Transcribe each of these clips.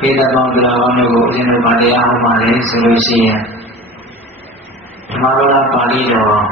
ပေတပေါင်းတရားကောင်းတို့ကိုအရင်ကဗာတရားဟောပါလေဆိုလို့ရှိရင်ဓမ္မရောပါဠိတော်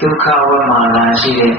ဒုက္ခဝမာလာရှိတဲ့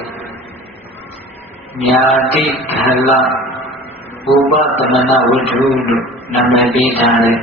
ညာတိခလဥပသမဏဝတ္ထုလို့နာမည်ပေးထားတဲ့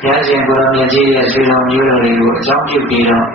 ဘုရားရှင်ကိုရောမြတ်ကြီးရဲ့ဆွေတော်မျိုးတော်တွေကိုအကြောင်းပြုပြီးတော့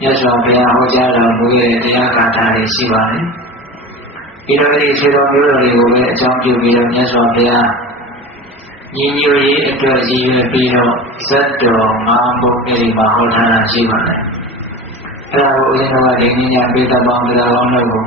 မြတ်စွာဘုရားဟောကြားတော်မူတဲ့တရားဂါထာတွေရှိပါတယ်။ ဒီလိုဒီဆွေတော်မျိုးတော်တွေကိုလည်းအကြောင်းပြုပြီးတော့မြတ်စွာဘုရားညီညွတ်ရေးအတွက်ရည်ရွယ်ပြီးတော့ဇတ်တော်ငါးဘုတ်အဲဒီမှာဟောထားတာရှိပါတယ်။အဲဒါကိုဦးဇင်းတို့ကဒီနေ့ညပေးတပေါင်းတရားကောင်းတို့ကို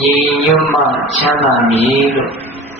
ညီညွတ်မှချမ်းသာမည်လို့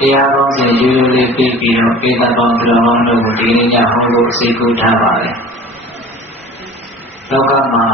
တရားကောင်းစဉ်ရိုးရိုးလေးပြီးပြီးတော့ပေးတပေါင်းတရားကောင်းတို့ကိုဒီနေ့ညဟောဖို့အစီအကူထားပါတယ်။လောကမှာ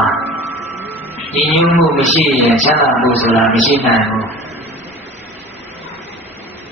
ညီညွတ်မှုမရှိရင်ချမ်းသာမှုဆိုတာမရှိနိုင်ဘူး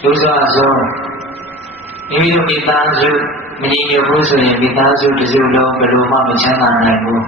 ဒုစရဆုံးမိမိတို့မိသားစုမညီညွတ်ဘူးဆိုရင်မိသားစုတစ်စုလုံးဘယ်လိုမှမချမ်းသာနိုင်ဘူး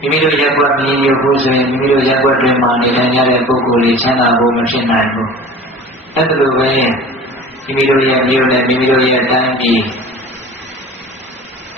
မိမိတို့ရက်ွက်မညီညွတ်ဘူးဆိုရင်မိမိတို့ရက်ွက်တွင်မှာနေနိုင်ကြတဲ့ပုဂ္ဂိုလ်တွေချမ်းသာဖို့မဖြစ်နိုင်ဘူးအဲ့ဒါလိုပဲမိမိတို့ရဲ့မြို့နဲ့မိမိတို့ရဲ့တိုင်းပြည်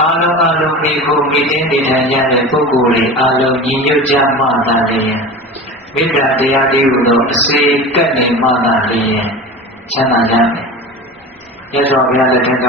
အာလုံးအလုံးဒီကိုမိတင်းနေထိုင်ကြတဲ့ပုဂ္ဂိုလ်တွေအာလုံးညီညွတ်ကြမှသာလျင်မေတ္တာတရားလေးကိုတော့အစေကပ်နေမှသာလျင်ချမ်းသာကြမယ်။ရသော်ဘုရားလက်ထက်က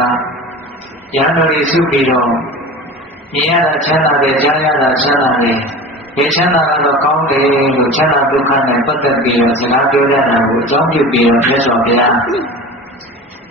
ရဟန်းတော်တွေစုပြီးတော့မြင်ရတာချမ်းသာတယ်ကြားရတာချမ်းသာတယ်ဒီချမ်းသာကတော့ကောင်းတယ်လို့ချမ်းသာဒုက္ခနဲ့ပတ်သက်ပြီးတော့စကားပြောရတာကိုအကြောင်းပြုပြီးတော့မြတ်စွာဘုရား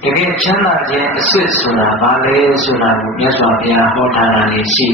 တကယ်ချမ်းသာခြင်းအစစ်ဆိုတာဘာလဲဆိုတာကိုမြတ်စွာဘုရားဟောထားတာလေးရှိ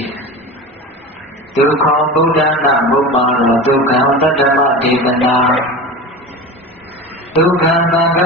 ဒုက္ခဗုဒ္ဓနာဘုပ္ပါရောဒုက္ခတတ္တမဒေသနာဒုက္ခသံဃ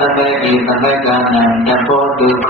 တသဘေဣသဘေကနံတဘောဒုက္ခ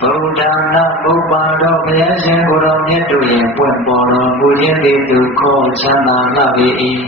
ဗုဒ္ဓနာဘုပ္ပါတော်ဘုရားရှင်ကိုယ်တော်မြတ်တို့ရဲ့ပွင့်ပေါ်တော်မူခြင်းသည်ဒုက္ခချမ်းသာလာပေ၏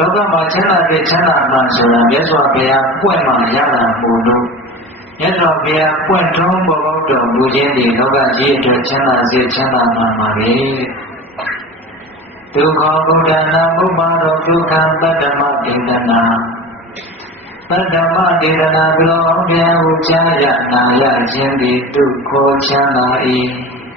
လောကမှာချမ်းသာတဲ့ချမ်းသာမှဆိုတာမြတ်စွာဘုရားပွင့်မှရတာမို့လို့မြတ်စွာဘုရားပွင့်ထုံးပေါ်ပေါက်တော်မူခြင်းဒီလောကကြီးအတွက်ချမ်းသာစေချမ်းသာမှာပါပဲဒုက္ခဗုဒ္ဓနာဘုမရောဒုက္ခတတ္တမဒေသနာတတ္တမဒေသနာဘုလောဘုရားဟုကြားရနာရခြင်းဒီဒုက္ခချမ်းသာ၏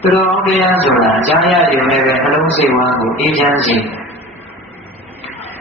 သူတော်ဘုရားဆိုတာကြားရရုံနဲ့ပဲအလုံးစိတ်ဝါကိုအေးချမ်းစေတယ်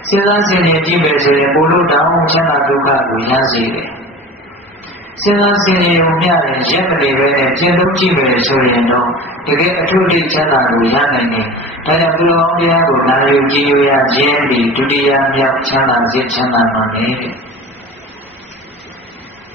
စဉ်းစားဆင်ခြင်ကြည့်မယ်ဆိုရင်ပိုလို့တောင်းချမ်းသာဒုက္ခကိုရစေတယ်။စဉ်းစားဆင်ခြင်ုံမျှရင်ရက်မနေပဲနဲ့ကျင့်သုံးကြည့်မယ်ဆိုရင်တော့တကယ်အထုတိချမ်းသာကိုရနိုင်တယ်။ဒါကြောင့်ဘုရားတရားကိုနာယူကြည်ရခြင်းဒီဒုတိယမြောက်ချမ်းသာခြင်းချမ်းသာမှာလေ။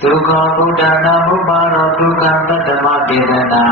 ဒုက္ခဗုဒ္ဓနာဘုပ္ပါရောဒုက္ခတတ္တမဒေသနာ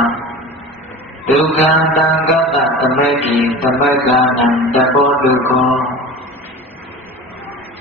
ဒုက္ခတံဂတသမေတိသမက္ကနံတဘောဒုက္ခ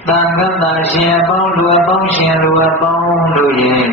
တန်ခတ်တာရှင်အပေါင်းလူအပေါင်းရှင်လူအပေါင်းတို့ရဲ့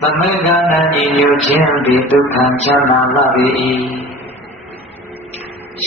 သမေကနာညီညွတ်ခြင်းဒီဒုက္ခချမ်းသာလာပြီ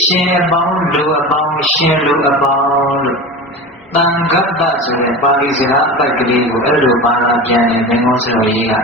ရှင်အပေါင်းလူအပေါင်းရှင်လူအပေါင်းလို့တန်ခတ်တာဆိုတဲ့ပါဠိစကားအပိုက်ကလေးကိုအဲ့လိုပါလာပြန်တယ်ငငေါစတော်ကြီးက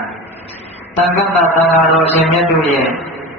တန်ခတ်တာတန်ခါတော်ရှင်မြတ်တို့ရဲ့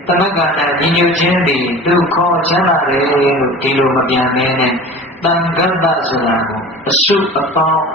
သမက္ကနာညီညွတ်ခြင်းဒီဒုက္ခချမ်းသာတယ်လို့ဒီလိုမပြန်နေနဲ့တန်ခတ်တာဆိုတာကို အစုအပေါင်း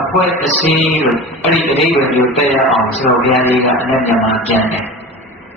အပွဲအစည်းလို့အဲ့ဒီအဓိပ္ပာယ်မျိုးတက်ရအောင်ဆိုတော့ဘုရားကြီးကအနက်မြမှာပြန်တယ်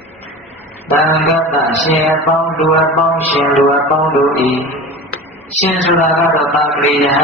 ။တန်ခတ်တာရှင်အပေါင်းလူအပေါင်းရှင်လူအပေါင်းတို့ဤရှင်ဆိုတာကတော့ပါပရိယဟ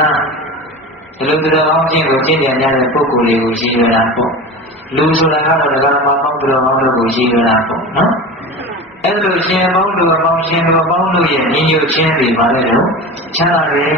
ဒီလိုတော်အောင်ခြင်းကိုကျင့်ကြံကြတဲ့ပုဂ္ဂိုလ်တွေကိုရှိရတာပေါ့။လူဆိုတာကတော့ဒကာမပေါင်းတော်အောင်တို့ကိုရှိရတာပေါ့နော်။အဲ့လိုရှင်ပေါင်းလူအပေါင်းရှင်လူအပေါင်းတို့ရဲ့ညီညွတ်ခြင်းတွေပါလေတော့ချမ်းသာတယ်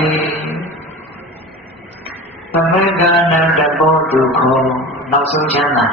သမဂာနတဘောဒုက္ခနောက်ဆုံးချမ်းသာ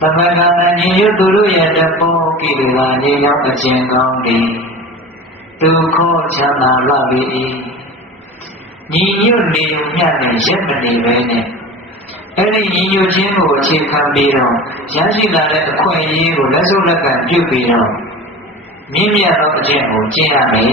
သမဂာနညီညွတ်သူတို့ရဲ့တဘောကိလေသာညီရောက်အကျဉ်းကောင်းသည်ဒုက္ခချမ်းသာလာပြီညီညွတ်နေမြတ်နဲ့ရက်မနေပဲနဲ့အဲ့ဒီညီညွတ်ခြင်းကိုအခြေခံပြီးတော့ရရှိလာတဲ့အခွင့်အရေးကိုလက်စုပ်လက်ကပြုပြီးတော့မြင့်မြတ်သောအကျင့်ကိုကျင့်ရမယ်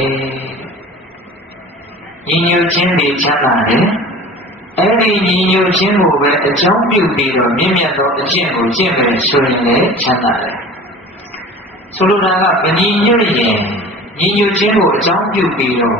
ညီညွတ်ခြင်းတွေချမ်းသာတယ် အဲ့ဒီညီညွတ်ခြင်းကိုပဲအကြောင်းပြုပြီးတော့မြင့်မြတ်သောအကျင့်ကိုကျင့်မယ်ဆိုရင်လည်းချမ်းသာတယ်ဆိုလိုတာကမညီညွတ်ရင်ညီညွတ်ခြင်းကိုအကြောင်းပြုပြီးတော့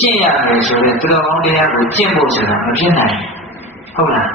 ကျင့်ရတယ်ဆိုရင်သူတော်ကောင်းတရားကိုကျင့်ဖို့ဆိုတာမဖြစ်နိုင်ဟုတ်လား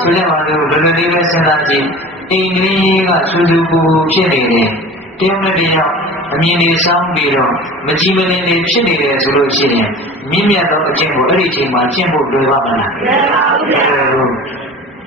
ဆိုကြပါစို့ဘယ်လိုလေးပဲစဉ်းစားကြည့်အိမ်လေးကဆူဆူပူပူဖြစ်နေတယ်တရားမတရားအမြင်တွေစောင်းပြီးတော့မကြည်မလင်တွေဖြစ်နေတယ်ဆိုလို့ရှိရင် မြင့်မြတ်သောအကျင့်ကိုအဲ့ဒီအချိန်မှာကျင့်ဖို့လွယ်ပါမလားမလွယ်ဘူး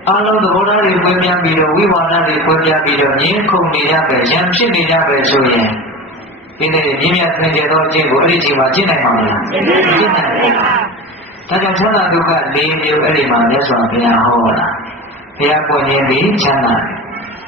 အလုံးသဘောထားတွေပွင့်ပြပြီးတော့ဝိဝါဒတွေပွင့်ပြပြီးတော့ငြင်းခုန်နေရပဲရံဖြစ်နေကြပဲဆိုရင်ဒီနေ့မြင့်မြတ်သင်ကျသောအကျင့်ကိုအဲ့ဒီအချိန်မှာကျင့်နိုင်ပါမလားကျင့်နိုင်ပါဘူးဒါကြောင့်ချမ်းသာဒုက္ခ၄မျိုးအဲ့ဒီမှာမြတ်စွာဘုရားဟောတာဘုရားပွင့်ခြင်းပြီးချမ်းသာတယ်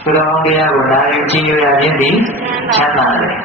သူတော်တရားကိုနာယူကြည်ညိုရခြင်းပြီးချမ်းသာတယ်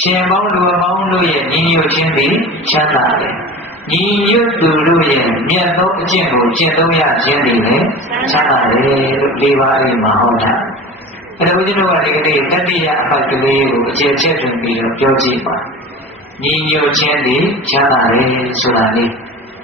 ရှင်ပေါင်းလူပေါင်းတို့ရဲ့ညီညွတ်ခြင်းသည်ချမ်းသာတယ်။ညီညွတ်သူတို့ရဲ့မြတ်သောအကျင့်ကိုကျင့်သုံးရခြင်းသည်လည်းချမ်းသာတယ်လို့လေးပါးလေးမှာဟောတာ။အဲဒါဦးဇင်းတို့ကဒီကနေ့တတိယအပတ်ကလေးကိုအခြေချက်တွင်ပြီးတော့ပြောကြည့်ပါ။ညီညွတ်ခြင်းသည်ချမ်းသာတယ်ဆိုတာလေး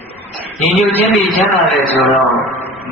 ။ညီညွတ်ခြင်းသည်ချမ်းသာတယ်ဆိုတော့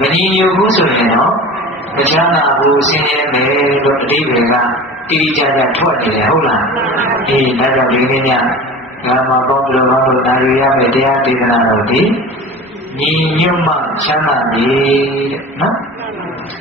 မညီညွတ်ဘူးဆိုရင်တော့မချမ်းသာဘူးဆင်းရဲမယ်လို့အတိပ္ပယ်က တိတိကျကျထွက်နေတယ်ဟုတ်လားအေးဒါကြောင့်ဒီနေ့ညငါမှာပေါင်းပြီးတော့တို့တာရီရမယ်တရားဒေသနာတော်ဒီညီညွတ်မှချမ်းသာပြီတဲ့နော်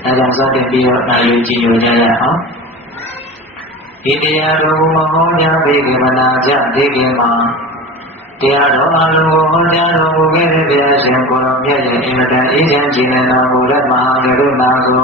အဲကြောင့်စတင်ပြီးတော့တာရီကြည်ညိုကြရအောင်ဒီတရားတော်မဟောကြားပေကမနာကြဒေခင်မှာတရားတော်အလုံးကိုဟောကြားတော်မူခဲ့တဲ့ဘုရားရှင်ကိုယ်တော်မြတ်ရဲ့အင်မတန်အေးချမ်းကြည်လင်တော်မူတဲ့မဟာကရုဏာကို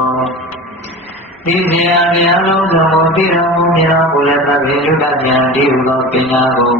ဒီတရားတရားလုံးစုံကိုသိတော်မူမြတ်ကိုလည်းသဗ္ဗေယုတ္တဉာဏ်ဒီဟုသောပညာကို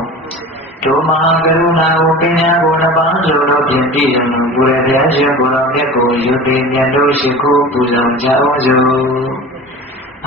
ဒုမဟာကရုဏာကိုပညာကိုနှစ်ပါးစုံသောဖြင့်ပြည့်စုံမှုကိုလည်းဘုရားရှင်ကိုယ်တော်မြတ်ကိုယုတိမြတ်တို့ရှိခိုးပူဇော်ကြအောင်စို့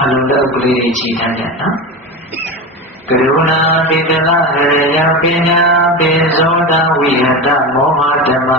အလုံးစုံကလေးချီထားကြနော်ကရုဏာပိတလဟရယပညာပိဇောတဝိဟတမောဟဓမ္မ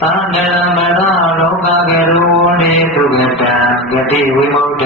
သံဃာမရလောကကရုဏေဒုက္ကတဂတိဝိမု ക്ത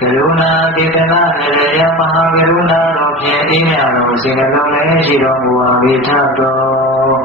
ကရုဏာပိတလဟရယမဟာကရုဏာတော်ဖြင့်အင်းရတော်စေလုံးလည်းရှိတော်မူပါ၏ထတော်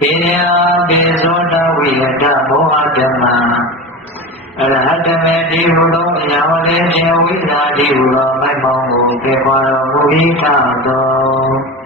ပညာပိဇောတဝိဟတမောဟဓမ္မအရဟတမေတိဟုသောအရာဝလေးဖြင့်ဝိသတိဟုသောမိုက်မောင်းကိုပြေခွာတော်မူ၏ထသော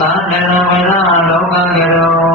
သံဃာဝရလောကကရော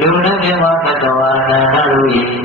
လူနဲ့ပြမတတဝါနန္ဒလူ၏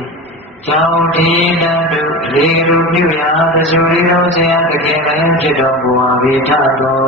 ကြောင့်ဒီတတုလေလူပြုရာသဇူရီတော်ဆရာတကယ်လည်းဖြစ်တော်မူပါ၏ထသော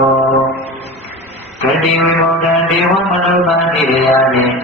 ဂတိဝိမောဒံဒေဝမနုဿာတိရယနှင့်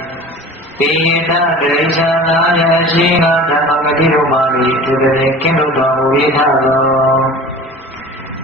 ပိယတဒေသနာယရှိငါဓမ္မဂတိတို့မှာဤသူတည်းကင်းလို့တော်မူ၏ထသော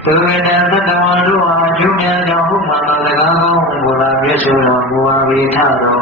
သူဝေဒသတ္တဝါတို့အားကျုံးများကြောင့်ဟုတ်မှန်သောစကားကောင်းဘုရားပြည့်စုံတော်မူပါ၏ထသော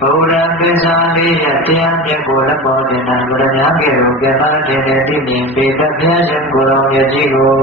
ဘုရားပိစာလေးရတရားမြတ်ကိုလက်ပေါ်တင်နာဗရညာကေရောကေမထေရတိမြင်ပေတဖျားရှင်ကိုယ်တော်မြတ်ကြီးကို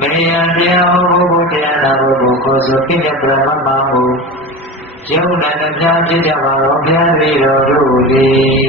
မေယံတရားဟောဖို့တရားနာဖို့ကိုဆိုပြည့်ပြပြမမဟုယုံနာနှပြဖြစ်ကြပါတော့ဘုရားလေးတော်တို့သည်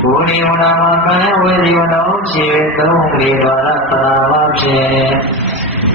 ဘုန်းဒီဝနာမှာခံရဝေဒီဝနာဖြင့်သုံးလေပါရပရာမဖြင့်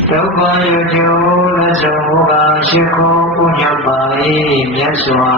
ဒုက္ခယုကျိုးလက်ဆုံးမူကားရှိခိုးပုညပါ၏မြတ်စွာ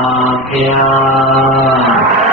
ဘုရား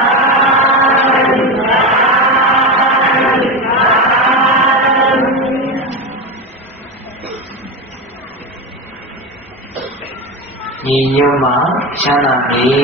ညီညွတ်မှချမ်းသာပြီ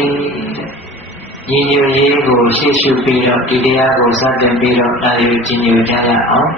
ညီညွတ်ရေးကိုရှေ့ရှုပြီးတော့ဒီတရားကိုစတင်ပြီးတော့တာယူကြည်ညိုကြရအောင်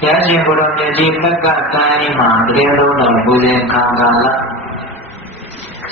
ဘုရားရှင်ကိုယ်တော်မြတ်ကြီးမက်ကတိုင်းမှာတကယ်လို့တော့ဘုရင်ခါကာလ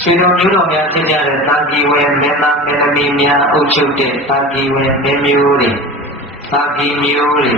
ရှင်တော်မျိုးတော်များဖြစ်ကြတဲ့တာကြီးဝဲမင်းသားမင်းသမီးများအုပ်ချုပ်တဲ့တာကြီးဝဲမင်းမျိုးတွေတာကြီးမျိုးတွေ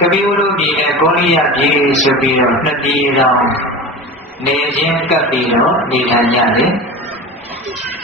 ကပိဝရုပြည်နဲ့ကောလိယပြည်ဆိုပြီးတော့နှစ်ပြည်တော်နေချင်းကပ်ပြီးတော့နေထိုင်ကြတယ်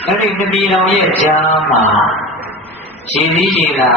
အဲ့ဒီနှစ်ပြည်တော်ရဲ့ကြားမှာရည်စည်းရည်လာ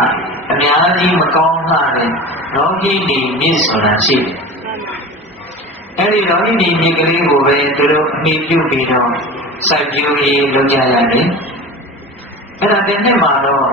အများကြီးမကောင်းလှတဲ့ရောဂိနေမြစ်ဆိုတာရှိတယ်။အဲဒီရောဂိနေမြစ်ကလေးကိုပဲသူတို့အမိပြုပြီးတော့စိုက်ပျိုးရေးလုပ်ကြရတယ်။အဲ့ဒါတစ်နှစ်မှာတော့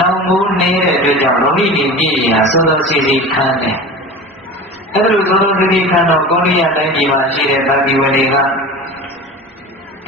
နောင်မိုးနေတဲ့အတွက်ကြောင့်ရောဂိနေမြစ်ရာစောစောစီစီခန်းတယ်။အဲ့ဒါလိုစောစောစီစီခန်းတော့ကောရိယတိုင်းပြည်မှာရှိတဲ့ဗာဒီဝတွေက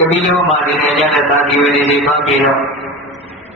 ကပိလောမှာနေကြတဲ့ဗာဒီဝတွေတွေဖတ်ပြီးတော့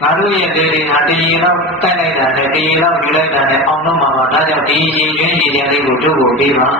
ငါတို့ရဲ့လေတွေဟာတရေလောက်တိုက်လိုက်တာနဲ့တရေလောက်ယူလိုက်တာနဲ့အောင်တော့မှာပါဒါကြောင့်ဒီရေရင်းရေရင်းလေးကိုတို့ကိုပေးပါ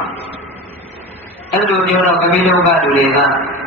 အဲ့လိုပြောတော့ကပိလောကလူတွေက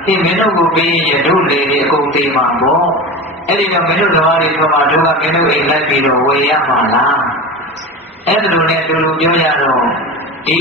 ဒီမင်းတို့ကိုပေးရင်တို့လေတွေအကုန်သေးမှာပေါ့အဲ့ဒီတော့မင်းတို့ဓမ္မတွေပြောမှာတို့ကမင်းတို့အိမ်လိုက်ပြီးတော့ဝယ်ရမှာလားအဲ့ဒါလိုနဲ့လူလူပြောရတော့ဒီ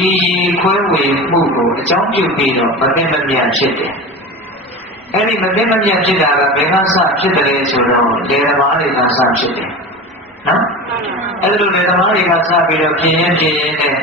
ခွဲဝေမှုကိုအကြောင်းပြုပြီးတော့မသိမမြတ်ဖြစ်တယ် အဲ့ဒီမသိမမြတ်ဖြစ်တာကဘယ်ကစဖြစ်တယ်လဲဆိုတော့လေဓမ္မတွေကစဖြစ်တယ်နော်အဲ့ဒီလိုလေဓမ္မတွေကစပြီးတော့ပြင်ရင်ပြင်ရင်နဲ့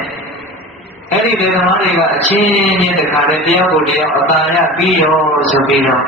အဲ့ဒီလေဓမ္မတွေကအချင်းချင်းတခါတည်းတရားကိုတရားအတာရပြီးရောဆိုပြီးတော့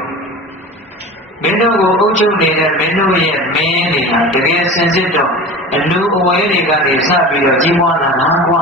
မင်းတို့ကိုအုပ်ချုပ်နေတဲ့မင်းတို့ရဲ့မင်းတွေကတကယ်စင်စစ်တော့အလူအဝဲတွေကနေစပြီးတော့ကြီးမွားလာတာကွာ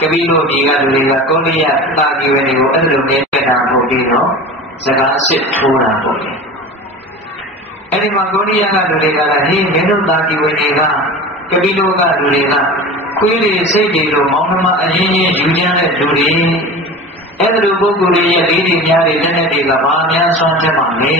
ကပိလို့မြေကလူတွေကကောလိယတာကြီးဝေတွေကိုအဲ့လိုမြဲတာပို့ပြီးတော့ စကားအစ်စ်ထိုးတာပေါ့လေအဲ့ဒီမှာကောလိယကလူတွေကလည်းဟင်းမင်းတို့တာကြီးဝေတွေကကပိလို့ကလူတွေကခွေးတွေစိတ်တွေလိုမောင်းနှမအရင်ချင်းယူကြတဲ့လူတွေအဲ့ဒီလိုပုဂ္ဂိုလ်တွေရဲ့လေးတွေများတွေတဲ့တဲ့တွေကဘာများဆွမ်းချက်မှလဲ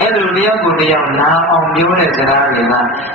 အဲ့လိုတယောက်ကိုတယောက်နားအောင်ပြောတဲ့စကားတွေက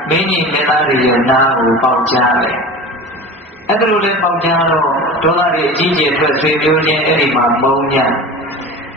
မင်းကြီးမင်းသားတွေရဲ့နားကိုပေါက်ကြားတယ်အဲ့ဒါလိုလည်းပေါက်ကြားတော့ဒေါသတွေအကြီးကျယ်ထွက်ဆွေမျိုးချင်းအဲ့ဒီမှာမုံည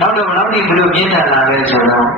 နောက်တော့ဘလောက်ဒီဘလို့ပြင်းထန်လာလဲဆိုတော့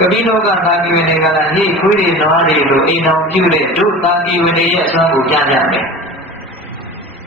ကပိလောကသာကိဝေတွေကလည်းဟိခွေးတွေနွားတွေလိုအိမ်တော်ပြုတဲ့တို့သာကိဝေတွေရဲ့အစွမ်းကိုကြားကြမယ်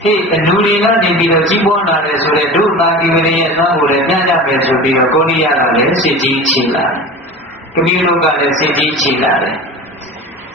ဟိအနူတွေကနေပြီးတော့ကြီးပွားလာတယ်ဆိုတဲ့တို့သာကိဝေတွေရဲ့အစွမ်းကိုလည်းကြားကြမယ်ဆိုပြီးတော့ကိုရိယာကလည်းစိတ်ကြီးချလာကပိလောကလည်းစိတ်ကြီးချလာတယ်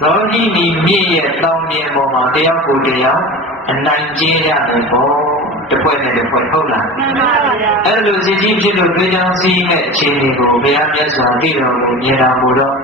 သောကြီးဒီမြင့်ရဲ့တောင်းမြင်ပေါ်မှာတယောက်ကိုတယောက်အနိုင်ကျင်းရတယ်ပေါ့ တစ်ဖွဲ့နဲ့တစ်ဖွဲ့ဟုတ်လားမှန်ပါဗျာအဲ့လိုစီကြီးဖြစ်လို့တွေ့ကြောင်းစီးမဲ့အခြေအနေကိုဘုရားမြတ်စွာဘုရားကိုမြင်တော်မူတော့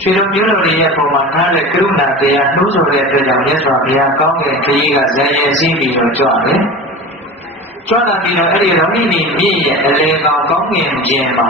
ခြေတော်မျိုးတော်ရဲ့ပုံမှာထားတဲ့ကရုဏာတရားနှိုးဆော်တဲ့အတွက်ကြောင့်မြတ်စွာဘုရားကောင်းကင်ခရီးကဇာယစီးပြီးတော့ကြွတယ်ကြွလာပြီးတော့အဲ့ဒီရောဟိနီမြင့်ရဲ့အလေကောင်ကောင်းကင်ခြင်းမှာ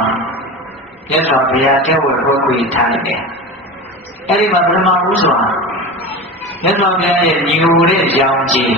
မြတ်စွာဘုရားတဲ့ဝဲဟောခွေထားတယ်အဲ့ဒီမှာပထမဦးစွာမြတ်စွာဘုရားရဲ့ညီကိုတဲ့ရောင်ကြီး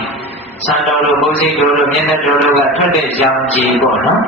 စံတော်လိုဘုဇိတော်လိုမျက်နှာတော်လိုကထွက်တဲ့ရောင်ကြီးပေါ့နော်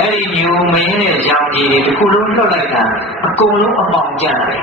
အဲ့ဒီညီကိုမင်းရဲ့ရောင်ကြီးတွေတစ်ခုလုံးလွတ်လိုက်တာအကုန်လုံးအပေါင်ကျတယ်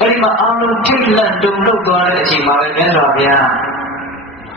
အဲ့ဒီမှာအာလုံးထိတ်လန့်တုန်လှုပ်သွားတဲ့အချိန်မှာပဲမြတ်စွာဘုရား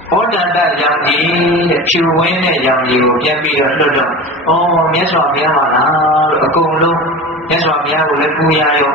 ဟောတန္တရောင်ကြီးတဲ့ဖြူဝင်းတဲ့ရောင်ကြီးကိုပြန်ပြီးတော့လွတ်တော့ဩမြတ်စွာဘုရားပါလားလို့အကုန်လုံးမြတ်စွာဘုရားကိုလည်းပူရရော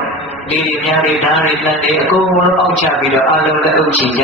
ဒီဒီများတွေဓာတ်တွေလက်တွေအကုန်လုံးအောက်ချပြီးတော့အလုံးလက်အုပ်ချကြ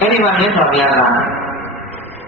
အဲ့ဒီမှာမြတ်စွာဘုရားက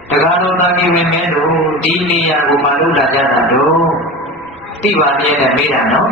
တရားတော်သားကြီးဝင်မဲတို့ဒီနေရာကိုမလုပ်လာကြတာတို့သိပါမြဲနဲ့မေးတာနော်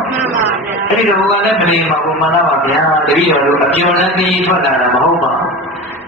အဲ့ဒီတော့ဘုရားလည်းမလီမှာဘုမနာပါဗျာတပည့်တော်တို့အပြော်လည်းကြီးထွက်လာတာမဟုတ်ပါဘူး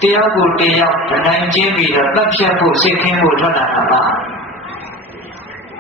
တယောက်ကိုတယောက်တိုင်းချင်းပြီးတော့တပ်ဖြတ်ဖို့စိတ်ခင်းဖို့ထွက်လာတာပါ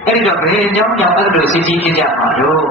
အဲ့ဒီတော့ဘယ်အကြောင်းကြောင့်အဲ့လိုစိတ်ကြီးဖြစ်ကြမှာတော့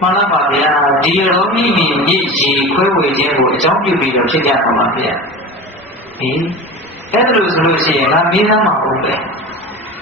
မှန်လားပါဗျာဒီရောမိမိမြင့်ရှိခွဲဝေခြင်းကိုအကြောင်းပြုပြီးတော့ဖြစ်ကြပါမှာဗျာ ဟင်အဲ့ဒါလို့ဆိုလို့ရှိရင်ငါမင်းသားမှာဟုတ်ပဲ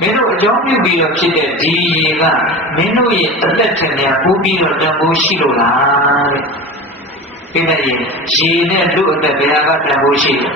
မင်းတို့အကြောင်းပြုပြီးတော့ဖြစ်တဲ့ဒီရေကမင်းတို့ရဲ့အသက်ထင်များပိုးပြီးတော့တန်ဖိုးရှိလို့လားတဲ့ပြတဲ့ရေရေနဲ့လူအသက်ဘယ်ဟာကတန်ဖိုးရှိလဲ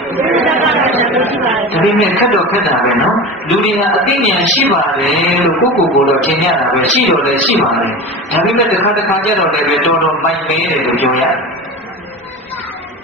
ဒါပေမဲ့ခက်တော့ခက်တာပဲနော်လူတွေကအသိဉာဏ်ရှိပါတယ်လို့ကိုယ့်ကိုယ်ကိုယ်တော့ထင်ရတာပဲရှိတော့လည်းရှိပါတယ်ဒါပေမဲ့တစ်ခါတစ်ခါကျတော့လည်းတော်တော်မိုက်မဲတယ်လို့ပြောရတယ်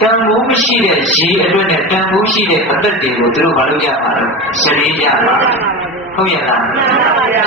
တန်ဖိုးမရှိတဲ့ရေအတွက်နဲ့တန်ဖိုးရှိတဲ့အသက်တွေကိုသူတို့မလုပ်ကြပါဘူးစရိကြပါဟုတ်ရဲ့လား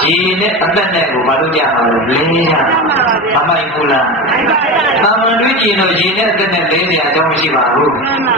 ရေနဲ့အသက်နဲ့ကိုမလုပ်ကြပါဘူးလင်းရမမိုက်ဘူးလားသာမန်တွေ့ကြည့်တော့ရေနဲ့အသက်နဲ့လင်းနေရတော့မရှိပါဘူး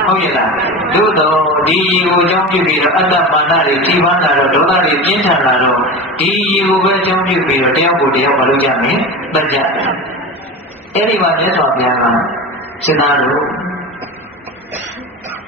ဟုတ်ရဲ့လားသို့တော့ဒီရေကိုအကြောင်းပြုပြီးတော့အတ္တမာနတွေကြီးပွားလာတော့ဒေါသတွေပြင်းထန်လာတော့ဒီရေကိုပဲအကြောင်းပြုပြီးတော့တယောက်ကိုတယောက်မလုပ်ကြမယ်တတ်ကြတယ်အဲ့ဒီမှာမြတ်စွာဘုရားကစဉ်းစားလို့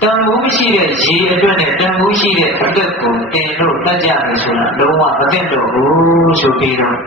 တန်ဖိုးမရှိတဲ့ရေအတွက်နဲ့တန်ဖိုးရှိတဲ့အသက်ကိုတင်လို့တတ်ကြမယ်ဆိုတာလုံးဝမသိတော့ဘူးဆိုပြီးတော့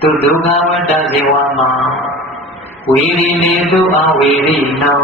သူဒုက္ခဝတ္တဇေဝမှာဝေရီနေသူအဝေရိနော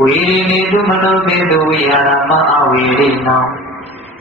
ဝေရီနေသူမနောပေသူဝိဟာရမအဝေရိနော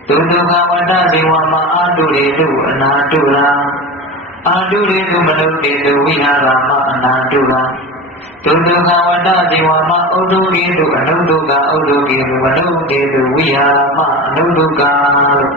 သူဒုက္ခဝတ္တဇေဝမှာအာတုရေသူအနာတုရာအာတုရေသူမနောပေသူဝိဟာရမအနာတုရာ ဒုဒုက္ခဝတ္တဇေဝမဩဒုကေတုအနုဒုက္ခဩဒုကေတုမနုကေတုဝိဟာမအနုဒုက္ခလို့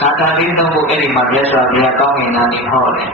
ကာတာလေးတော့ဘုအဲ့ဒီမှာမြတ်စွာဘုရားကောင်းငင်နာနေဟောတယ်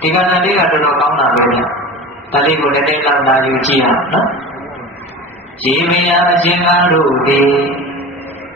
ဒီကာတာလေးကတော်တော်ကောင်းတာပဲဗျဒါလေးကိုလည်းတိတ်လောက်လာယူကြည့်အောင်နော်ရေမယာအချင်းကားတို့သည်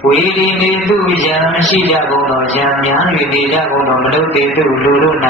ဝေဒီနေသူယံမရှိကြကုန်သောယံများ၍နေကြကုန်သောမလုတေသူလူတို့၌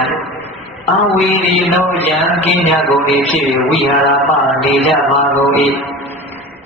အဝေဒီနောယံကင်းကြကုန်၏ဖြစ်ဝိဟာရပနေကြပါကုန်၏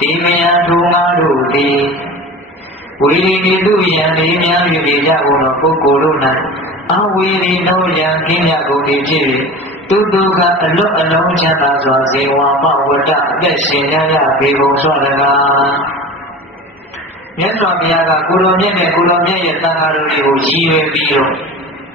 ဒီမယသူငါတို့သည်ဝေဒီနေသူယံလေးများ၍နေကြကုန်သောပုဂ္ဂိုလ်တို့၌အဝေဒီနောယံကင်းကြကုန်၏ဖြစ်သူတို့ကအလွတ်အလုံးချမ်းသာစွာဇေဝမဝတ္တအသက်ရှင်ရရပေကုန်စွာတကားမြတ်စွာဘုရားကကိုလိုမြတ်နဲ့ကိုလိုမြတ်ရဲ့တန်ခါတော်တွေကိုရည်ရွယ်ပြီးတော့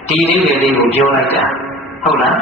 ဒီလေးတွေလေးကိုပြောလိုက်တာ ဟုတ်လား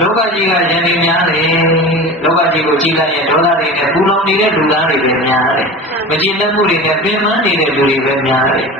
လောကကြီးကယန္တိများတယ်လောကကြီးကိုကြည်လိုက်ရင်ဒေါသတွေနဲ့ပူလောင်နေတဲ့လူသားတွေပဲများတယ်မကြည်လက်မှုတွေနဲ့ပင်ပန်းနေတဲ့လူတွေပဲများတယ်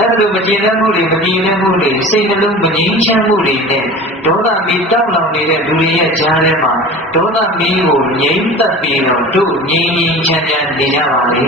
အဲ့လိုမကျေနပ်မှုတွေမကြည်နပ်မှုတွေစိတ်နှလုံးမငြိမ်းချမ်းမှုတွေနဲ့ဒေါသမီးတောက်လောင်နေတဲ့လူတွေရဲ့ကြားထဲမှာဒေါသမီးကိုငြိမ်းသက်ပြီးတော့တို့ငြိမ်းငြိမ်းချမ်းချမ်းနေကြပါလေ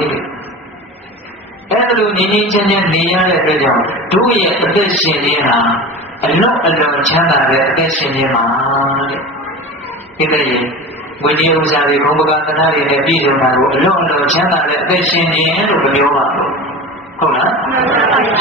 အဲ့လိုငြိမ်းငြိမ်းချမ်းချမ်းနေရတဲ့အတွက်ကြောင့်တို့ရဲ့အသက်ရှင်ခြင်းဟာ အလွတ်အလွန်ချမ်းသာတဲ့အသက်ရှင်ခြင်းပါတဲ့ဒီတဲ့ဝိညာဉ်ဥစ္စာတွေဘုံပကသနာတွေနဲ့ပြည့်စုံတာကိုအလွန်အလွန်ချမ်းသာတဲ့အသက်ရှင်ခြင်းလို့ပြောပါလို့ဟုတ်လား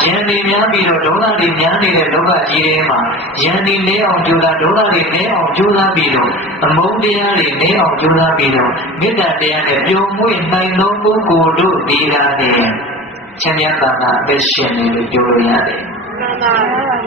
ယန္တိများပြီးတော့ဒေါသတွေများနေတဲ့လောကကြီးထဲမှာယန္တိလဲအောင်ကြိုးစားဒေါသတွေလဲအောင်ကြိုးစားပြီးတော့အမုန်းတရားတွေလဲအောင်ကြိုးစားပြီးတော့မေတ္တာတရားနဲ့ပျော်မွေ့နိုင်သောပုဂ္ဂိုလ်တို့ဒီလာတဲ့ချမ်းသာတာအသက်ရှင်နေလို့ပြောရရတယ်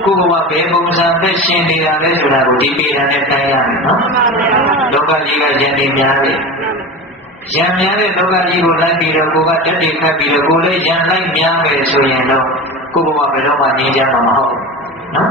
ကိုယ်ကဘယ်ပုံစံသက်ရှင်နေတာလဲဆိုတာကိုဒီပေတာနဲ့တိုင်းရမယ်နော်လောကကြီးကယန္တိများတယ်ရံများတဲ့လောကကြီးကိုလိုက်ပြီးတော့ကိုကတက်တိခတ်ပြီးတော့ကိုလည်းရံလိုက်များမယ်ဆိုရင်တော့ကိုဘဝဘယ်တော့မှငြိမ်းချမ်းမှာမဟုတ်ဘူးနော်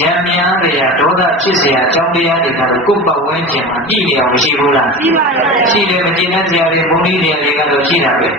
ရံများတဲ့ဒေါသဖြစ်เสียအကြောင်းတရားတွေကတော့ကိုယ်ပတ်ဝန်းကျင်မှာပြည့်နေအောင်မရှိဘူးလားရှိပါရဲ့ရှိတယ်မကျေနပ်စရာတွေဘုံနည်းတွေတွေကတော့ရှိတာပဲ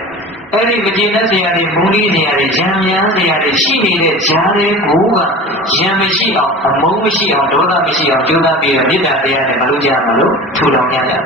အဲ့ဒီမကျေနပ်စရာတွေဘုံနည်းတွေတွေရံများစရာတွေရှိနေတဲ့ဈာတွေကိုကရံမရှိအောင်အမုန်းမရှိအောင်ဒေါသမရှိအောင်ကြိုးစားပြီးတော့မေတ္တာတရားနဲ့မလုပ်ကြမလို့ထူထောင်ကြရတယ်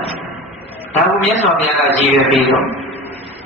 ဒါကိုမြတ်စွာဘုရားကကြည်ရပြီးတော့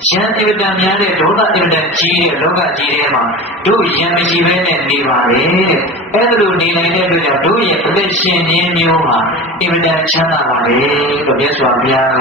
ယံအင်တန်များတဲ့ဒေါသအင်တန်ကြီးတဲ့လောကကြီးထဲမှာတို့ယံမရှိဘဲနဲ့နေပါလေတဲ့အဲ့ဒါလိုနေနိုင်တဲ့အတွက်ကြောင့်တို့ရဲ့အသက်ရှင်ခြင်းမျိုးမှာအင်တန်ချမ်းသာပါလေလို့မြတ်စွာဘုရားက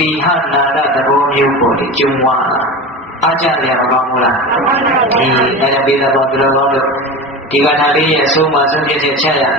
တိဟနာရသဘောမျိုးပေါ်တယ်ကျုံဝါအားကြရမကောင်းဘူးလားဒီအဲ့ဒါပေးတော့သူတော်ကောင်းတို့ဒီကထာလေးရဲ့အဆုံးမှာဆုံးဖြတ်ချက်ချက်ရတယ်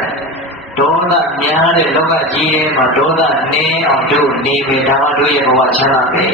ဒေါသများတဲ့လောကကြီးထဲမှာဒေါသနည်းအောင်တို့နေပြီဒါမှတို့ရဲ့ဘဝချမ်းသာပဲ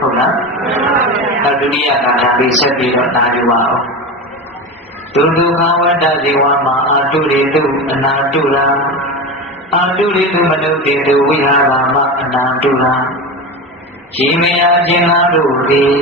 ဟုတ်လားအဲဒုတိယကာလလေးဆက်ပြီးတော့နာယူပါအောင်ဒုဒုခဝတ္တဇေဝမှာအာတုရိတုအနာတုရာ အာတုရိတုမနုတေတုဝိဟာရမအနာတုရာရေမယာခြင်းသားတို့သည်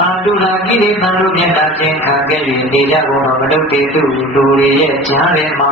အာတုရာကိလေသာတို့မျက်တာခြင်းခံခဲ့၍နေကြကုန်သောမနုတေတုလူတွေရဲ့ကြားထဲမှာ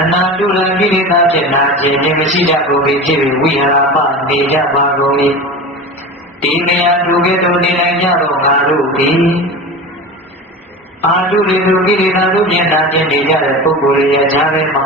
အနာတုရာကိလေသာဖြင့်နာခြင်းခြင်းမရှိကြကုန်၏ဖြစ်၍ဝိဟာရပနေကြပါကုန်၏ဒီနေရာဒုက္ခတို့နေနိုင်ကြသောငါတို့သည် အာတုရေသူကိလေသာတို့ဖြင့်နာခြင်းနေကြတဲ့ပုဂ္ဂိုလ်ရဲ့ကြားထဲမှာ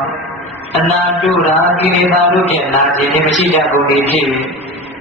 အနာတုရာကိလေသာတို့ဖြင့်နာခြင်းခြင်းမရှိကြကုန်၏ဖြစ်၍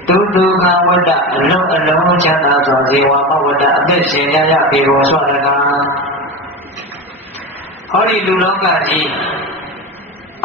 ဒုဒုက္ခဝတ္တအလုံးအလုံးချမ်းသာစွာဇေဝမဝတ္တအသက်ရှင်ရရပေပေါ်စွာတကားဟောဒီလူလောကကြီး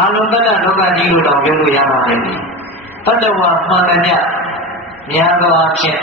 အလုံးတတလောကကြီးလို့တော့ပြောလို့ရပါတယ်တတဝမှန်တဲ့များသောအားဖြင့်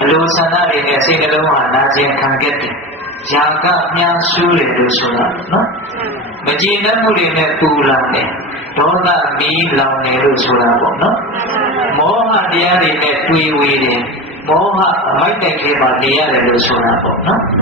အလိုဆန္ဒတွေနဲ့စိတ်နှလုံးဟာနာကျင်ခံခဲ့တယ်။ ຢာကမြန်းဆူးတယ်လို့ဆိုတာနော်။မကြည်နပ်မှုတွေနဲ့ပူလာတယ်။ဒေါသမီးလောင်တယ်လို့ဆိုတာပေါ့နော်။မောဟတရားတွေနဲ့တွေးဝေးတယ်။မောဟအမိုက်တိုင်တွေမှာနေရတယ်လို့ဆိုတာပေါ့နော်။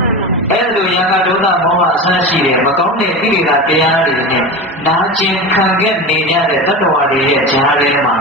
အဲလိုရာဂဒေါသမောဟအဆန်းရှိတယ်မကောင်းတဲ့ကိလေသာတရားတွေနဲ့နာကျင်ခံခဲ့နေရတဲ့တတ္တဝါတွေရဲ့ဈာထဲမှာ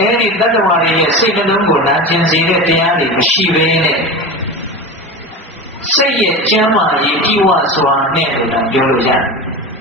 အဲ့ဒီတတ္တဝါတွေရဲ့စိတ်နှလုံးကိုနာကျင်စေတဲ့တရားတွေမရှိဘဲနဲ့ စိတ်ရဲ့ကျမ်းမာရေးဤဝစွာနဲ့လို့တော့ပြောလို့ရတယ်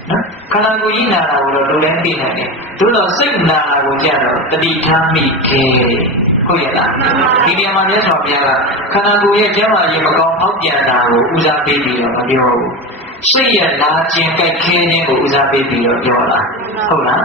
နော်ခန္ဓာကိုယ်ကြီးနာတာကိုတော့လူတိုင်းသိနိုင်တယ်တို့တော့စိတ်နာတာကိုကြတော့တတိထားမိခဲဟုတ်ရဲ့လားဒီနေရာမှာမြတ်စွာဘုရားကခန္ဓာကိုယ်ရဲ့ကျမ်းမာရေးမကောင်းအောက်ပြန်တာကိုဦးစားပေးပြီးတော့မပြောဘူးစိတ်ရဲ့နာကျင်ကြိုက်ခဲခြင်းကိုဦးစားပေးပြီးတော့ပြောတာဟုတ်လား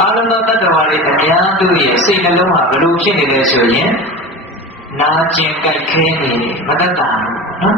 အာလုံးသောတတ္တဝါတွေအများတို့ရဲ့စိတ်နှလုံးဟာဘလို့ဖြစ်နေလဲဆိုရင်နာကျင်ကြိုက်ခဲနေမတတ်တာ နော်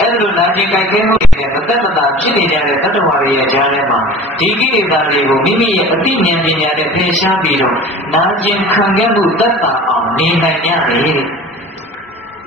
အဲ့လိုနာကျင်ကြိုက်ခဲမှုတွေနဲ့မသက်မသာဖြစ်နေကြတဲ့တတ္တဝါတွေရဲ့ကြားထဲမှာဒီကိလေသာတွေကိုမိမိရဲ့အသိဉာဏ်ပညာနဲ့ဖယ်ရှားပြီးတော့နာကျင်ခံခဲ့မှုသက်သာအောင်နေနိုင်ကြတယ်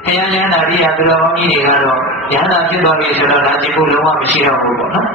ဘုရားဉာဏ်နာရိယသူတော်ကောင်းကြီးတွေကတော့ဉာဏ်နာဖြစ်သွားပြီဆိုတော့နာကျင်ဖို့လုံးဝမရှိတော့ဘူးပေါ့နော်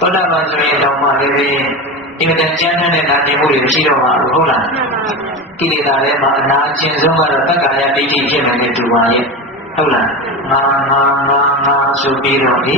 သောတာပန်ဆိုရင်တောင်မှလည်းအင်မတန်ကြမ်းတမ်းတဲ့နာကျင်မှုတွေမရှိတော့ပါဘူးဟုတ်လားကိလေသာထဲမှာအနာကျင်ဆုံးကတော့တက္ကာယဒိဋ္ဌိဖြစ်နေတယ်တူပါရဲ့ ဟုတ်လားငါငါငါငါဆိုပြီးတော့ဒီ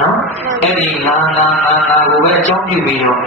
နော်အဲ့ဒီငါငါငါငါကိုပဲအကြောင်းပြုပြီးတော့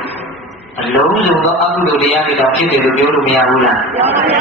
အလုံးစုံသောအကုသိုလ်တရားတွေတော့ဖြစ်တယ်လို့ပြောလို့မရဘူးလားပြောပါဗျာ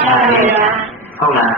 ဟုတ်လား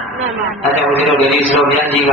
အဲ့ဒါကိုဒီလိုဒီဆိုမြတ်ကြီးက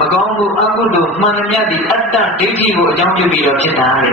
မကောင်းဘူးအကုသိုလ်မှန်မြတ်ဒီအတ္တဒိဋ္ဌိကိုအကြောင်းပြုပြီးတော့ဖြစ်တာလေ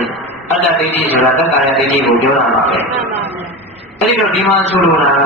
အတ္တဒိဋ္ဌိဆိုတာတက္ကာယဒိဋ္ဌိကိုပြောတာပါပဲအဲ့ဒီတော့ဒီမှာဆိုလိုတာက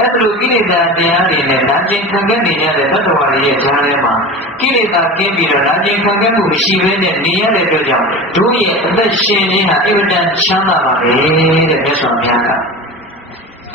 အဲ့လိုကိလေသာတရားတွေနဲ့နာကျင်ခံခဲ့နေရတဲ့ဘတ်တော်ရရဲ့ဈာထဲမှာကိလေသာကင်းပြီးတော့နာကျင်ခံခဲ့မှုမရှိဘဲနဲ့နေရတဲ့အတွက်ကြောင့်တို့ရဲ့အသက်ရှင်ခြင်းဟာအင်မတန်ချမ်းသာပါပဲတဲ့မြတ်စွာဘုရားက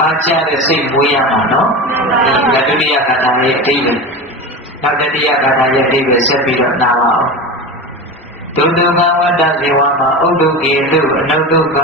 အားကြတဲ့စိတ်မွေးရမှာနော်။ဒါဒုတိယကထာရဲ့အတိတ်ပဲ။နောက်တတိယကထာရဲ့အတိတ်ပဲဆက်ပြီးတော့နာပါအောင်။ဒုဒုကဝတ္တဇေဝမှာဥဒ္ဒကေတုအနုဒ္ဒက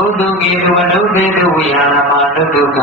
ဥဒ္ဒကေတုအနုဒေတုဝိဟာရမနုဒ္ဒက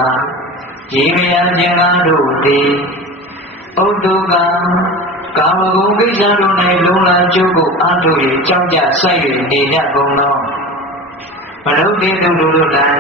ရေမယကျင်္ဂတို့သည်ဥဒ္ဒကကာမဂုဏ်ကိစ္စတို့၌လုံလကျုပ်ကိုအားထုတ်၍ကြောက်ကြဆိုင်၍နေကြကုန်သောမနုဒေတုတို့တို့တိုင်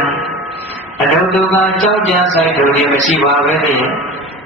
အနုဒ္ဒကကြောက်ကြဆိုင်တို့သည်မရှိပါဘဲနှင့်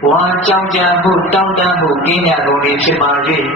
ဝါကြောက်ကြမှုတောင်းတမှုကင်းကြကုန်၏ဖြစ်ပါ၍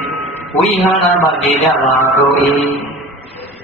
ဝိဟာရမနေကြပါကုန်၏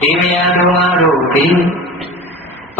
ဒီမြတ်တို့အားတို့သည်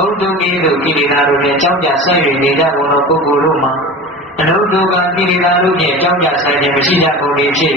ဥဒ္ဒကိတို့ကိလေသာတို့နဲ့ကြောင်းကြဆိုင်ရနေကြကုန်သောပုဂ္ဂိုလ်တို့မှာအနုဒ္ဒကကိလေသာတို့နဲ့ကြောင်းကြဆိုင်ခြင်းမရှိကြကုန်လေဖြစ်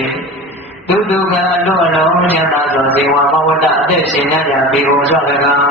ဒုဒုကအလွတ်အလုံးညတာသောဒေဝဘဝတအသက်ရှင်ကြကြပေကုန်စွာတကား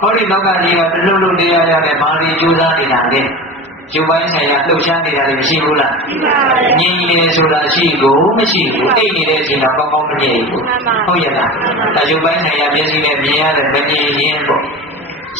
ဟောဒီလောကကြီးကတလူလူတရားရတဲ့မာရီကျူးစားနေတာလေ ရုပ်ပိုင်းဆိုင်ရာလှုပ်ရှားနေတာတွေမရှိဘူးလားရှိပါပါငြိမ်နေဆိုတာရှိကိုမရှိဘူးအိတ်နေတဲ့အချိန်တော့ကောင်းကောင်းမငြိမ်ဘူးဟုတ်ရဲ့လားဒါရုပ်ပိုင်းဆိုင်ရာမျက်စိနဲ့မြင်ရတဲ့မငြိမ်ရင်ပေါ့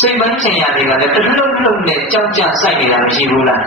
စိတ်ပိုင်းဆိုင်ရာတွေကလည်းတလှုပ်လှုပ်နဲ့ကြောက်ကြစိုက်နေတာမရှိဘူးလား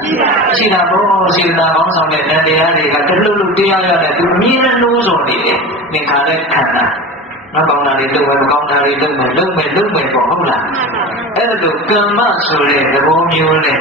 ရှိတာပေါ့စေတနာကောင်းဆောင်တဲ့တရားတွေကတလှုပ်လှုပ်တရားရတဲ့သူမြင်တဲ့နှိုးစော်နေတယ်သင်္ခါရခန္ဓာမကောင်းတာတွေလုပ်မယ်မကောင်းတာတွေလုပ်မယ်လုပ်မယ်လုပ်မယ်ပေါ့ဟုတ်လားအဲ့ဒါလိုကမ္မဆိုတဲ့သဘောမျိုးနဲ့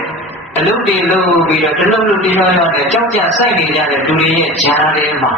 အလုပ်တွေလုပ်ပြီးတော့တလုံးလုံးတရားရောက်တဲ့ကြောက်ကြစိုက်နေကြတဲ့လူတွေရဲ့ဈာထဲမှာ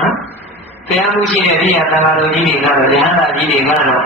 နော်တရားမှုရှိတဲ့ဒီဟာသံဃာတော်ကြီးတွေကတော့ဉာဏ်သာကြီးတွေကတော့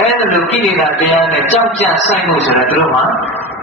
အဲ့ဒါလိုကိလေသာတရားနဲ့ကြောက်ကြစိုက်မှုဆိုတာသူတို့မှ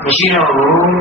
မရှိတော့ဘူး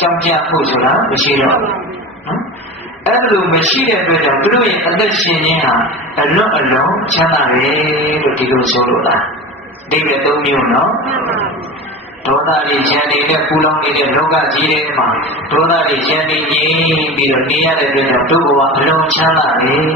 ကြောက်ကြဖို့ဆိုတာမရှိတော့ဘူးနော်အဲ့လိုမရှိတဲ့အတွက်ကြောင့်သူတို့ရဲ့အသက်ရှင်ခြင်းဟာအလွတ်အလုံးချမ်းသာတယ်လို့ဒီလိုဆိုလို့လားဒီပဲသုံးမျိုးနော် ဒေါသတွေဉာဏ်တွေနဲ့ပူလောင်နေတဲ့လောကကြီးထဲမှာဒေါသတွေဉာဏ်တွေငြိမ်းပြီးတော့နေရတဲ့အတွက်ကြောင့်ဒုက္ခဝအလုံးချမ်းသာတယ်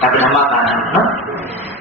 ဒါပထမကဏ္ဍနော်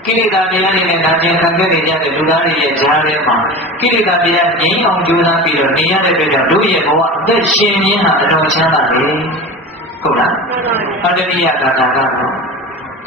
ကိလေသာတရားတွေနဲ့နာကျင်ခံခဲ့နေကြတဲ့လူသားတွေရဲ့ဈာထဲမှာကိလေသာတရားငြိမ်းအောင်ကြိုးစားပြီးတော့နေရတဲ့အတွက်ကြောင့်တို့ရဲ့ဘဝအသက်ရှင်ခြင်းဟာအလုံးချမ်းသာတယ်ဟုတ်လားအတ္တရိယကာတာကတော့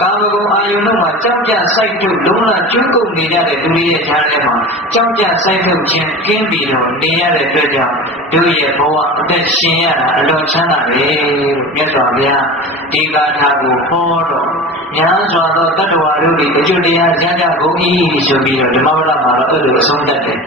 ကာမဂုဏ်အာယုန်တို့မှာကြောက်ကြစိုက်ထုတ်လုံးဝကျွတ်ကုန်နေကြတဲ့သူတွေရဲ့ဈာထဲမှာကြောက်ကြစိုက်ထုတ်ခြင်းကင်းပြီးတော့နေရတဲ့အတွက်ကြောင့်တို့ရဲ့ဘဝအသက်ရှင်ရတာအလွန်ချမ်းသာတယ်လို့မြတ်စွာဘုရားဒီကာထာကိုဟောတော့များစွာသောတတ္တဝါတို့ဒီအကျိုးတရားကြားကြကုန်၏ဆိုပြီးတော့ဓမ္မဝရမှာတော့အဲ့လိုအဆုံးသတ်တယ်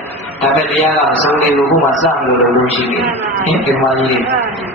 ဒါပေမဲ့တရားကအဆုံးလေးကိုခုမှစမလို့လို့ရှိတယ်။ဟင်ဒီမှာကြီး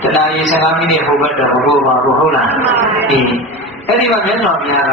တနာရီ15မိနစ်ဟိုဘက်တော့မဟုတ်ပါဘူးဟုတ်လား။အေး အဲ့ဒီမှာမြတ်စွာဘုရားက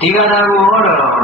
ဒီကထာကိုဟောတော့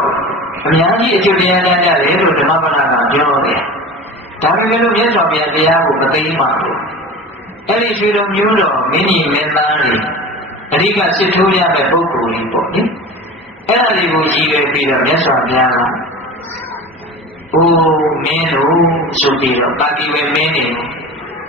အများကြီးအကျိုးတရားများကြတယ်လို့ဓမ္မပဒကပြောတယ်။ဒါပေမဲ့လို့မြတ်စွာဘုရားတရားကိုမသိမှဘူး။အဲ့ဒီရွှေတော်မျိုးတော်မင်းကြီးမင်းသားတွေအဓိကစစ်ထိုးရမယ့်ပုဂ္ဂိုလ်ကြီးပေါ့နိ။အဲ့ဒါတွေကိုကြည့်ရပြီးတော့မြတ်စွာဘုရားကအိုးမင်းတို့ဆိုပြီးတော့ပါတိဝေမင်းတွေ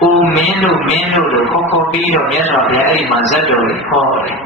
အိုးမင်းတို့မင်းတို့လို့ခေါ်ခေါ်ပြီးတော့မြတ်စွာဘုရားအဲ့ဒီမှာဇတ်တော်တွေဟောတယ်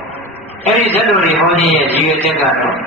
အဲ့ဒီဇတ်တော်တွေဟောခြင်းရဲ့ရည်ရွယ်ချက်ကတော့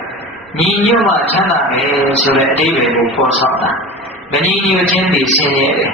ညီညွတ်မှချမ်းသာမယ်ဆိုတဲ့အတိပ္ပယ်ကိုဖော်ဆောင်တာမညီညွတ်ခြင်းတွေဆင်းရဲတယ်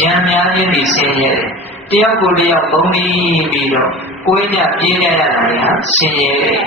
ရံများခြင်းတွေဆင်းရဲတယ်တယောက်ကိုတယောက်ပုံပြီးပြီးတော့ကိုယ်ညပြေးကြရတာတွေဟာဆင်းရဲတယ်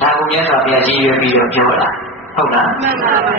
ဒါကိုမြတ်စွာဘုရားရည်ရွယ်ပြီးတော့ပြောတာဟုတ်လား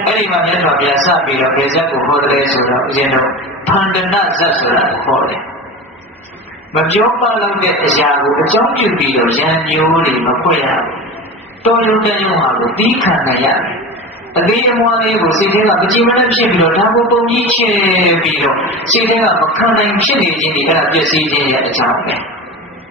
အဲ့ဒီမှာမြတ်စွာဘုရားစပြီးတော့ဘယ်ဇက်ကိုဟောတယ်ဆိုတော့ဦးဇင်းတို့ဖန္ဒနဇက်ဆိုတာကိုဟောတယ် မမပြောပါတော့တဲ့အရာကိုအကြောင်းပြုပြီးတော့ရံမျိုးတွေမဖွင့်ရဘူးတော်ရုံတန်ရုံဟာကိုပြီးခံနိုင်ရတယ်အသေးအမွှားလေးကိုစိတ်ထဲကမကြည်မနဲ့ဖြစ်ပြီးတော့ဒါကိုပုံကြီးချဲပြီးတော့စိတ်ထဲကမခံနိုင်ဖြစ်နေခြင်းတွေအဲ့ဒါပျက်စီးခြင်းရဲ့အကြောင်းပဲ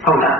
ဟုတ်လား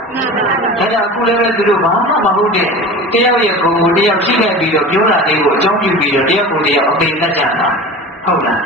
ဒါကြောင့်အခုလည်းပဲသူတို့ဘာမှမဟုတ်တဲ့တယောက်ရဲ့ဂုဏ်ကိုတယောက်ဖြစ်ခဲ့ပြီးတော့ပြောတာလေးကိုအကြောင်းပြုပြီးတော့တယောက်ကိုတယောက်အသိတတ်ကြတာ ဟုတ်လား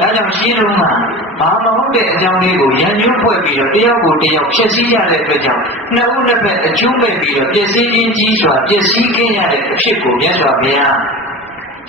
ဒါကြောင့်ရှင်းလုံးမှာဘာမဟုတ်တဲ့အကြောင်းလေးကိုရန်ကျိုးဖွဲ့ပြီးတော့တယောက်ကိုတယောက်ဖြစ်စည်းရတဲ့အတွက်ကြောင့်နှစ်ဦးနှစ်ဖက်အကျိုးမဲ့ပြီးတော့ပျက်စီးခြင်းကြီးစွာပျက်စီးခြင်းရတဲ့အဖြစ်ကိုမြတ်စွာဘုရား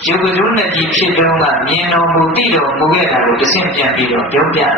ယုဂရုနဲ့ကြီးဖြစ်တုန်းကမြင်တော်မူသိတော်မူခဲ့တာကိုတဆင့်ပြန်ပြီးတော့ပြောပြတယ်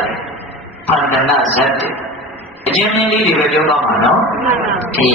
။ဖန္ဒနာဇတ်တယ်။အချင်းချင်းလေးတွေပဲပြောတော့မှာနော်။ဒီ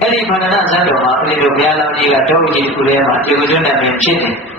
အဲ့ဒီဖန္ဒနာဇတ်တော်မှာအဲ့ဒီလိုဘုရားလောင်းကြီးကတောကြီးတစ်ခုထဲမှာယုဂရုနဲ့ပြင်ဖြစ်တယ်။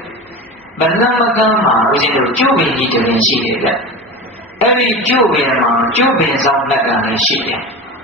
ဗလမကမ်းမှာဦးဇင်းတို့ကျုပ်ပင်ကြီးတရင်ရှိတယ်ဗျ။အဲ့ဒီကျုပ်ပင်မှာကျုပ်ပင်ဆောင်လက်ကလည်းရှိတယ်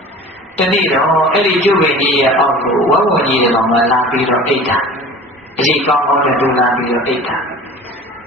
။တနေ့တော့အဲ့ဒီကျုပ်ပင်ကြီးရဲ့အောက်ကိုဝဝကြီးတွေကောင်မှလာပြီးတော့အိတ်တာ။အရေးကောင်းကောင်းနဲ့ဒုလာပြီးတော့အိတ်တာ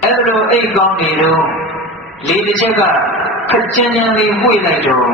အဲ့လိုအိတ်ကောင်းနေတော့လေတစ်ချက်ကခက်ချမ်းချမ်းလေးဝှေ့လိုက်တော့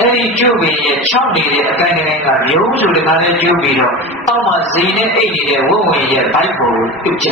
အဲ့ဒီကျုပ်ပင်ရဲ့၆နေတဲ့အကိုင်းတိုင်းကမျိုးစုတကားနဲ့ကျုပ်ပြီးတော့အောက်မှာဇီနဲ့အိတ်နေတဲ့ဝုံဝင်ရဲ့ဘိုက်ပေါ်ကိုပြုတ်ချ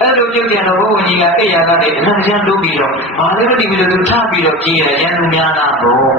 အဲ့လိုပြုတ်ပြန်တော့ဘုန်းကြီးကအိယာကနေအလံချမ်းလုပ်ပြီးတော့ဘာလဲမသိဘူးလို့သူထပြီးတော့ပြေးရရန်သူများလားပေါ့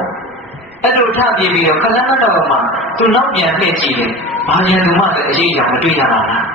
အဲ့လိုထပြေးပြီးတော့ခလန်းတော့မှသူနောက်ပြန်လှည့်ကြည့်တယ်ဘာရန်သူမှလည်းအရေးအရာမတွေ့ရတာလား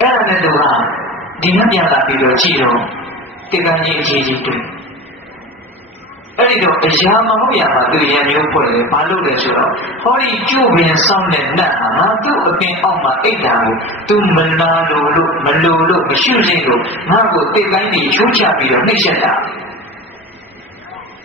အဲ့ဒါနဲ့သူကဒီမပြန်လာပြီးတော့ကြည့်တော့တေကံကြီးအခြေကြီးတွေ့ အဲ့ဒီတော့အရာမဟုတ်ရမှာသူရံမျိုးဖွဲ့တယ်ဘာလို့လဲဆိုတော့ဟောဒီကျုပ်ပင်ဆောင်တဲ့နတ်ဟာငါသူ့အပင်အောက်မှာအိတ်တာကိုသူမနာလို့လို့မလို့လို့မရှိစေလို့ငါ့ကိုတိတ်ကိုင်းပြီးချိုးချပြီးတော့နှိမ့်ဆက်တာ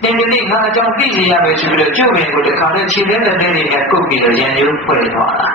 တင်ဒီနေ့ငါအကြောင်းသိစေရမယ်ဆိုပြီးတော့ကျုပ်ပင်ကိုတခါတည်းခြေထဲလက်ထဲတွေနဲ့ကုတ်ပြီးတော့ရံမျိုးဖွဲ့သွားတာ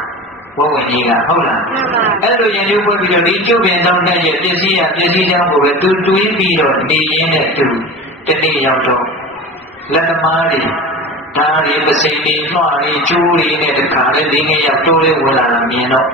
ဝဝကြီးကဟုတ်လားအဲ့လိုရင်ယူဖွဲ့ပြီးတော့ဒီကျုပ်ပင်တော့တဲ့ရဲ့ပစ္စည်းရပစ္စည်းကြောင့်ကိုပဲသူတွေးပြီးတော့နေရင်းနဲ့သူတနေ့ရောက်တော့ လက်သမားတွေဒါတွေပစိန်တွေနှွားတွေကျိုးတွေနဲ့တခါလေဒီငယ်ရောက်တိုးလေးဝင်လာတာမြင်တော့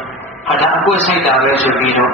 ဟာဒါအကွက်ဆိုင်တာပဲဆိုပြီးတော့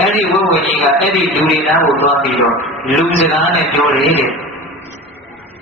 အဲ့ဒီဝဝကြီးကအဲ့ဒီလူတွေနားကိုသွားပြီးတော့လူစကားနဲ့ပြောတယ်တဲ့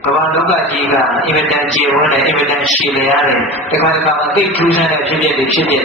ကမ္ဘာလောကကြီးကအင်မတန်ကြည်ဝန်းတယ်အင်မတန်ရှည်လျားတယ်တခါတခါမှာသိထူးဆန်းတဲ့ဖြစ်ဖြစ်တွေဖြစ်ဖြစ်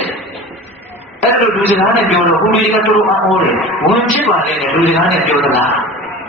အဲ့လိုလူစကားနဲ့ပြောလို့ဟိုလူတွေကတော်တော်အော်တယ်ဝင်ဖြစ်ပါလေနဲ့လူစကားနဲ့ပြောသလား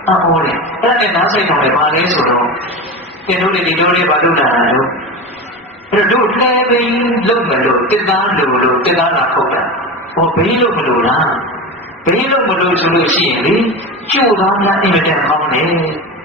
အော်တယ်အဲ့ဒါနဲ့နားဆိုင်တော်တယ်ပါလဲဆိုတော့ တင်တို့တွေဒီတို့တွေဘာလို့လာတာလို့အဲ့တို့လှဲပင်လုံးမလို့တစ်သားလို့လို့တစ်သားလာခုတ်တာဟောဘေးလို့မလို့လားဘေးလို့မလို့ဆိုလို့ရှိရင်လေကျို့သားများအင်မတန်ကောင်းတယ်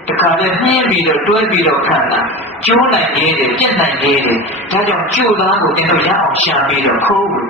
တခါလဲနှင်းပြီးတော့တွဲပြီးတော့ခံတာကျိုးနိုင်နေတယ်ပြက်နိုင်နေတယ်ဒါကြောင့်ကျိုးသားကိုတင်တော့ရအောင်ရှာပြီးတော့ခိုးလို့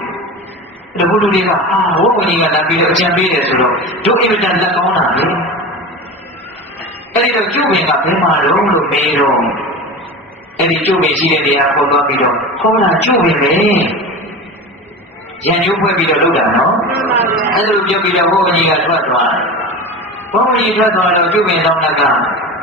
ဒီဘုလူတွေကအာဝဝကြီးကလာပြီးတော့အကြံပေးတယ်ဆိုတော့တို့အင်မတန်လက်ကောင်းတာလေ အဲ့ဒီတော့ကျုပ်ပင်ကဘယ်မှာတော့လို့မေးတော့အဲ့ဒီကျုပ်ပင်ရှိတဲ့နေရာပေါ်သွားပြီးတော့ဟောလာကျုပ်ပင်ပဲရန်ကျိုးဖွဲ့ပြီးတော့လုပ်တာနော်အဲ့လိုပြောပြီးတော့ဘုန်းကြီးကထွက်သွားတယ်ဘုန်းကြီးထွက်သွားတော့ကျုပ်ပင်တော်က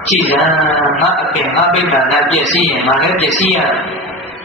ကြည်စံငါအပင်ငါပိဋကနာပြည့်စည်ရင်ငါလည်းပြည့်စည်ရ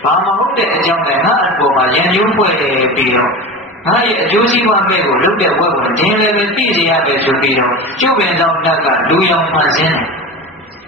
ဘာမဟုတ်တဲ့အကြောင်းနဲ့ငါအပေါ်မှာရန်ကျိုးဖွဲ့ပြီးတော့ ငါရဲ့အကျိုးစီးပွားမဲ့ကိုလုပ်တဲ့ဝက်ကိုဒင်းလည်းပဲသိစေရပဲဆိုပြီးတော့ကျုပ်ပင်တော်ကလူရောင်ဖန်ဆင်းတယ်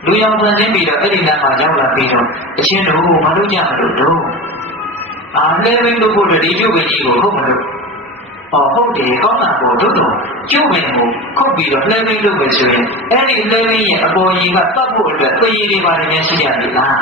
လူရောင်ဖန်ဆင်းပြီးတော့အဲ့ဒီနာမှာရောက်လာပြီးတော့အချင်းတို့မလုပ်ကြမလို့တို့အားလည်းပဲလုပ်ဖို့ဒီကျုပ်ပင်ကြီးကိုဟုတ်မလို့ဟောဟုတ်တယ်ကောင်းတာကိုတို့တော့ကျုပ်ဝင်ကိုခုတ်ပြီးတော့လှဲသိလို့ပဲဆိုရင်အဲ့ဒီလှဲသိရဲ့အပေါ်ကြီးကတတ်ဖို့အတွက်သွေးရည်တွေပါနေရှိရပြီလား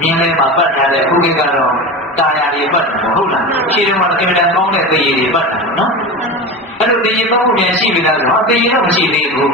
မြင်းလေးမှာပတ်ထားတဲ့ဥက္ကကတော့ တာယာတွေပတ်တယ်ဟုတ်လားခြေထဲမှာအင်မတန်ကောင်းတဲ့သွေးရည်တွေပတ်တယ်နော်အဲ့လိုသွေးရည်ပတ်ဖို့မြန်ရှိပြီလားဆိုတော့သွေးရည်တော့မရှိသေးဘူး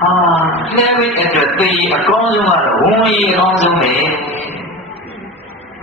ဟာလှဲသိအတွက်သွေးရည်အကောင်းဆုံးကတော့ဝန်းရည်အကောင်းဆုံးပဲ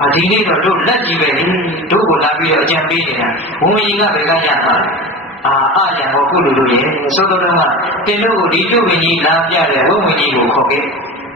အဒီနေ့တော့တို့လက်ကြီးပဲလေတို့ကိုလာပြီးတော့အကြံပေးနေတာဘုံကြီးကဘယ်ကရမှာအာအရံဟောကုလူတို့ရဲ့သို့တော်တော့ကတင်တို့ကိုဒီလူဝင်ကြီးလာပြတဲ့ဝုံဝင်ကြီးကိုခေါ်ခဲ့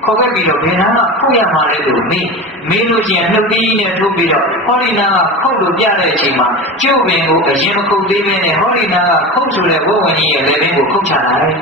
ခေါ်ခဲ့ပြီးတော့ဘယ်နာမှခုတ်ရမှာလဲလို့မေးမေးလို့ချင်းနှုတ်ပြီးနဲ့ထိုးပြီးတော့ဟောဒီနာကခုတ်လို့ပြတဲ့အချိန်မှာကျုပ်ပင်ကိုအရင်မခုတ်သေးဘဲနဲ့ဟောဒီနာကခုတ်ဆိုတဲ့ဝုံဝင်ကြီးရဲ့လက်ပင်ကိုခုတ်ချလာတယ်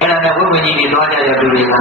အဲ့ဒါကဝုံဝင်ကြီးတွေသွားကြရတူတွေက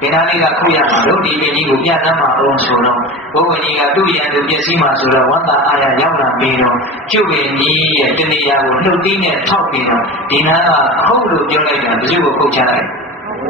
ဒီနာလေးကခုရမှာလို့ဒီပင်ကြီးကိုပြတ်တမ်းမှာအောင်ဆိုတော့ဘုဝကြီးကသူ့ရန်သူပျက်စီးမှာဆိုတော့ဝန္တာအာရရောက်လာပြီးတော့ကျုပ်ပင်ကြီးရဲ့တနေရာကိုနှုတ်သီးနဲ့ထောက်ပြီးတော့ဒီနာကဟုတ်လို့ပြောလိုက်တာတချို့ကိုပုတ်ချလိုက်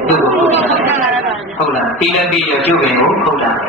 သူ့ကိုပုတ်ချလိုက်ဟုတ်လားပြီးလည်းပြီးရကျုပ်ပင်ကိုခုတ်တာပဲ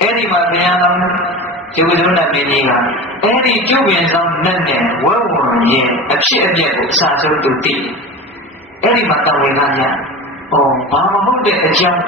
အဲ့ဒီမှာဘုရားတော်ကျေဝိဒုဏမင်းကြီးကအဲ့ဒီကျုပ်ပင်ဆောင်နဲ့နဲ့ဝဲဝင်ရင်အဖြစ်အပျက်ကိုအစာဆုံးသူသိအဲ့ဒီမှာတဝေကညာဩဘာမဟုတ်တဲ့အကြောင်း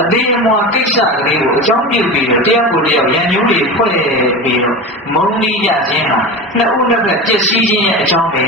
အသေးအမွာကိစ္စကလေးကိုအကြောင်းပြုပြီးတော့တရားကိုတရားရန်ညွှန်းတွေဖွဲ့ပြီးတော့မုံနီးရခြင်းဟာနှစ်ဦးနှစ်ဖက်ပြည့်စည်ခြင်းရဲ့အကြောင်းပဲ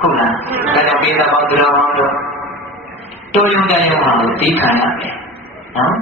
ဟုတ်လားဒါကြောင့်ပေးတာပေါ့သူတော်ကောင်းတို့ တော်ရုံတန်ရုံမှာသိခံရမယ်နော်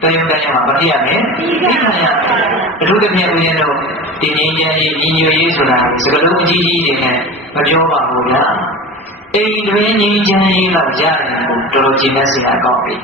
တော်ရုံတန်ရုံမှာမဖြစ်ရမယ်သိခံရမယ်အထူးသဖြင့်ဦးဇင်းတို့ဒီငင်းရဲ့ညီညွတ်ရေးဆိုတာစကလုံးအကြီးကြီးတွေနဲ့မပြောပါဘူးလား အိမ်တွင်ငြိမ်းချမ်းရေးတော့ရတယ်ကိုတော်တော်ကြည်နဲ့စရာကောင်းပြီ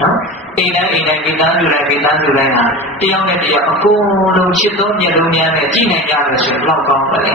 နော်အိမ်တိုင်းအိမ်တိုင်းမိသားစုတိုင်းမိသားစုတိုင်းဟာတယောက်နဲ့တယောက်အကုန်လုံးချစ်သောမျက်လုံးများနဲ့ကြည်နိုင်ကြလို့ဆိုရင်ဘလောက်ကောင်းပါလဲ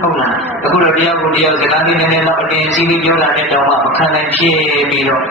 ဟုတ်လားအခုတော့တယောက်ကိုတယောက်စကားလေးနည်းနည်းတော့အတင်းစီးပြီးပြောတာနဲ့တော့မှမခံနိုင်ဖြစ်ပြီးတော့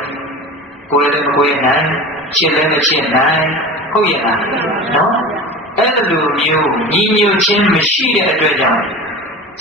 ကိုယ်လည်းမကိုယ်နိုင်ချစ်လည်းမချစ်နိုင်ဟုတ်ရဲ့လားနော်အဲ့လိုမျိုးညီညွတ်ခြင်းမရှိတဲ့အတွက်ကြောင့်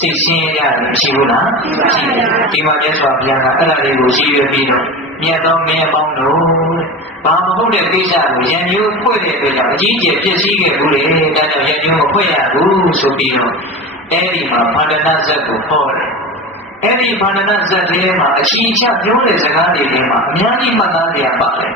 စိတ်ဆင်းရဲရတယ်မရှိဘူးလားရှိတယ်ဒီမှာမြတ်စွာဘုရားကအဲ့ဒါလေးကိုရှိရပြီးတော့မြတ်သောမင်းပေါင်းတို့ဘာမဟုတ်တဲ့ကိစ္စကိုရန်မျိုးဖွဲ့တဲ့အတွက်ကြောင့်အကြီးကျယ်ပြည့်စည်ခဲ့ဘူးလေဒါကြောင့်ရန်မျိုးမဖွဲ့ရဘူးဆိုပြီးတော့အဲ့ဒီမှာဗန္ဒနာဇက်ကိုဟောတယ်အဲ့ဒီဗန္ဒနာဇက်လေးမှာအချင်းချပြောတဲ့စကားတွေထဲမှာအများကြီးမှတ်သားရပါတယ်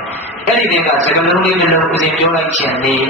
အဲ့ဒီတွေကစကားလုံးလေးတစ်လုံးဦးစဉ်ပြောလိုက်ခြင်းလေး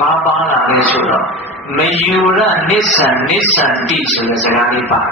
ဘာပါလာလဲဆိုတော့ မယူရနိစ္စံနိစ္စံတိဆိုတဲ့စကားလေးပါ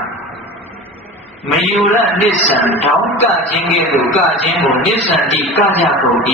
မယူရနိစ္စံတောင်းကခြင်းကဲ့သို့ကခြင်းကိုနိစ္စံတိကကြကုန်၏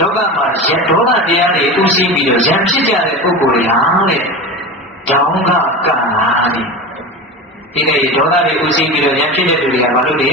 လောကမှာရဒေါသတရားတွေဥသိပြီးတော့ရံဖြစ်ကြတဲ့ပုဂ္ဂိုလ်တွေဟာတဲ့တောင်းကကလာတယ်ဒီနေ့ဒေါသတွေဥသိပြီးတော့ရံဖြစ်တဲ့လူတွေကဘာလို့လဲ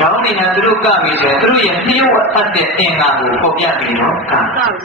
တောင်းနေတာသူတို့ကပြီးဆိုရင်သူတို့ရဲ့ပြည့်ဝအပ်တဲ့အင်္ဂါကိုပေါ်ပြပြီးတော့က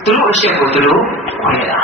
သူတို့အရှက်ကိုသူတို့ ခွဲတာ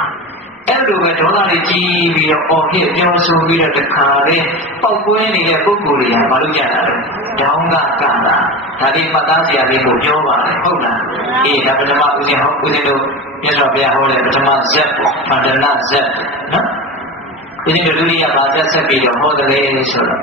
အဲ့လိုပဲဒေါသတွေကြီးပြီးတော့အော်ဖြစ်ပြောဆိုပြီးတော့တခါလေပောက်ကွဲနေတဲ့ပုဂ္ဂိုလ်တွေကဘာလို့ရတာလဲတောင်းကကတာဒါဒီမှတ်သားစရာလေးကိုပြောပါတယ်ဟုတ်လားအေးဒါပထမဦးဇင်းဟောဦးဇင်းတို့မြတ်စွာဘုရားဟောတဲ့ပထမဇက်ပန္ဒနာဇက်နော်ဒီနေ့ဒုတိယဘာဇက်ဆက်ပြီးတော့ဟောတယ်ဆိုတော့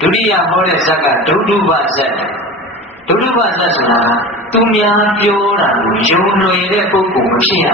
ဒုတိယဟောတဲ့ဇက်ကဒုဒုဘဇက် ဒုဒုဘဇက်ဆိုတာကသူများပြောတာကိုယုံလွယ်တဲ့ပုဂ္ဂိုလ်မဖြစ်ရ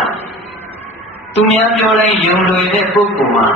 သူများပြောတိုင်းယုံလွယ်တဲ့ပုဂ္ဂိုလ်မှာ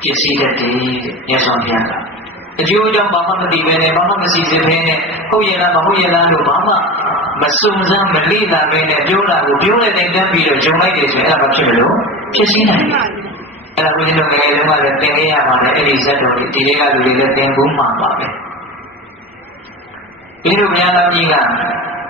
ပြည့်စည်တတ်တယ်တဲ့မြတ်စွာဘုရားကအကျိုးအကြောင်းဘာမှမသိပဲနဲ့ဘာမှမစီစစ်ဘဲနဲ့ဟုတ်ရဲ့လားမဟုတ်ရဲ့လားလို့ဘာမှမစုံစမ်းမလေ့လာပဲနဲ့ပြောတာကိုပြောတဲ့တိုင်တန်းပြီးတော့ဂျုံလိုက်တယ်ဆိုရင်အဲ့ဒါမဖြစ်မလို့ဖြစ်စည်းနိုင်တယ်အဲ့ဒါဘုရားတို့ငယ်ငယ်တုန်းကလည်းသင်ခဲ့ရပါတယ်အဲ့ဒီဇက်တော်တွေဒီတွေကလူတွေလည်းသင်ဖို့မှာပါပဲ ဒီလိုများတော်ကြီးက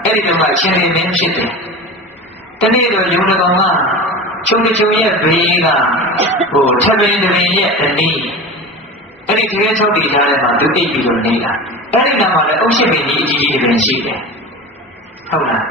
အဲ့ဒီတုန်းကရှင်ရင်းမင်းဖြစ်တယ်တနေ့တော့ယုံတော်ကချုံချုံရဲ့ဘေးကဟိုထမင်းတရင်ရဲ့အနီးအဲ့ဒီတကယ်ချုပ်တည်ထားတဲ့မှာသူအိပ်ပြီးတော့နေတာအဲ့ဒီနာမှာလည်းအုပ်ရှိပင်ကြီးအကြီးကြီးတွေရှိတယ်ဟုတ်လား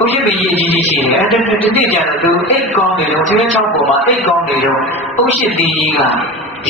အုပ်ရှိပင်ကြီးအကြီးကြီးရှိတယ်အဲ့ဒီဒီနေ့ကျတော့သူအိတ်ကောင်းနေတော့တကယ်ချုပ်ပေါ်မှာအိတ်ကောင်းနေတော့အုပ်ရှိပင်ကြီးက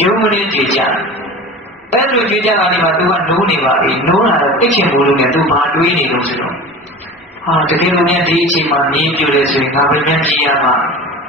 ယုံမနေကြကြ အဲ့လိုကြွေးကြတာဒီမှာသူကနိုးနေပါပြီနိုးလာတော့အိတ်ချင်ဘူးလို့နဲ့သူဘာတွေးနေလို့ဆိုတော့ဟာတကယ်လို့များဒီအချိန်မှာမြင်းပြလဲဆိုရင်ငါပဲပြန်ကြည့်ရမှာ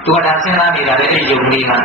သူကဒါစဉ်းစားနေတာလေအဲ့ဒီယုံလေးကတ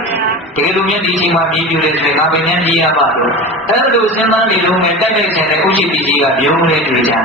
ကယ်လို့မြတ်ဒီအချိန်မှာမြည်ပြတယ်ဆိုရင်ငါပဲဉာဏ်ကြီးရပါတော့အဲ့လိုစဉ်းစားနေလို့ငယ်တက်တဲ့ချိန်နဲ့ဥจิตတိကြီးကမြုံမလေးတွေ့ကြတယ်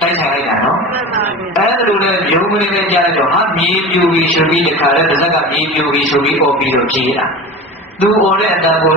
တိုက်ဆိုင်လိုက်တာနော်အဲ့လိုလေမြုံမလေးနဲ့ကြားတော့ဟာမြည်ပြူပြီးဆိုပြီးတခါလဲတစ်စက်ကမြည်ပြူပြီးဆိုပြီးပေါ်ပြီးတော့ဖြေးတာ သူអော်တဲ့အတန်ကို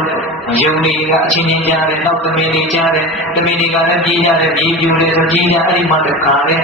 ယုံနေကအချင်းချင်းကြားတယ်နောက်သမီးတွေကြားတယ်သမီးတွေကလည်းပြေးကြတယ်ပြေးပြူတယ်ဆိုပြေးကြအဲ့ဒီမှာတခါလဲ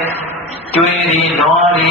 ကျွေးတွေနွားတွေ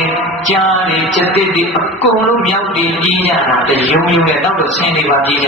ကြားတွေစက်တစ်တွေအကုန်လုံးမြောက်တွေကြီးညတာတယုံယုံနဲ့တော့တော့ဆင်းနေပါကြီးည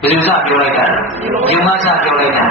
ဘယ်လိုစပြောလိုက်တာလဲယုံမစပြောလိုက်တာ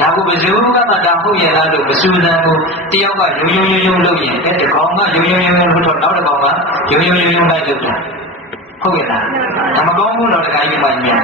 ဒါကိုဘယ်သူကမှဒါဟုတ်ရဲ့လားလို့မစူးစမ်းဘူးတယောက်ကယုံယုံယုံယုံလုပ်ရင်တဲ့တကောင်ကယုံယုံယုံယုံလို့တော့နောက်တစ်ကောင်ကယုံယုံယုံယုံလိုက်လုပ်တာ ဟုတ်ရဲ့လားဒါမကောင်းဘူးတော့တခါကြီးမှညာ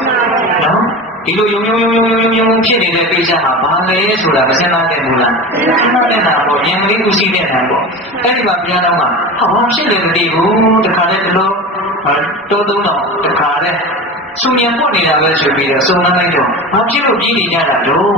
နော်ဒီလိုယုံယုံယုံယုံယုံယုံဖြစ်နေတဲ့ကိစ္စဟာဘာလဲဆိုတာမစဉ်းစားခဲ့ဘူးလားစဉ်းစားတဲ့နာပေါ့ဉာဏ်လေးကိုရှိတဲ့နာပေါ့အဲ့ဒီမှာဘုရားတော်ကဟာဘာဖြစ်တယ်မသိဘူးတခါတည်းဒီလိုတိုးသုံးတော့တခါတည်းစုံဉဏ်ပွနေတာပဲဆိုပြီးတော့စုံနှမ်းလိုက်တော့ဘာဖြစ်လို့ပြီးနေကြတာတော့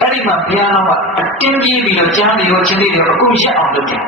အဲ့ဒီမှာဘုရားတော်ကအတင်းပြေးပြီးတော့ကြားနေရောချင်းလေးတွေအကုန်ရက်အောင်လုပ်တယ်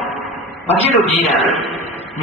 ဘာဖြစ်လို့ပြေးတာ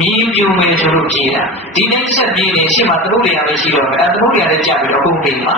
လဲမီးပြူမယ်ဆိုလို့ပြေးတာဒီနေ့ဆက်ပြေးနေရှေ့မှာသမုဒ္ဒရာပဲရှိတော့မယ်အဲသမုဒ္ဒရာလည်းကြပြီးတော့ကုန်ပြေးမှာ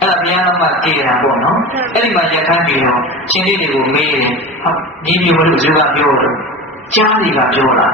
အဲ့ဒါဘုရားတော်ကတည်တာပေါ့နော်အဲ့ဒီမှာရခိုင်ပြည်တော့ရှင်လေးတွေကိုမေးတယ်ဟုတ်ညီမျိုးမလို့ဇုကပြောတယ်ကြားတွေကပြောတာ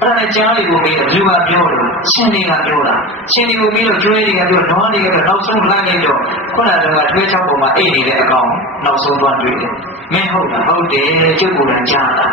အဲ့ဒါနဲ့ကြားတွေကိုမေးတယ်ဇုကပြောတယ်ရှင်တွေကပြောတာရှင်တွေကိုမေးတော့ကျွေးတွေကပြောတော့တွေကပြောနောက်ဆုံးလိုက်လိုက်တော့ခုနကထွေးချောက်ပေါ်မှာအိတ်နေတဲ့အကောင်နောက်ဆုံးသွားတွေ့တယ်မင်းဟုတ်လားဟုတ်တယ်ကျုပ်ကိုယ်တိုင်ကြားတာ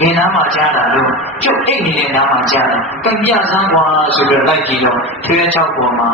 ဘယ်နားမှာကြားတာလို့ကျုပ်အိတ်နေတဲ့နားမှာကြားတာကံပြစမ်းကွာဆိုပြီးလိုက်ကြည့်တော့ထွေးချောက်ပေါ်မှာ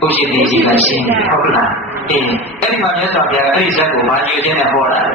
ပုရှိသေးကြီးကရှင်းတယ်ဟုတ်လားအေးအဲ့ဒီမှာမြတ်စွာဘုရားအဲ့ဒီဇက်ကိုဘာညွှန်ခြင်းနဲ့ဟောတာလဲ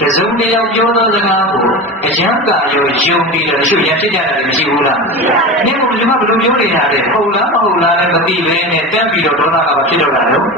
တစုံတယောက်ပြောသောစကားကိုအကျမ်းကာရောယုံပြီးတော့ရှုရဖြစ်ကြတယ်မရှိဘူးလား။ဒီကိုဒီမှာဘယ်လိုပြောနေတာလဲ။ဟုတ်လားမဟုတ်လားလည်းမသိဘဲနဲ့တက်ပြီးတော့ဒေါသကဖြစ်တော့တာလို့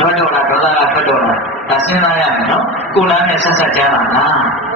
ဒေါတော့တာဒေါသကထွက်တော့တာဒါစဉ်းစားရမယ်နော်။ကိုယ်လားနဲ့ဆက်ဆက်ကြတာလား။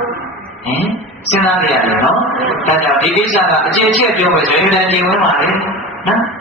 ဟင်စဉ်းစားရရတယ်နော်။ဒါကြောင့်ဒီကိစ္စကအကျဉ်းချက်ပြောမယ်ဆိုရင်လည်းနေဝင်ပါလေ။နော်။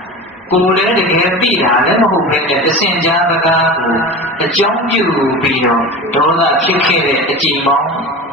ကိုယ်လည်းတကယ်သိတာလည်းမဟုတ်ဘဲနဲ့တစင်ကြားစကားကိုအကြောင်းပြုပြီးတော့ဒေါသဖြစ်ခဲ့တဲ့အကြိမ်ပေါင်း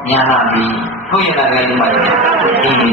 များလာပြီဟုတ်ရလားလည်းဒီမှာဒီ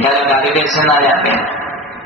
ဒါကြောင့်ဒါလေးပဲစဉ်းစားရမယ်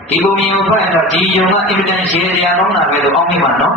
ဒီပုံမြင်ကိုဖတ်ရင်တော့ဒီယုံကအင်မတန်ရေရာကောင်းတာပဲလို့အောင်းမိမှာနော်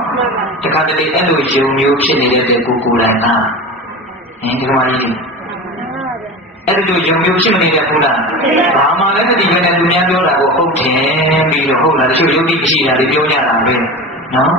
တခါတလေအဲ့လိုယုံမျိုးဖြစ်နေတဲ့ကိုကိုယ်တိုင်ကဟင်ဒီမှာကြီး အဲ့ဒီလိုယုံမျိုးဖြစ်မနေတဲ့ဘုရားဘာမှလည်းမသိဘဲနဲ့သူများပြောတာကိုဟုတ်တယ်ပြီးတော့ဟုတ်လားတချို့ယုံကြည်ရှိတာတွေပြောကြတာပဲနော်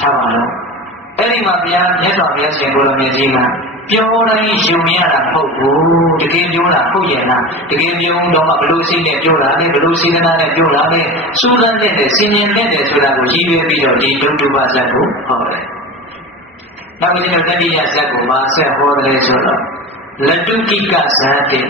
ထားပါတော့အဲ့ဒီမှာဘုရားမြတ်စွာဘုရားရှင်ကိုယ်တော်မြတ်ကြီးကပြောတိုင်းယုံရတာမဟုတ်ဘူးတကယ်ပြောတာဟုတ်ရဲ့လားတကယ်ပြောတော့မှဘလို့စိတ်နဲ့ပြောတာလဲဘလို့စေတနာနဲ့ပြောတာလဲစူးစမ်းတဲ့နဲ့စင်ញင်တဲ့တယ်ဆိုတာကိုရည်ရွယ်ပြီးတော့ဒီဒုတုပဇတ်ကိုဟောတယ်နောက်ပြီးတော့တတိယဇတ်ကိုမဆက်ဟောတယ်ဆိုတော့ လတုကိကဇာတိ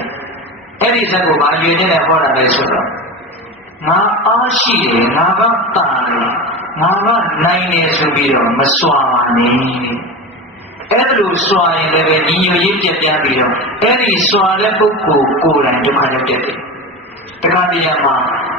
အဲ့ဒီဇက်ကိုဘာရွေနဲ့ဟောတာလဲဆိုတော့ငါအားရှိတယ်ငါကတာတယ်ငါကနိုင်တယ်ဆိုပြီးတော့မစွာပါနဲ့အဲ့ဒါလိုစွာရင်လည်းပဲညီညွတ်ရေးပြတ်ပြားပြီးတော့အဲ့ဒီစွာတဲ့ပုဂ္ဂိုလ်ကိုယ်တိုင်ဒုက္ခရောက်တတ်တယ်တခါတည်းမှာ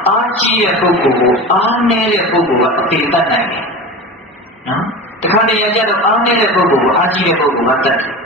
အားကြီးတဲ့ပုဂ္ဂိုလ်ကိုအားနည်းတဲ့ပုဂ္ဂိုလ်ကအသေးတတ်နိုင်တယ်နော်တခါတည်းကျတော့အားနည်းတဲ့ပုဂ္ဂိုလ်ကိုအားကြီးတဲ့ပုဂ္ဂိုလ်ကတတ်တယ်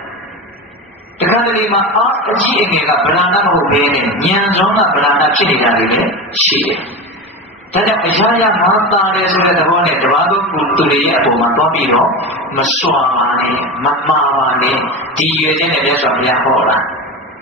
တခါတလေမှာအာအကြီးအငယ်ကဗလာဏမဟုတ်ဘဲနဲ့ဉာဏ်ဆုံးကဗလာဏဖြစ်နေတာတွေလည်းရှိတယ်။ဒါကြောင့်အရာရာငါတာတယ်ဆိုတဲ့သဘောနဲ့တဘာသောပုသူတွေရဲ့အပေါ်မှာသွားပြီးတော့မစွာပါနဲ့မမှားပါနဲ့ဒီရွယ်တဲ့နဲ့မြတ်စွာဘုရားဟောတာ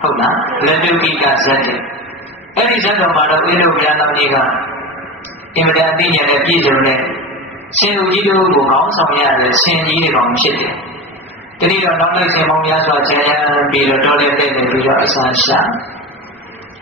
ဟုတ်လားလက်တုကိကဇတ်တယ်အဲ့ဒီဇတ်တော်မှာတော့ဥိလုဘုရားတော်ကြီးကအင်မတန်အသိဉာဏ်နဲ့ပြည့်စုံတဲ့ရှင်လူကြီးတို့ကိုကောင်းဆောင်ရတဲ့ရှင်ကြီးတွေကောင်ဖြစ်တယ် တတိတော့နောက်လိုက်စင်ပေါင်းများစွာခြံရပြီးတော့တော်လေးတဲ့ပြီးတော့အစာရှာ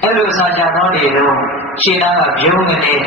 အဲ့လိုအစာရှာတော့နေတော့ရှင်းသားကပြုံးနေတယ်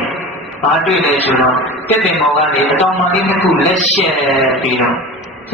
ဘာတွေ့လဲဆိုတော့တက်တင်မောင်ကနေအတော်မလေးတစ်ခုလက်ရှက်ပြီးတော့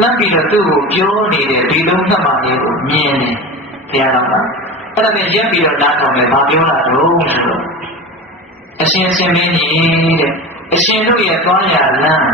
လှမ်းပြီးတော့သူ့ကိုပြောနေတဲ့ဒီလုံးနှစ်ပါးလေးကိုမြင်တယ်ဘုရားတော်ကအဲ့ဒါနဲ့ရက်ပြီးတော့နားထောင်မယ်ဘာပြောတာတော့ဆိုတော့အရှင်ရှင်မင်းကြီးတဲ့အရှင်တို့ရဲ့သွားရလမ်း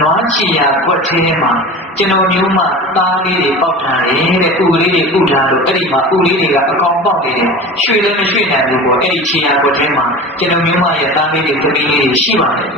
နွားချီရာကွက်သေးမှာ ကျွန်တော်မျိုးမှသားလေးတွေပေါက်ထားတယ်တဲ့ဥကလေးတွေဥထားလို့အဲ့ဒီမှာဥလေးတွေကအကောင်ပေါက်နေတယ်ရွှေလည်းမရွှေနိုင်ဘူးပေါ့အဲ့ဒီချီရာကွက်သေးမှာကျွန်တော်မျိုးမှရဲ့သားလေးတွေသမီးလေးတွေရှိပါတယ်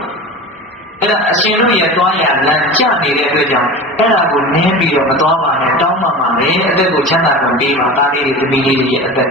အဲ့ဒါအရှင်တို့ရဲ့သွားရလမ်းကျနေတဲ့အတွက်ကြောင့်အဲ့ဒါကိုနင်းပြီးတော့မသွားပါနဲ့တောင်းပါမှာလေအသက်ကိုချမ်းသာကုန်ပြီးပါသားလေးတွေသမီးလေးတွေရဲ့အသက်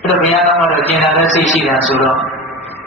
အဲ့တော့ဘုရားတော်ကတော့ကျင်လာတဲ့စိတ်ရှိတာဆိုတော့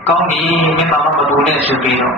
ကောင်းပြီမင်းမမမပူနဲ့ဆိုပြီးတော့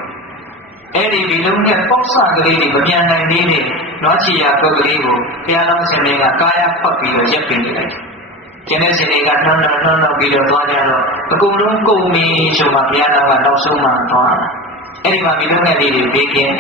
အဲ့ဒီဒီလုံးနဲ့ပေါက်ဆကလေးတွေမပြန်နိုင်သေးတဲ့နွားချီယာပုတ်ကလေးကိုဘုရားတော်ရှင်တွေကကာယဖတ်ပြီးတော့ရပ်ပင်နေလိုက်တယ်။ကျန်တဲ့ရှင်တွေကနှောင်းနှောင်းနှောင်းနှောင်းပြီးတော့သွားကြတော့အကုန်လုံးကုန်ပြီဆိုမှဘုရားတော်ကနောက်ဆုံးမှသွားတာ။အဲ့ဒီမှာဒီလုံးနဲ့လေးတွေပေးခြင်း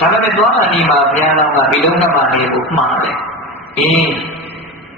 ဒါပေမဲ့သွားတာဒီမှာဘုရားတော်ကဒီလုံးနဲ့မှလေးကိုမှားတယ်။အေး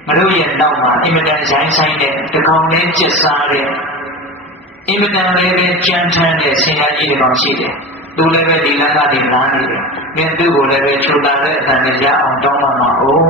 မလို့ရဲ့နောက်မှာအင်မတန်ရိုင်းဆိုင်တဲ့တကောင်လေးကျက်စားတဲ့အင်မတန်လေးပဲကြမ်းတမ်းတဲ့ဆင်ရကြီးတွေကောင်ရှိတယ်။ သူလည်းပဲဒီလမ်းကနေလာနေတယ်။မင်းသူ့ကိုလည်းပဲချုပ်တာတဲ့အတန်နဲ့ရအောင်တောင်းမှမအောင်လို့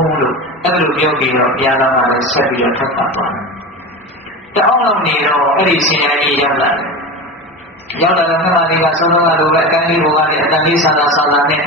အဲ့လိုပြောပြီးတော့ဘုရားတော်ကလည်းဆက်ပြီးတော့ထပ်ပါသွားတယ်။တအောင်လောက်နေတော့အဲ့ဒီဆင်ရကြီးရောက်လာတယ်။ရောက်လာတဲ့ခါလေးကသုံးလုံးကလိုပဲအကန်းလေးဘောကလည်းအတန်လေးဆန္ဒဆန္ဒနဲ့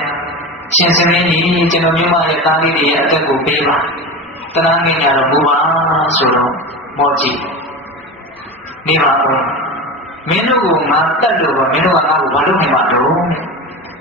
ရှင်စမင်းကြီးကျွန်တော်မျိုးမရဲ့သားလေးတွေရဲ့အသက်ကိုပေးပါ။တနာငင်ရတော့ဘူပါဆိုတော့မောကြည့်နေပါတော့ မင်းတို့ကိုငါတတ်လို့ပါမင်းတို့ကငါ့ကိုဘာလုပ်နေမှာတော့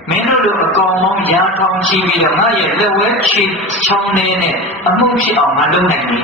မင်းတို့လိုအကောင်မောင်းရာထောင်ချီပြီးတော့ငါရဲ့လက်ဝဲချီချောင်းနေနဲ့အမှုဖြစ်အောင်ငါလုပ်နိုင်ပြီ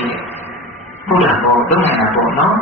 ဘုရားဘောလုပ်နိုင်တာပေါ့နော်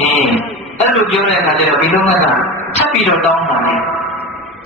အင်းအဲ့လိုပြောတဲ့အခါကျတော့ဒီလုံးကထပ်ပြီးတော့တောင်းပါမယ်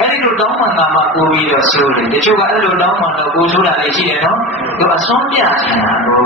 အဲ့ဒီလိုတောင်းပန်တာမှပို့ပြီးတော့ဆိုးတယ်တချို့ကအဲ့လိုတောင်းပန်တော့ကိုဆိုးတာလည်းရှိတယ်နော်သူအစွန်းပြချင်တာကို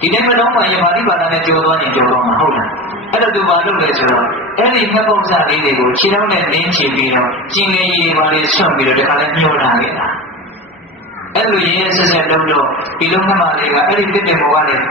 ဒီတိုင်းမတောင်းပန်ရင်ဗာတိပါဒနဲ့ကြောသွားရင်ကြောတော့မှာဟုတ်လား အဲ့တော့သူဘာလုပ်လဲဆိုတော့အဲ့ဒီငှက်ပုတ်စားလေးတွေကိုခြေထောက်နဲ့နင်းချပြီးတော့ကျင်ငယ်ကြီးတွေပါလေးဆွန့်ပြီးတော့တခါလဲညှို့လာခဲ့တာအဲ့လိုရင်းဆက်ဆက်လုပ်တော့ဒီလုံးခမလေးကအဲ့ဒီတစ်တင်ဘောကလည်း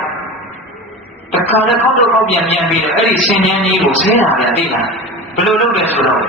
တခါလဲခောက်တော့ခောက်ပြန်ပြန်ပြီးတော့အဲ့ဒီဆင်ញန်းကြီးကိုဆင်းလာပြန်သိလားဘယ်လိုလုပ်လဲဆိုတော့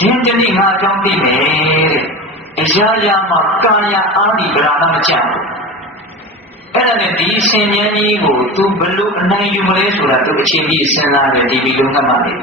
ဒီတနေ့ငါအကြောင်းသိမယ်တဲ့အရာရာမှာကာယအာဒီဗราဏမကြဘူး အဲ့ဒါနဲ့ဒီဆင်ញန်းကြီးကိုသူဘလို့အနိုင်ယူမလဲဆိုတာသူအချင်းကြီးစဉ်းစားတယ်ဒီဒီလုံးကမှလေ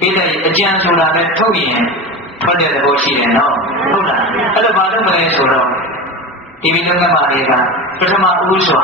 ပြီးတဲ့အကြံဆိုတာလည်းထုတ်ရင်ထွက်တဲ့သဘောရှိတယ်နော်ဟုတ်လားအဲ့တော့ဘာလို့မလဲဆိုတော့ဒီဒီလုံးကမှလေးကပထမဦးစွာ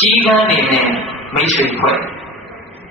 ကြီးကန်းနေနဲ့မိတ်ဆွေဖွဲ့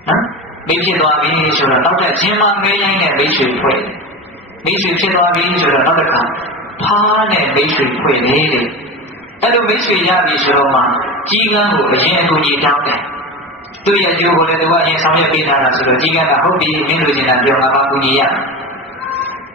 နော်မိဖြစ်သွားပြီဆိုတော့နောက်တဲ့ချင်းမမဲရိုင်းနဲ့မိတ်ဆွေဖွဲ့မိတ်ဆွေဖြစ်သွားပြီဆိုတော့နောက်တစ်ခါဖားနဲ့မိတ်ဆွေဖွဲ့နေတယ် အဲ့လိုမိတ်ဆွေရပြီဆိုတော့မှကြီးကန်းကိုအရင်အကူကြီးတောင်းတယ်သူ့ရဲ့ကြိုးကိုလည်းသူကအရင်ဆောင်ရွက်ပေးထားတာဆိုတော့ကြီးကန်းကဟုတ်ပြီမင်းတို့ကျင်တာပြောငါပါကူညီရ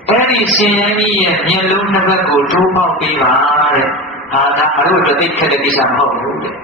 အဲ့ဒီရှင်ရင်းကြီးရဲ့မျက်လုံးတစ်ဘက်ကိုထိုးပေါက်ပေးပါတဲ့ဟာဒါအလို့တသိခက်တဲ့ကိစ္စမဟုတ်ဘူးတဲ့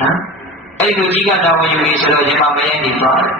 နော်အဲ့ဒီကြီးကတောင်းယူပြီးဆိုတော့ရင်မမရင်နေသွားတယ်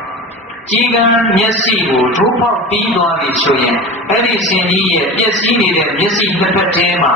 ကြီးကန်းမျက်စိကိုထိုးပေါက်ပြီးသွားပြီဆိုရင်အဲ့ဒီရှင်ကြီးရဲ့ပျက်စီးနေတဲ့မျက်စိတစ်ဖက်ထဲမှာ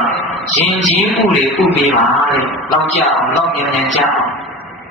ရင်ကြီးမှုတွေဥပေးပါတဲ့လောက်ကြအောင်လောက်မြန်မြန်ကြအောင်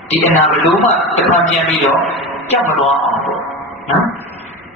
ဒီအနာဘလို့မှတစ်ခါပြန်ပြီးတော့ကြောက်မသွားအောင်ပေါ့နော်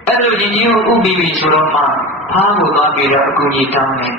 အဲ့လိုရင်ကြီးကိုဥပေးပြီဆိုတော့မှဖားကိုသွားပြီးတော့အကူကြီးတောင်းတယ်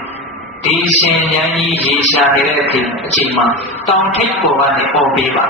ဒီရှင်ဉာဏ်ကြီးရေရှာနေတဲ့အချိန်အချိန်မှာတောင်ထိပ်ပေါ်ကနေပေါ်ပေးပါ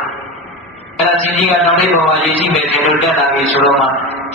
အဲ့ဒါရှင်ကြီးကတောင်ထိပ်ပေါ်မှာရေကြီးမယ်တယ်လို့တက်လာပြီဆိုတော့မှ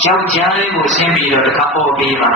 ယောက်ျားလေးကိုဆင်းပြီးတော့တခါပေါ်ပေးပါ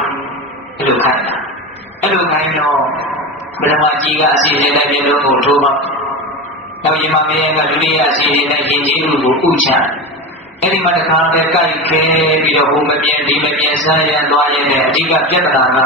အဲ့လိုခိုင်းတာအဲ့လိုခိုင်းတော့ ဘုရားကြီးကအစီအစဉ်နဲ့ပြလို့ကိုထိုးပါနောက်ရင်မမင်းကဒုတိယအစီအစဉ်နဲ့ယဉ်ကျေးမှုကိုဥချအဲ့ဒီမှာတခါတည်းကြိုက်ခဲပြီးတော့ဟိုမပြင်းဒီမပြင်းဆန်းရန်သွားရင်လည်းအဓိကပြဿနာက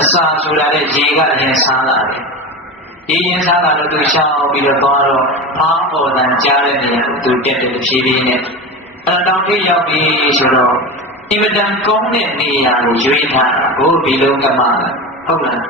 အစာဆိုတာတဲ့ရေကအရင်ဆန်းလာတယ်။ရေရင်ဆန်းလာတော့သူရှောင်းပြီးတော့သွားတော့ဖားပေါ်တန်ကြားတဲ့နေရာကိုသူတက်တယ်ဖြည်းဖြည်းနဲ့အဲ့တော့တောင်ထိပ်ရောက်ပြီဆိုတော့အင်မတန်ကောင်းတဲ့နေရာကိုရွေးထားတာဘိုးဒီလုံးကမှဟုတ်လား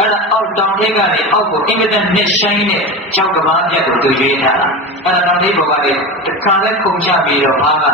အဲ့ဒါအောက်တောင်ထိပ်ကနေအောက်ကိုအင်မတန်နှစ်ဆိုင်တဲ့ကြောက်ကဘာပြက်ကိုသူရွေးထားတာအဲ့ဒါတောင်ထိပ်ပေါ်ကနေတခါလဲခုန်ချပြီးတော့ဘာက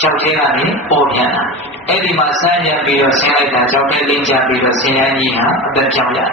ကြောက်သေးကနေပေါ်ပြန်တာအဲ့ဒီမှာဆန်းရပြီးတော့ဆင်းလိုက်တာကြောက်တဲ့လင်းချပြီးတော့ဆင်းရန်ကြီးဟာအသက်ပြောင်းရတယ်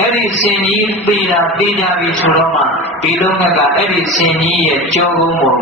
အဲ့ဒီဆင်ကြီးပေးတာပေးကြပြီဆိုတော့မှဒီလုံးကအဲ့ဒီဆင်ကြီးရဲ့ကြောကုန်းပေါ်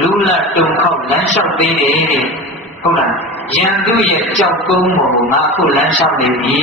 လူလတုံခောက်လမ်းလျှောက်သေးတယ်တဲ့ဟုတ်လားရန်သူရဲ့ကြောက်ကုန်းပေါ်ကိုငါခုလမ်းလျှောက်နေပြီ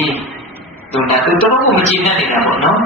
သူကသူတော်တော်မကြည်နဲ့နေတာပေါ့နော်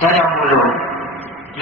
ဒါကြောင့်မို့လို့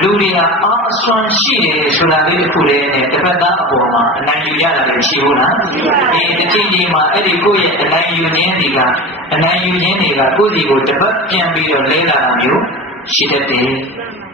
လူတွေကအားအစွမ်းရှိတယ်ဆိုတာလေးတစ်ခုလေးနဲ့တစ်ဖက်သားအပေါ်မှာအနိုင်ယူရတာလည်းရှိဘူးလားဒီတစ်ချိန်ဒီမှာအဲ့ဒီကိုယ့်ရဲ့အနိုင်ယူခြင်းတွေကအနိုင်ယူခြင်းတွေကကိုယ့်ဒီကိုတစ်ပတ်ပြန်ပြီးတော့လဲလာတာမျိုးရှိတတ်တယ်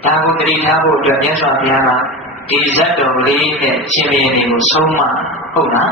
ဒါကိုတတိထားဖို့အတွက်မြတ်စွာဘုရားကဒီဇတ်တော်ကလေးနဲ့ရှင်မင်းတွေကိုဆုံးမဟုတ်လား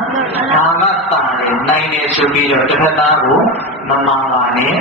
ဒါကတာတယ်နိုင်တယ်ဆိုပြီးတော့တစ်ဖက်သားကိုမမာပါနဲ့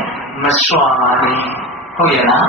မစွာပါနဲ့ဟုတ်ရဲ့လား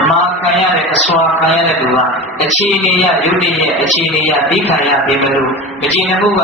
အမှားခံရတဲ့အစွာခံရတဲ့သူကအခြေအနေရယုတ်တည်းရဲ့အခြေအနေရသိခံရပြီမလို့မကြည်နမှုက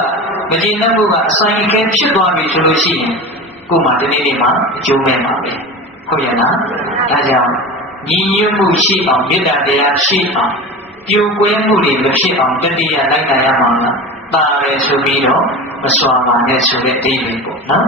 မကြည်နမှုကအဆိုင်ကဲဖြစ်သွားပြီဆိုလို့ရှိရင်ကိုယ်မှဒီနေ့နေ့မှအကျိုးမဲ့ပါပဲဟုတ်ရဲ့လားဒါကြောင့်ညီညွတ်မှုရှိအောင်မေတ္တာတရားရှိအောင်ပြိုကွဲမှုတွေမဖြစ်အောင်တတိယလိုက်နိုင်ရမှာလားတာရယ်ဆိုပြီးတော့မစွာပါနဲ့ဆိုတဲ့အိဗေပေါ့နော်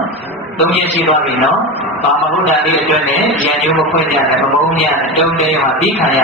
သုံးရက်ရှိသွားပြီနော်ဘာမဟုတ်တာလေးအတွက်နဲ့ရန်ကျိုးမဖွင့်ကြနဲ့မမုန်းကြနဲ့တုံးနေမှာပြီးခံရ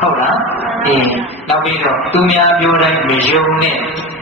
ဟုတ်လားအင်းနောက်ပြီးတော့သူများပြောတိုင်းမယုံနဲ့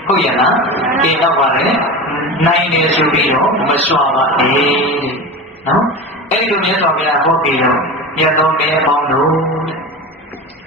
ဟုတ်ရလားဒီတော့ပါလေနိုင်တယ်ဆိုပြီးတော့မစွာပါနဲ့နော်အဲ့ဒီလိုမြတ်စွာဘုရားဟောပြီးတော့မြတ်သောမဲပေါင်းတို့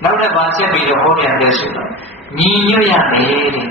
နောက်တစ်ပါးချက်ပြီးတော့ဟောပြန်တယ်ဆိုတော့ညီညွတ်ရမယ်တဲ့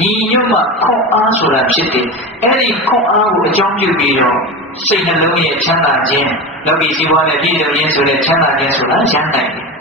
ညီညွတ်မှခွန်အားဆိုတာဖြစ်တယ်အဲ့ဒီခွန်အားကိုအကြောင်းပြုပြီးတော့စိတ်နှလုံးရဲ့ချမ်းသာခြင်းလောကီစီးပွားနဲ့ပြည်တော်ခြင်းဆိုတဲ့ချမ်းသာခြင်းဆိုတာရမ်းနိုင်တယ်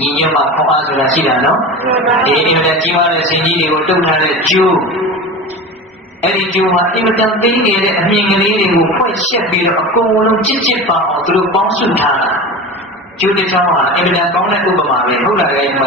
ညီညွတ်မှခွန်အားဆိုတာရှိတာနော်ဒီအင်မတန်ကြီးမားတဲ့ရှင်ကြီးတွေကိုတုံထားတဲ့ကျိုးအဲ့ဒီကျိုးမှာအင်မတန်သေးနေတဲ့အမြင်ကလေးတွေကိုဖွဲ့ရှက်ပြီးတော့အကုန်လုံးချစ်ချစ်ပါအောင်သူတို့ပေါင်းစုထားတာ ကျိုးတစ်ချောင်းဟာအင်မတန်ကောင်းတဲ့ဥပမာပဲဟုတ်လားကြိုင်းပါ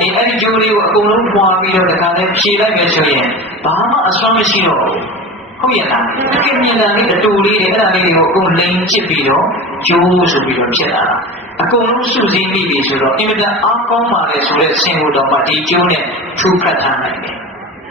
ဒီအဲ့ဒီကျိုးလေးကိုအကုန်လုံးပွားပြီးတော့တခါလဲဖြေလိုက်မယ်ဆိုရင်ဘာမှအစွမ်းမရှိတော့ဘူးဟုတ်ရဲ့လားတကယ်မြင်တာလေးအတူလေးတွေအဲ့ဒါလေးတွေကိုအကုန်လိန်ချစ်ပြီးတော့ကျိုးဆိုပြီးတော့ဖြစ်လာတာအကုန်လုံးစုစည်းမိပြီဆိုတော့အင်မတန်အားကောင်းပါလေဆိုတဲ့ဆင်ကိုတော့မှဒီကျိုးနဲ့ထူဖတ်ထားနိုင်တယ်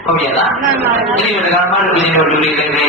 ဟုတ်ရဲ့လားမှန်ပါပါဒီလိုဒကာမတို့ရှင်တို့လူတွေလည်းပဲ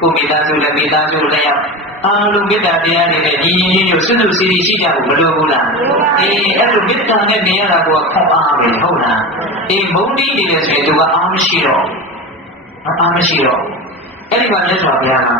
ကိုမိသားစုလည်းမိသားစုလည်းရောက် အားလုံးမေတ္တာတရားတွေနဲ့ညီညီညွတ်စွတ်စွတ်စီစီရှိကြဖို့မလိုဘူးလားအေးအဲ့လိုမေတ္တာနဲ့နေရတာကခွန်အားပဲဟုတ်လားအေးမုန်းတီးနေတယ်ဆိုရင်သူကအားမရှိတော့အားမရှိတော့အဲ့ဒီမှာမြတ်စွာဘုရားက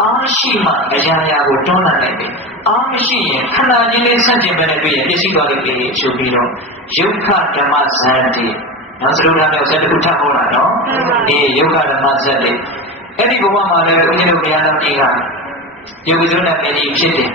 အားရှိမှအရာရာကိုတွန်းလှန်နိုင်တယ်အားမရှိရင်ခန္ဓာကြီးလေးဆက်ကျင်ပဲနဲ့တွေ့ရင်ပစ္စည်းသွားလိမ့်မယ်ဆိုပြီးတော့ယုတ်ခဓမ္မဇန်တိနောက်စရုပ်နာတော့ဆက်တစ်ခုထပ်ဟောတာနော်အေးယုတ်ခဓမ္မဇန်တိအဲ့ဒီဘဝမှာလည်းဦးဇင်းတို့ဘုရားတော်ကြီးက ယုတ်ဇုံနဲ့ပြည်ဖြစ်တယ်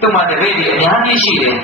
သူ့မှာတပည့်တွေအများကြီးရှိတယ်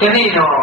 ဒီနေ့တော့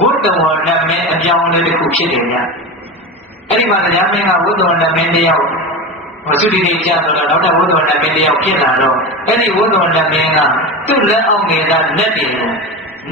ဝတ္တဝရဏမင်းအပြောင်းလဲတစ်ခုဖြစ်တယ်ညအဲ့ဒီမှာတရားမင်းကဝတ္တဝရဏမင်းတယောက်ဟောသူဒီနေ့ကြာတော့နောက်တဲ့ဝတ္တဝရဏမင်းတယောက်ဖြစ်လာတော့အဲ့ဒီဝတ္တဝရဏမင်းကသူ့လက်အောက်ငယ်ကလက်တွေကို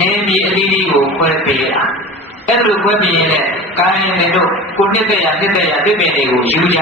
နေပြီးအလီလီကိုခွဲပေးတာအဲ့လိုခွဲပြီးရင်လည်းကာယနေတို့ကိုနှစ်သက်ရနှစ်သက်ရပြည့်ပင်တွေကိုယူကြ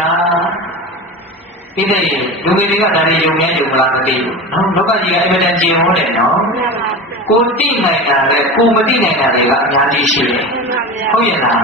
ဒီတဲ့လူငယ်တွေကဒါတွေယုံမြဲယုံမလားမသိဘူးနော်လောကကြီးကအင်မတန်ကြည်ဝန်းတယ်နော်ကိုတိနိုင်တာလေကိုမတိနိုင်တာတွေကအများကြီးရှိတယ်ဟုတ်ရဲ့လား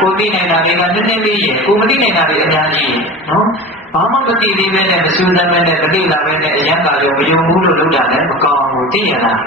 ကိုတိနိုင်တာတွေကနည်းနည်းလေးရဲ့ကိုမတိနိုင်တာတွေအများကြီးနော်ဘာမှမသိသေးပဲနဲ့မစူးစမ်းပဲနဲ့မသိလာပဲနဲ့အရန်ကရောမယုံဘူးလို့လုပ်တာလည်းမကောင်းဘူးသိရလား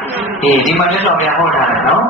အေးဒီမှာလက်တော်များဟောထားတယ်နော်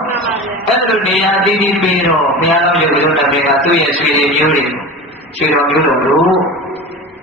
အဲ့လိုနေရာအသီးသီးပြီးတော့ဘုရားတော်ရုပ်ရုပ်တပင်ကသူ့ရဲ့ဆွေတွေမျိုးတွေဆွေတော်မျိုးတော်တို့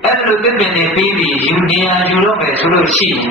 အဲ့လိုသစ်ပင်တွေပြီးပြီးယူနေရာယူတော့မယ်ဆိုလို့ရှိရင်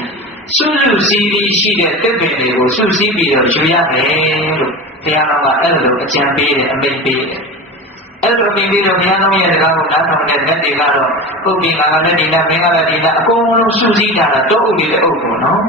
စုစုစည်းပြီးရှိတဲ့သစ်ပင်တွေကိုစုစည်းပြီးတော့ယူရမယ်လို့ဘုရားတော်ကအဲ့လိုအကြံပေးတယ်အမိန့်ပေးတယ်အဲ့လိုပြီးပြီးတော့ဘုရားတော်ရဲ့စကားကိုနားထောင်တဲ့လက်တွေကတော့ပုတ်ပြီးငါကလည်းဒီလားမင်းကလည်းဒီလားအကုန်လုံးစုစည်းကြတာတော့ဥပ္ပေတဲ့အုပ်ပေါ့နော်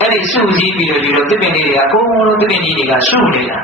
အဲ့ဒီစုစည်းပြီးတော့ဒီလိုသစ်ပင်တွေကအကုန်လုံးသစ်ပင်ကြီးတွေကစုနေတာ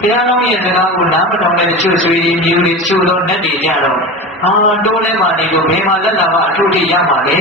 ဘုရားတော်ရဲ့စကားကိုနားမထောင်တဲ့ချို့ဆွေတွေမျိုးတွေချို့တော့နဲ့တွေကြတော့ အာတိုးထဲမှာနေလို့ဘယ်မှာလက်လာမအထုထိရမှာလဲ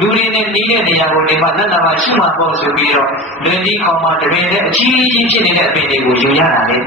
လူတွေနဲ့နီးတဲ့နေရာကိုနေမှာလက်လာမရှိမှာပေါ့ဆိုပြီးတော့လင်းကြီးကောင်မတပင်နဲ့အကြီးကြီးဖြစ်နေတဲ့အပင်တွေကိုယူရတာလေ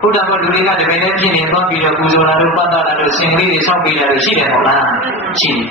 ဘုရားကလူတွေကတပင်နဲ့ဖြစ်နေသွားပြီးတော့ပူဇော်လာလို့ပတ်တာလာလို့စင်ကလေးတွေဆောက်ပေးတာလို့ရှိတယ်ဟုတ်လားရှိတယ်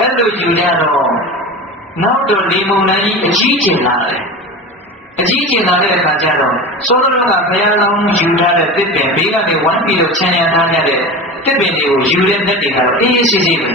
အဲ့လိုယူရတော့နောက်တော့ဒီမုံနိုင်ကြီးအကြီးကျယ်လာတယ်အကြီးကျယ်လာတဲ့အခါကျတော့သောတော်ကဘုရားလောင်းယူထားတဲ့တစ်ပင်ဘေးကနေဝမ်းပြီးတော့ခြံရံထားကြတဲ့ တစ်ပင်တွေကိုယူတဲ့လက်တွေကတော့အေးအေးဆေးဆေးပဲ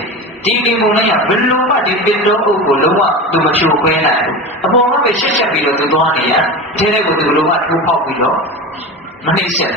ဒီဒီမုံလိုက်ရဘယ်လိုမှဒီပင်တော်အုပ်ကိုလုံးဝသူမဖြိုခွဲနိုင်ဘူးအပေါ်ကပဲရှက်ချက်ပြီးတော့သူသွားနေရအဲတဲ့ကိုသူလုံးဝထိုးပေါက်ပြီးတော့မနှိမ့်ဆက်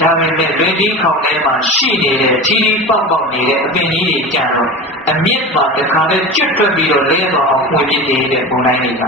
ဒါပေမဲ့လွင်ပြီးခေါင်ထဲမှာရှိနေတဲ့ထီထီပေါက်ပေါက်နေတဲ့အပင်ကြီးတွေကြံတော့အမြင့်ပါတခါလဲကျွတ်တွက်ပြီးတော့လဲသွားအောင်ဝင်ပြနေတဲ့ပုံတိုင်းတွေက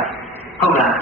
ဟုတ်လား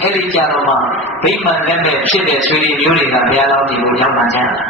အဲ့ဒီကြတော့မှဗိမာန်လက်မဲ့ဖြစ်တဲ့ဆွေတွေမျိုးတွေကဘုရားတော်ဒီကိုရောက်မှကြတာ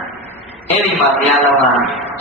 အဲ့ဒီမှာဘုရားတော်က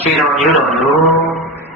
ရွှေတော်မျိုးတော်လို့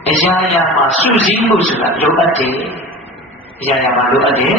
အရာရာမှာစုစည်းမှုဆိုတာလိုအပ်တယ်အရာရာမှာလိုအပ်တယ်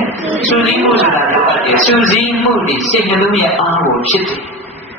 စုစည်းမှုဆိုတာလိုအပ်တယ်စုစည်းမှုဒီစိတ်နှလုံးရဲ့အားကိုဖြစ်တယ်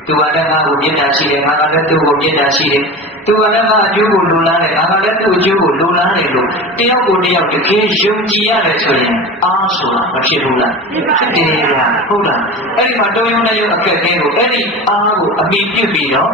သူကလည်းငါ့ကိုမြင်တာရှိတယ်ငါကလည်းသူ့ကိုမြင်တာရှိတယ်သူကလည်းငါအကျိုးကိုလိုလားတယ်ငါကလည်းသူ့အကျိုးကိုလိုလားတယ်လို့တယောက်ကိုတယောက်တကယ်ယုံကြည်ရတယ်ဆိုရင်အားဆိုတာမဖြစ်ဘူးလားဖြစ်တယ်ဗျာဟုတ်လားအဲ့ဒီမှာတုံးယုံနဲ့ယုံအခက်အခဲကိုအဲ့ဒီအားကိုအမိပြုပြီးတော့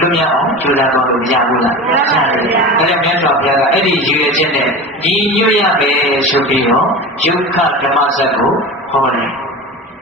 လွတ်မြောက်အောင်ကြိုးစားသွားလို့မရဘူးလားရတယ်ဗျာဒါကြောင့်မြတ်စွာဘုရားကအဲ့ဒီရည်ရွယ်ချက်နဲ့ညီညွတ်ရမယ်ဆိုပြီးတော့ယုခဓမ္မဇတ်ကိုဟောတယ်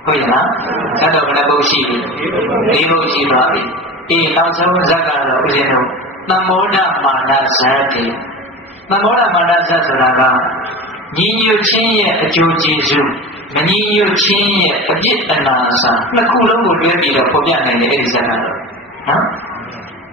ဟုတ်ရဲ့လားဇတ်တော်ဘယ်နှပုဒ်ရှိပြီ၄ပုဒ်ရှိပါပြီအေးနောက်ဆုံးဇတ်ကတော့ဦးဇင်းတို့သမောဒမာနဇတ်တည်းသမောဒမာနဇတ်ဆိုတာကညီညွတ်ခြင်းရဲ့အကျိုးကျေးဇူးမညီညွတ်ခြင်းရဲ့အပြစ်အနာစာနှစ်ခုလုံးကိုတွဲပြီးတော့ဖော်ပြနိုင်တယ်အဲ့ဒီဇတ်ကတော့နော်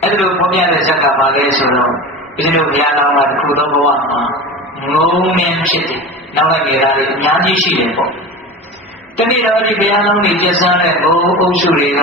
အဲ့လိုဖော်ပြတဲ့ဇက်ကပါလဲဆိုတော့ဒီလိုဘုရားတော်ကတစ်ခုသောဘဝမှာငုံမင်းဖြစ်တယ်နောက်လိုက်နေတာတွေအများကြီးရှိတယ်ပေါ့တနေ့တော့ဒီဘုရားတော်တွေပြည့်စမ်းတဲ့ဘုံအုပ်စုတွေက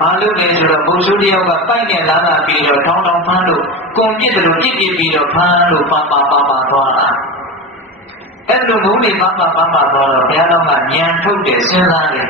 ဘာလို့လဲဆိုတော့ဘုံစုတယောက်ကပိုက်နဲ့လာလာပြီးတော့ထောင်းထောင်းဖမ်းလို့ကုံပြစ်တယ်လို့ပြစ်ပြစ်ပြီးတော့ဖမ်းလို့ပါပါပါပါသွားတာအဲ့လိုဘုံတွေပါပါပါပါသွားတော့ဘုရားတော်ကဉာဏ်ထုတ်တယ်စဉ်းစားတယ်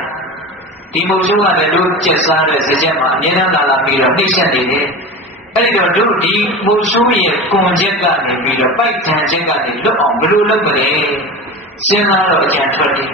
ဒီမုံရှုံးကလည်းတို့ကျက်စားတဲ့စကြက်မှာအမြဲတမ်းလာလာပြီးတော့နှိမ့်ဆက်နေတယ်အဲ့ဒီတော့တို့ဒီမုံရှုံးရဲ့ကွန်ချက်ကနေပြီးတော့ပိုက်ထန်ချက်ကနေလွတ်အောင်ဘယ်လိုလုပ်မလဲစဉ်းစားတော့အကြံထွက်တယ်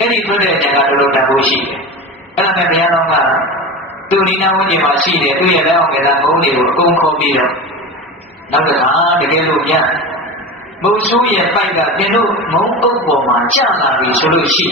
အဲ့ဒီထွက်တဲ့အကြံကတို့လိုတန်ဖို့ရှိတယ်အဲ့ဒါနဲ့ဘုရားတော်ကသူနိနာဝန်းကျင်မှာရှိတယ်သူ့ရဲ့လက်အောင်ကစားဘုံတွေကိုအကုန်ခေါ်ပြီးတော့နောက်တစ်ခါတကယ်လို့များမုတ်ဆိုးရဲ့ပိုက်ကတင်တို့မုံအုပ်ပေါ်မှာကျလာပြီဆိုလို့ရှိ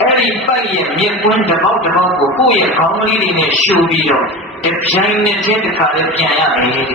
အဲ့ဒီပိုက်ရဲ့မြစ်ကွင်းတစ်ပေါက်တစ်ပေါက်ကိုကိုယ့်ရဲ့ခေါင်းကလေးတွေနဲ့ရှူပြီးတော့တပြိုင်နက်တည်းတစ်ခါလေးပြန်ရမယ်တဲ့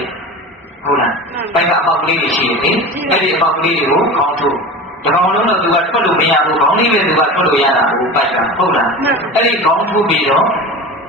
ဟုတ်လားပိုက်ကအပေါက်ကလေးတွေရှိတယ်အဲ့ဒီအပေါက်ကလေးတွေကိုခေါင်းထုတ်တကောင်လုံးတော့သူကထွက်လို့မရဘူးခေါင်းလေးပဲသူကထွက်လို့ရတာဟိုပိုက်ကဟုတ်လားအဲ့ဒီခေါင်းထုတ်ပြီးတော့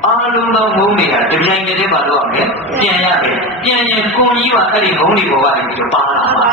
အားလုံးသောငုံတွေကတပြိုင်တည်းပါတော့မယ်ပြန်ရမယ်ပြန်ရင်ကိုကြီးကအဲ့ဒီငုံတွေပေါ်ကနေပြီးတော့ပါလာမှာ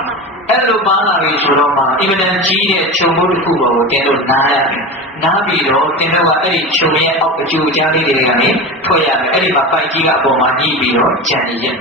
အဲ့လိုပါလာပြီဆိုတော့မှအင်မတန်ကြီးတဲ့ခြုံမိုးတစ်ခုပေါ်ကိုတင်လို့နားရတယ် နားပြီးတော့တင်တော့ကအဲ့ဒီခြုံရဲ့အောက်အကျိုးကြားလေးတွေကနေထွက်ရမယ်အဲ့ဒီမှာပိုက်ကြီးကအပေါ်မှာညှိပြီးတော့ကြံရည်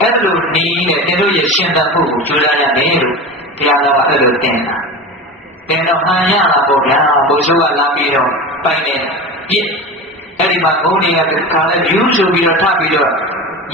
အဲ့လိုနေနဲ့တင်တို့ရဲ့ရှင်သန်ဖို့ကိုကြိုးစားရမယ်လို့ဘုရားတော်ကအဲ့လိုတင်တာတင်တော့ဟန်ရတာပေါ့ဗျာဘုရားကလာပြီးတော့ပိုက်နဲ့ပြစ်အဲ့ဒီမှာဘုန်းကြီးကခါလဲယူဆိုပြီးတော့ထပ်ပြီးတော့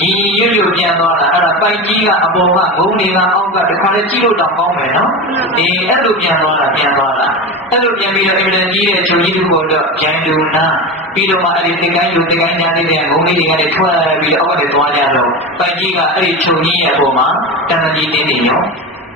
ညီရွရွပြန်သွားတာအဲ့ဒါပိုက်ကြီးကအပေါ်ကဘုံတွေကအောက်ကတခါလေကြည့်လို့တော့ကောင်းမယ်နော်အေးအဲ့လိုပြန်သွားတာပြန်သွားတာအဲ့လိုပြန်ပြီးတော့အင်မတန်ကြီးတဲ့ချုပ်ကြီးတစ်ခုတော့ဂျန်ဒူနာပြီးတော့မှအဲ့ဒီတကိုင်းလူတကိုင်းညာလေးတဲ့ဘုံလေးတွေကလည်းထွက်ပြီးတော့အောက်ကနေသွားကြတော့ပိုက်ကြီးကအဲ့ဒီချုပ်ကြီးရဲ့အပေါ်မှာတန်တကြီးတင်းနေရော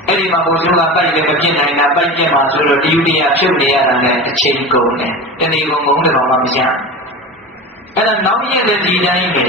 အဲ့ဒီမှာဘုရားကပိုက်တယ်မပြစ်နိုင်တာပိုက်ပြစ်မှာဆိုတော့တယူတရားဖြုတ်နေရတာနဲ့အချိန်ကုန်တယ်တဏီကုံကုန်းတယ်တော့မှမရအဲ့ဒါနောက်ရက်တဲ့ဒီတိုင်းပဲ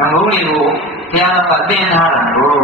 ငငုံးတွေကိုဘုရားကသင်ထားတာကို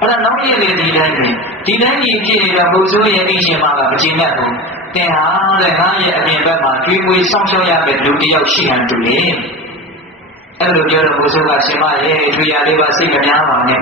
အဲ့ဒါနောက်ရက်တဲ့ဒီတိုင်းပဲဒီတိုင်းကြီးဖြစ်နေတာဘုရားရဲ့အရှင်မကမကြည့်မဲ့ဘူးတင်ဟာတဲ့ငါရဲ့အပြင်ဘက်မှာကျွေးမွေးစောင့်ရှောက်ရမယ့်လူတစ်ယောက်ရှိဟန်တူလေအဲ့လိုပြောတော့ဘုရားကရှင်မရဲ့ထွေရလေးပါစိတ်မများပါနဲ့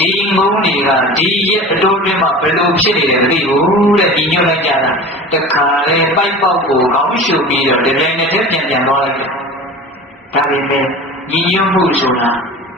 ဒီငုံတွေကဒီရဲ့အတိုးတွင်းမှာဘယ်လိုဖြစ်နေတယ်မသိဘူးတဲ့ဒီညွှန်လိုက်ကြတာတခါလေပိုက်ပေါက်ကိုကောင်းရှုပြီးတော့ဒီနေ့နဲ့ပြန်ပြန်သွားလိုက်တယ်ဒါပေမဲ့ ညီညွတ်မှုဆိုတာ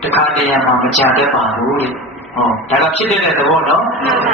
တခါတည်းမှာမကြတတ်ပါဘူးလေဟောဒါကဖြစ်တဲ့သဘောနော်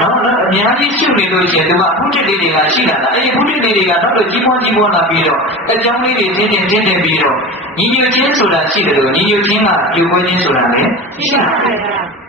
နော်နော်အများကြီးရှုနေလို့ရှိရင်သူကဘုဒ္ဓလေးတွေကရှိလာတာအဲဒီဘုဒ္ဓလေးတွေကတော့ကြီးပွားကြီးပွားလာပြီးတော့အကြောင်းလေးတွေတင်းတင်းတင်းတင်းပြီးတော့ညီညွတ်ခြင်းဆိုတာရှိတယ်လို့ညီညွတ်ခြင်းကပြုပွဲခြင်းဆိုတာလည်းရှိတာအဲ့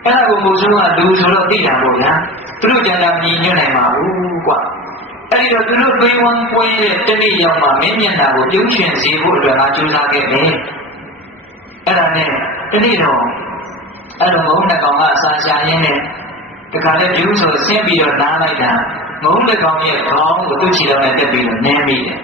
ဒါကိုဘုရားကလူဆိုတော့သိတာပေါ့ဗျာသူတို့ကြံတာညီညွတ်နိုင်ပါဘူးကွာအဲ့ဒီတော့သူတို့တွေးဝန်းပွဲတဲ့တနေ့ရောက်မှမင်းမျက်နှာကိုပြုံးချင်စေဖို့အတွက်ငါကြိုးစားခဲ့တယ် အဲ့ဒါနဲ့တနေ့တော့အဲ့လိုမုန်းတဲ့ကောင်ကအစာရှာရင်းနဲ့တခါလေပြူးဆိုဆင်းပြီးတော့နားလိုက်တာမုန်းတဲ့ကောင်ရဲ့ခေါင်းကိုသူ့ချီတော့နဲ့တက်ပြီးတော့နင်းမိတယ်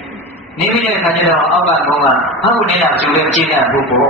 နင်းမိတဲ့အခါကျတော့အောက်ကမုန်းကဟောက်နေရကျူလဲကျင်းတဲ့ဘုဘော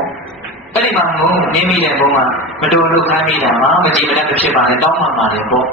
အဲ့ဒီမှာမုန်းနင်းမိတဲ့ဘုံကမတူလို့ခိုင်းမိတာမှမကြည့်မနဲ့ဖြစ်ပါနဲ့တောင်းမှမှာတယ်ပေါ့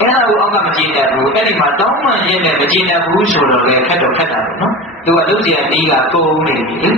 အဲ့ဒါကိုအောက်ကမကြည့်တတ်ဘူးအဲ့ဒီမှာတောင်းမှရင်းနဲ့မကြည့်တတ်ဘူးဆိုတော့လေခက်တော့ခက်တာပေါ့နော်သူကလုပ်စီရတီးကကုန်နေပြီလေ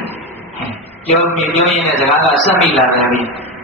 ပြောမြင်ပြောရင်းနဲ့စကားကဆက်မိလာတယ်ပြီ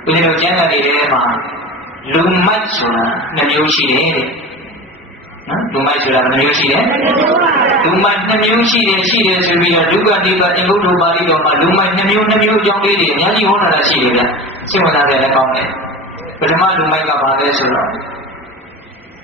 ဦးဇင်းတို့ကျမ်းစာတွေထဲမှာလူမိုက်ဆိုတာနှမျိုးရှိတယ်တဲ့နော်လူမိုက်ဆိုတာနှမျိုးရှိတယ်လူမိုက်နှမျိုးရှိတယ်ရှိတယ်ဆိုပြီးတော့ဒုက္ခတိကအင်္ဂုတ္တပါဠိတော်မှာလူမိုက်နှမျိုးနှမျိုးအကြောင်းလေးတွေအများကြီးဟောတာရှိတယ်ဗျစိတ်ဝင်စားတယ်လည်းကောင်းတယ်ပထမလူမိုက်ကဘာလဲဆိုတော့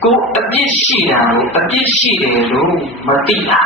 ကိုအပြစ်ရှိတာကိုအပြစ်ရှိတယ်လို့မသိတာ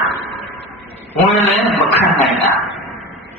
ဝင်လည်းမခံနိုင်တာ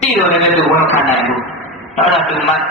သိတော့လည်းသူဝန်ခံနိုင်ဘူးအဲ့ဒါလူမိုက်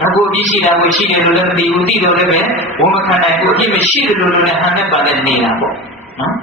ငါကိုအပြစ်ရှိတာကိုရှိတယ်လို့လည်းမသိဘူးသိတော့လည်းပဲဝန်မခံနိုင်ဘူးအပြစ်မရှိတယ်လို့လည်းဟန်နဲ့ပါနဲ့နေတာပေါ့နော်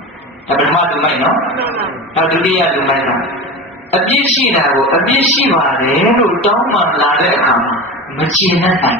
ဒါပထမလူမိုက်နော်နောက်ဒုတိယလူမိုက်ကအပြစ်ရှိတာကိုအပြစ်ရှိပါတယ်လို့တောင်းမှလာတဲ့အခါမှာမချင်နိုင်တာ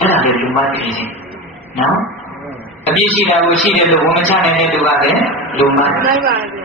အဲ့ဒါလေလူမိုက်ဖြစ်ခြင်းနော် အပြစ်ရှိတာကိုရှိတယ်လို့ဝန်မချနိုင်တဲ့သူကလည်းလူမိုက်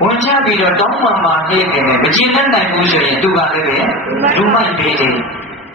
ဝန်ချပြီးတော့တောင်းမှမှာနေတယ်မချင်နိုင်ဘူးဆိုရင်သူကလည်းပဲလူမိုက်ပဲတယ်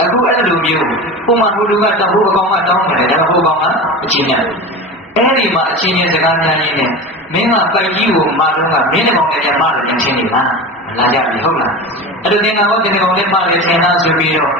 အခုအဲ့လိုမျိုးပုံမှန်ဘုလူကတောင်းဖို့အကောင်ကတောင်းတယ်ဒါပေမဲ့ဟိုကောင်ကအချင်းညာအဲ့ဒီမှာအချင်းချင်းစကားများရင်းနဲ့မင်းကပိုက်ကြီးကိုမာတော့ကမင်းနဲ့ကောင်နဲ့မလို့ရင်ချင်းနေလားလာကြပြီဟုတ်လားအဲ့လိုသင်္ကန်းဟောသင်္ကန်းလေးပါလေသင်သားဆိုပြီးတော့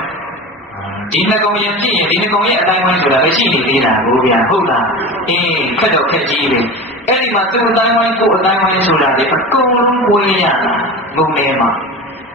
ဒီနှကောင်ရင်ဖြစ်ရင်ဒီနှကောင်ရဲ့အတိုင်းဝိုင်းဆိုတာပဲရှိနေသေးတာဘိုးဗျာဟုတ်လားအေးခက်တော့ခက်ကြီးတယ်အဲ့ဒီမှာသူ့အတိုင်းဝိုင်းကိုအတိုင်းဝိုင်းဆိုတာလေအကုန်လုံးကိုရရတာဘုံထဲမှာ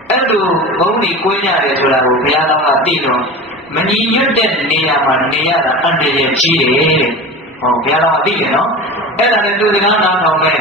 အဲ့လိုဘုံကြီးကိုရတယ်ဆိုတာကိုဘုရားတော်ကသိတော့မညီညွတ်တဲ့နေရာမှာနေရတာအန္တရာယ်ကြီးတယ်တဲ့ဟောဘုရားတော်ကသိတယ်နော်အဲ့ဒါနဲ့သူစကားနားထောင်မဲ့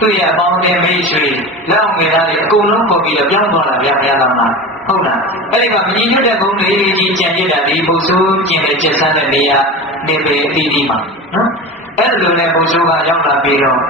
သူ့ရဲ့အပေါင်းအသင်းမိတ်ဆွေလက်ငယ်သားတွေအကုန်လုံးပေါ်ပြီးတော့ပြောင်းသွားတာဗျာဘုရားတော်က ဟုတ်လားအဲ့ဒီမှာမညီညွတ်တဲ့ဘုံလေးကြီးကြံရတာဒီဘုဆိုးကျင်တဲ့ကျက်ဆန်းတဲ့နေရာနေပေအသီးသီးမှာနော်အဲ့လိုနဲ့ဘုဆိုးကရောက်လာပြီးတော့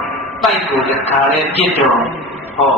ပိုက်ကိုတစ်ခါလဲပြစ်တော့ဟော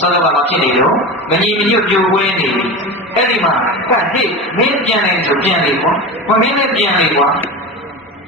စောစောကမှဖြစ်နေတော့မညီမညွတ်ပြိုကွဲနေပြီအဲ့ဒီမှာကဟေ့မင်းပြန်နေဆိုပြန်နေကွာမမင်းလည်းပြန်နေကွာ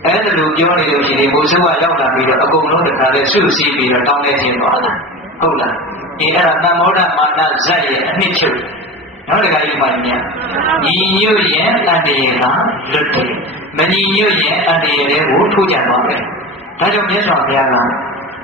အဲ့ဒါလိုပြောနေလို့ရှိရင်ဘုရားကရောက်လာပြီးတော့အကုန်လုံးတခါလဲဆုစီးပြီးတော့တောင်းနေခြင်းသွားတာဟုတ်လားဒီအဲ့ဒါတမောဒမာနဇတ်ရဲ့အနှစ်ချုပ် နော်တခါယူပါညာညီညွတ်ရင်တန်တရေကလွတ်တယ်မညီညွတ်ရင်တန်တရေတွေကိုထိုးကြသွားမယ်ဒါကြောင့်မြတ်စွာဘုရားက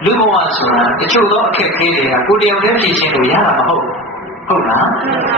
လူဘဝဆိုတာတချို့သောအခက်အခဲတွေကကိုယ်တယောက်တည်းဖြေရှင်းလို့ရတာမဟုတ်ဟုတ်လား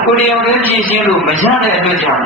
ကိုယ်တယောက်တည်းဖြေရှင်းလို့မရတဲ့အတွက်ကြောင့်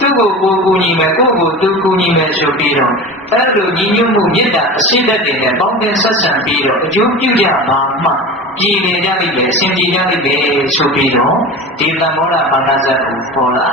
သူ့ကိုကိုယ်ကူညီမယ်ကိုယ့်ကိုသူကူညီမယ်ဆိုပြီးတော့အဲ့လိုညီညွတ်မှုမေတ္တာအစိတ်သက်တွေနဲ့ပေါင်းတင်ဆက်ဆံပြီးတော့အကျိုးပြုကြပါမှပြည်နေကြလိမ့်မယ်အစဉ်ပြေကြလိမ့်မယ်ဆိုပြီးတော့ဒီတမောရဘာသာဇတ်ကိုပေါ်လာ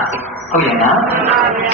ဟုတ်ရဲ့နော်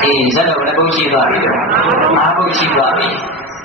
အေးဇတ်တော်လည်းဘုန်းရှိသွားပြီတော့အားဘုန်းရှိသွားပြီ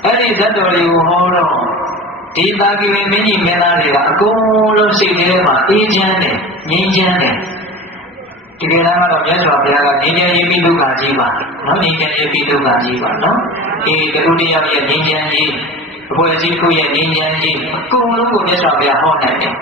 အဲ့ဒီဇတ်တော်တွေကိုဟောတော့ဒီတာကိဝေမင်းကြီးမင်းသားတွေကအကုန်လုံးစိတ်ထဲမှာအေးချမ်းတယ်ငြိမ်းချမ်းတယ် ဒီကနေ့ကတော့မြတ်စွာဘုရားကငြိမ်းချမ်းရေးပြီးဒုက္ခကြီးပါနော်ငြိမ်းချမ်းရေးပြီးဒုက္ခကြီးပါနော်အေးတခုတယောက်ရဲ့ငြိမ်းချမ်းရေးအဖွဲ့အစည်းခုရဲ့ငြိမ်းချမ်းရေးအကုန်လုံးကိုမြတ်စွာဘုရားဟောနိုင်တယ်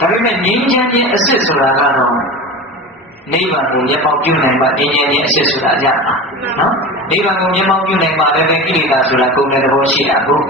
ဒါပေမဲ့ငြိမ်းချမ်းခြင်းအစစ်ဆိုတာကတော့နိဗ္ဗာန်ကိုမျက်ပေါက်ပြုနိုင်ပါငြိမ်းချမ်းခြင်းအစစ်ဆိုတာရတာနော်နိဗ္ဗာန်ကိုမျက်ပေါက်ပြုနိုင်ပါလည်းပဲကိလေသာဆိုတာကုန်တဲ့သဘောရှိတာကို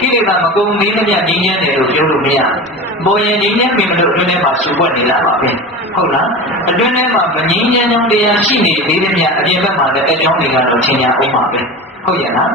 ကိလေသာမကုန်သေးသမျှငြိမ်းချမ်းတယ်လို့ပြောလို့မရဘူး ပေါ်ရင်ငြိမ်းချမ်းပြီမလို့အတွင်းထဲမှာရှုပ်ွက်နေလာပါပဲဟုတ်လားအတွင်းထဲမှာမငြိမ်းချမ်းကြောင်းတရားရှိနေသေးသမျှအပြင်ဘက်မှာလည်းအကြောင်းတွေကတော့သင်ညာအောင်ပါပဲဟုတ်ရဲ့လား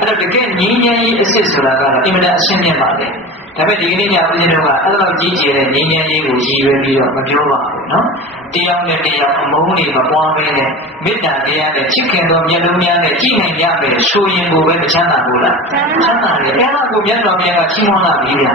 အဲ့တော့တကယ်ငြိမ်းချမ်းရေးအစစ်ဆိုတာကတော့အင်မတန်အရှင်းမြတ်ပါပဲ ဒါပေမဲ့ဒီကနေ့ညဦးဇင်းတို့ကအဲ့လိုကြီးကျယ်တဲ့ငြိမ်းချမ်းရေးကိုရည်ရွယ်ပြီးတော့မပြောပါဘူးနော်တရားနဲ့တရားအမုန်းတွေမပွားပဲနဲ့မေတ္တာတရားနဲ့ချစ်ခင်သောမျက်လုံးများနဲ့ကြည်နိုင်ကြပဲဆိုရင်ကိုပဲချမ်းသာဘူးလားချမ်းသာတယ်အဲ့ဒါကိုမြတ်စွာဘုရားကချီးမွမ်းလာပြီဗျာ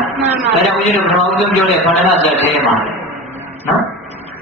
ဒါကြောင့်ဦးဇင်းတို့ဘုရားဦးဇင်းပြောတဲ့ခန္ဓာဇတ်ထဲမှာနော်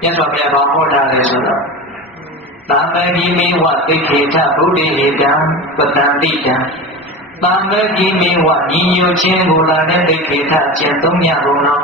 မြတ်စွာဘုရားကဟောတာလေဆိုတော့သာမဏိမေဝသိခေထဗုဒ္ဓေတံပတံတိတံ သာမဏိမေဝညီညွတ်ခြင်းကိုလာတဲ့သိခေထကျင့်သုံးရကုန်တော့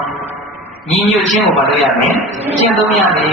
ညီညွတ်ခြင်းကိုမလုပ်ရမယ်ကျင့်သုံးရမယ်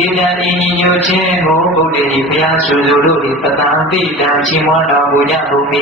ဧတံညီညွတ်ခြင်းကိုဗုဒ္ဓေဘုရားဆိုလိုတို့ပတံတိတံချီးမွမ်းတော်မူကြကုန်၏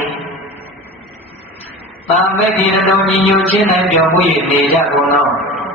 သာမဏိတော်ညီညွတ်ခြင်း၌ပြောမှု၏နေကြကုန်တော့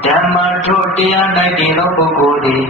ဓမ္မထိုတရား၌တည်သောပုဂ္ဂိုလ်သည်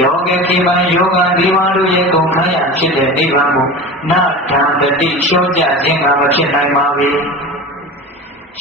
ယောဂကိပံယောဂဒီဝါတို့ရဲ့ကုန်ခါရဖြစ်တဲ့နိဗ္ဗာန်ကိုနာဓမ္မတိလျှော့ကြခြင်းကမဖြစ်နိုင်ပါဘူး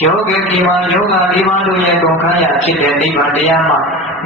ယောဂကိပံယောဂဒီဝါတို့ရဲ့ကုန်ခါရဖြစ်တဲ့နိဗ္ဗာန်တရားမှာ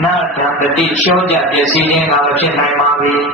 နာဓမ္မတိလျှော့ကြပြည့်စည်ခြင်းကမဖြစ်နိုင်ပါဘူး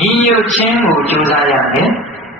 ညီညွတ်ခြင်းကိုကြိုးစားရမယ်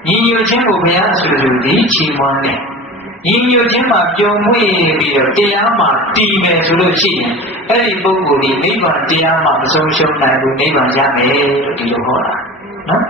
ညီညွတ်ခြင်းကိုဘုရားဆိုလိုသည်ချီးမွမ်းတယ် ညီညွတ်ခြင်းမှာပျော်မွေ့ပြီးတော့တရားမှာတည်မယ်ဆိုလို့ရှိရင်အဲ့ဒီပုဂ္ဂိုလ်ဒီနိဗ္ဗာန်တရားမှာမဆုံးရှုံးနိုင်ဘူးနိဗ္ဗာန်ရမယ်လို့ဒီလိုဟောတာနော်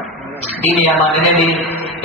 ဒီနေရာမှာနည်းနည်းလေး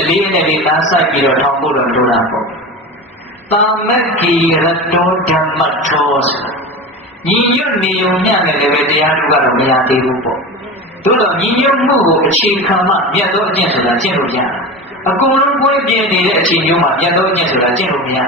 အလေးနဲ့လေးသားဆိုင်ပြီးတော့ထောင်ဖို့တော့လိုတာပေါ့တာမက္ခိရတောဓမ္မထောညီညွတ်နေုံညနဲ့လည်းပဲတရားထုကတော့မရသေးဘူးပေါ့တို့တော့ညီညွတ်မှုကိုအခြေခံမှမြတ်သောအကျင့်ဆိုတာကျင့်လို့ရတယ် အကုန်လုံးပွဲပြင်းနေတဲ့အချိန်မျိုးမှာမြတ်သောအကျင့်ဆိုတာကျင့်လို့မရ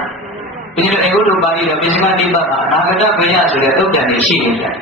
ဘူးဒီလိုအေဂုတ္တပါဠိတော်ပိစကတိပတ်မှာအနာဂတဘယဆိုတဲ့သုတ်တန်တွေရှိနေတယ်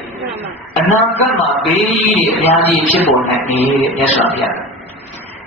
အနာဂတ်မှာဘေးကြီးတွေအများကြီးဖြစ်ပေါ်နိုင်တယ်တဲ့မြတ်စွာဘုရား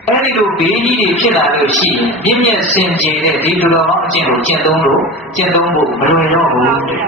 အဲ့ဒီလိုဘေးကြီးတွေဖြစ်လာလို့ရှိရင်မြင့်မြတ်စင်ကြယ်တဲ့ဒီလူတော်အကျင့်ကိုကျင့်သုံးလို့ကျင့်သုံးဖို့မလွယ်တော့ဘူးတဲ့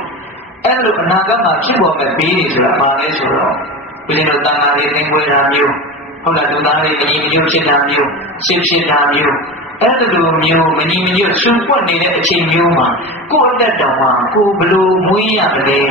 အဲ့လိုအနာဂတ်မှာဖြစ်ပေါ်မဲ့ဘေးတွေဆိုတာဘာလဲဆိုတော့ဘုရားတို့တန်ခါးတွေသင်္ကွေတာမျိုး ဟုတ်လားလူသားတွေအရင်မျိုးဖြစ်တာမျိုးရှင်းဖြစ်တာမျိုးအဲ့ဒီလိုမျိုးမညီမညွတ်ဆူပွက်နေတဲ့အချိန်မျိုးမှာကိုယ့်အသက်တော်မှာကိုဘလို့မွေးရမလဲ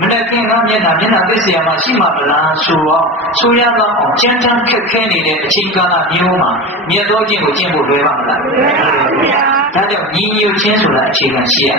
မနေ့ကငါမျက်နှာမျက်နှာသိစရာမှာရှိမှာမလားဆိုတော့ဆိုရတော့အောင်ကြမ်းကြမ်းခက်ခဲနေတဲ့အချိန်ကာလမျိုးမှာမြတ်တော်ခြင်းကိုကျင့်ဖို့လွယ်ပါမလားဒါကြောင့်ညီညွတ်ခြင်းဆိုတာအခြေခံရှိရ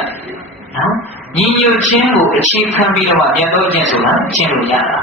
နော်ညီညွတ်ခြင်းကိုအခြေခံပြီးတော့မြတ်တော်ခြင်းဆိုတာကျင့်လို့ရတာ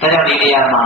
ဒါကြောင့်ဒီနေရာမှာ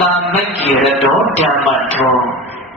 တာမက္ကိရတောဓမ္မထော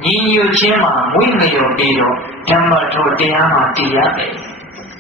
ညီညွတ်ခြင်းမှာမွေးလျော်ပြီးတော့ဓမ္မထောတရားမှာတည်ရတယ်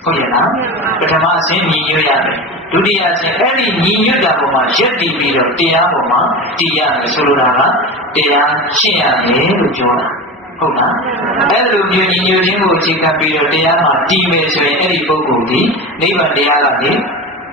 ဟုတ်ရဲ့လားပထမအဆင့်ညီညွတ်ရတယ်ဒုတိယအဆင့်အဲ့ဒီညီညွတ်တာပေါ်မှာရက်တည်ပြီးတော့တရားပေါ်မှာတည်ရတယ်ဆိုလိုတာကတရားရှင်းရတယ်လို့ပြောတာဟုတ်လားအဲ့လိုမျိုးညီညွတ်ခြင်းကိုအခြေခံပြီးတော့တရားမှာတည်မယ်ဆိုရင်အဲ့ဒီပုဂ္ဂိုလ်ဒီနိဗ္ဗာန်တရားကနေ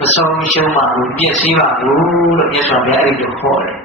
မဆုံးရှုံးပါဘူးပြည့်စည်ပါဘူးလို့မြတ်စွာဘုရားအဲ့ဒီလိုဟောတယ်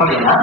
ဟုတ်ရဲ့လား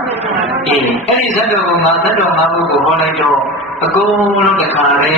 အေးအဲ့ဒီဇတ်တော်ကငါဇတ်တော်ငါဘုကိုဟောလိုက်တော့အကုန်လုံးတခါလဲ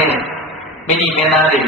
မိကြီးမင်းသားတွေ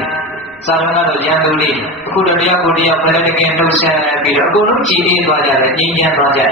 စာလုံးကတော့ရန်သူလေးအခုတော့တရားကိုတရားဖလည်းတကယ်နှုတ်ဆက်ပြီးတော့အကုန်လုံးကြည်အေးသွားကြတယ်ငြိမ်းချမ်းသွားကြတယ်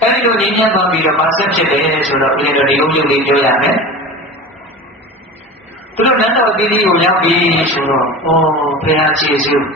အဲ့ဒီလိုငြိမ်းချမ်းသွားပြီးတော့မဆက်ဖြစ်တယ်ဆိုတော့ဦးဇင်းတို့ဒီဥယျာဉ်လေးပြောရမယ်သူတို့နန်းတော်တိတိကိုရောက်ပြီဆိုတော့ဩဘုရားကျေးဇူး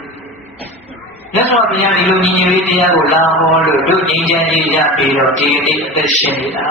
မြတ်စွာဘုရားဒီလိုညီညွတ်ရေးတရားကိုလာဟောလို့တို့ငြိမ်းချမ်းရေးရပြီးတော့ဒီနေ့အသက်ရှင်နေတာ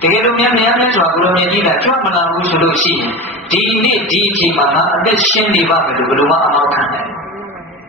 တကယ်လို့များများမြတ်စွာဘုရားမြတ်ကြီးကကြွမလာဘူးဆိုလို့ရှိရင်ဒီနေ့ဒီအချိန်မှာငါအသက်ရှင်နေပါမယ်လို့ဘယ်လိုမှအမောက်ခံနိုင်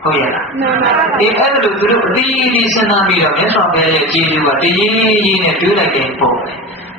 ဟုတ်ရဲ့လားမှန်ပါပါဒီအဲ့လိုသူတို့အသေးသေးစဉ်းစားပြီးတော့မြတ်စွာဘုရားရဲ့ကျေးဇူးကတရင်းရင်းနဲ့တွေးလိုက်တဲ့ပုံပဲ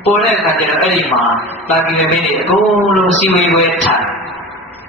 ပေါ်တဲ့အခါကျတော့အဲ့ဒီမှာတာကီမင်းတွေအကုန်လုံးစီဝေဝဲထိုင်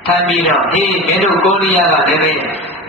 ထိုင်ပြီးတော့ဟေးမင်းတို့ကိုရိယာကလည်းပဲ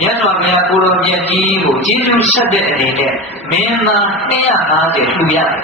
မြတ်စွာဘုရားကိုရောမြတ်ကြီးကိုကျေးဇူးဆက်တဲ့အနေနဲ့မင်းသား250လှူရတယ်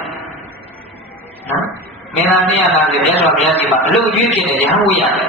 နော်မင်းသား250မြတ်စွာဘုရားဒီမှာအလို့အကျွေးဖြစ်နေရဟန်းဝေးရတယ်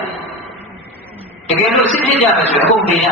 တကယ်လို့စစ်ဖြစ်ကြမယ်ဆိုရင်အကုန်တင်ရ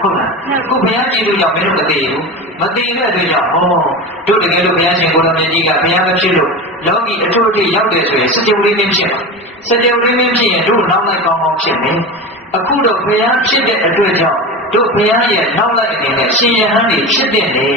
ဟုတ်လားခုဘုရားကြည့်လို့ကြောင့်မင်းတို့မသိဘူးမသိတဲ့အတွက်ကြောင့်ဟောတို့တကယ်လို့ဘုရားရှင်ကိုရောမြတ်ကြီးကဘုရားမဖြစ်လို့လောကီအထွတ်အထိပ်ရောက်တယ်ဆိုရင်စကြဝဠာမင်းဖြစ်မှာစကြဝဠာမင်းဖြစ်ရင်တို့နောက်လိုက်ကောင်းကောင်းဖြစ်မယ် အခုတော့ဘုရားဖြစ်တဲ့အတွက်ကြောင့်တို့ဘုရားရဲ့နောက်လိုက်အနေနဲ့ရှင်ယဟန်တွေဖြစ်တဲ့နေ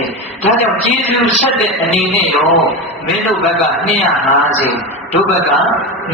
ဒါကြောင့်ကျေးဇူးဆက်တဲ့အနေနဲ့ရောမင်းတို့ဘက်က250တို့ဘက်က250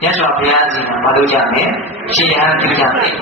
မြတ်စွာဘုရားရှင်ကမလုပ်ကြနဲ့ရှင်ယဟန်ပြုကြမယ်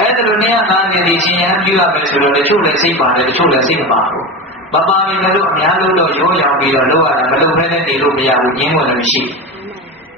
အဲ့ဒါလို250ဒီရှင်ယဟန်ပြုရမယ်ဆိုတော့တချို့လည်းစိတ်ပါတယ်တချို့လည်းစိတ်မပါဘူးမပါရင်လည်းအများလို့တော့ရောရောင်ပြီးတော့လောက်ရတာမလုပ်ဖဲနဲ့နေလို့မရဘူးငင်းဝင်လို့ရှိ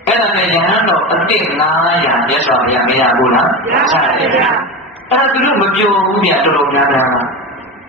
အဲ့ဒါနဲ့ယဟန်တော်အစ်စ်900မြတ်စွာဘုရားမရဘူးလားဆရာအဲ့ဒါသူတို့မပြောဘူးဗျတော်တော်များများပါ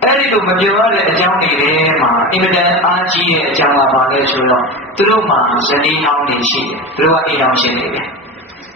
အဲ့ဒီလိုမပြောရတဲ့အကြောင်းတွေထဲမှာအင်မတန်အားကြီးတဲ့အကြောင်းကပါလဲဆိုတော့သူတို့မှာဇနီးဟောင်းတွေရှိတယ်သူတို့ကအိမ်အောင်ရှင်နေတယ်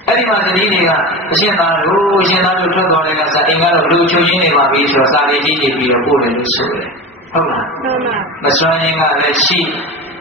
အဲ့ဒီမှာဇနီးတွေကအရှင်သားတို့အရှင်သားတို့ထွက်တော်တဲ့ကစားအိမ်ကတော့လူချိုချင်းနေပါပြီဆိုတော့စာလေးကြီးနေပြီးတော့ပို့တယ်လို့ဆိုတယ်ဟုတ်လားမှန်ပါမစွမ်းရင်ကလည်းရှိ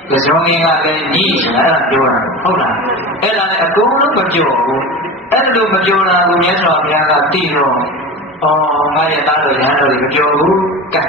ကြောင်းရင်းကလည်းညီဆိုတာအဲ့ဒါပြောတာဟုတ်လားအဲ့ဒါလည်းအကုန်လုံးမပြောဘူးအဲ့လိုမပြောတာကိုမြတ်စွာဘုရားကသိတော့အော်ငါရဲ့သားတော်ရဟန်းတော်တွေမပြောဘူးကဲ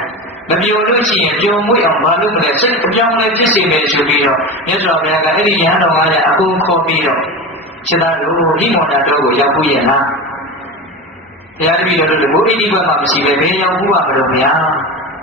မပြောလို့ရှိရင်ကြုံမွေ့အောင်မလုပ်မလဲစိတ်အပြောင်းလဲဖြစ်စေမယ်ဆိုပြီးတော့မြတ်စွာဘုရားကအဲ့ဒီရဟန်းတော်ကလည်းအကုန်ခေါ်ပြီးတော့ခြေသားတို့ဒီမော်တာတော်ကိုရောက်ဖို့ရဲ့လားဘုရားတပည့်တော်တို့ဘုရားအိဒီဘက်မှာမရှိပဲဘယ်ရောက်ဘူးပါမလို့ဗျာ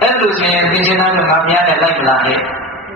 အဲ့လိုဆိုရင်သင်္ချင်သားတို့ငါများနဲ့လိုက်မလားဟဲ့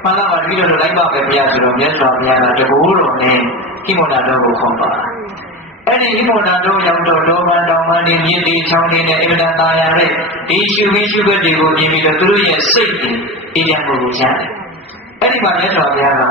မှန်လားပါတပည့်တော်တို့လိုက်ပါပဲဘုရားဆိုတော့မြတ်စွာဘုရားကတကူတော်နဲ့ကိမောတာတော်ကိုခေါ်ပါအဲ့ဒီဣမောတာတို့ရောက်တော့လောဘတောင်ပန်းတွေမြစ်တွေချောင်းတွေနဲ့အင်မတန်သာယာတဲ့ဒီရှုခင်းရှုခက်တွေကိုမြင်ပြီးတော့သူတို့ရဲ့စိတ်တွေအေးရမှုကိုကြားတယ်အဲ့ဒီမှာမြတ်စွာဘုရားက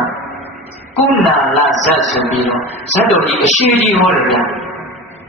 ကုဏလာဇတ်ဆိုပြီးတော့ဇတ်တော်ကြီးအရှိကြီးဟောတယ်ဗျာ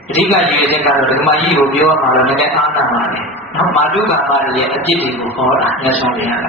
အဓိကရည်ရတဲ့ကတော့ဓမ္မကြီးကိုပြောရမှာတော့လည်းအားနာပါလေနော်မာတုကာမရဲ့အပြစ်တွေကိုဟောတာမြတ်စွာဘုရားက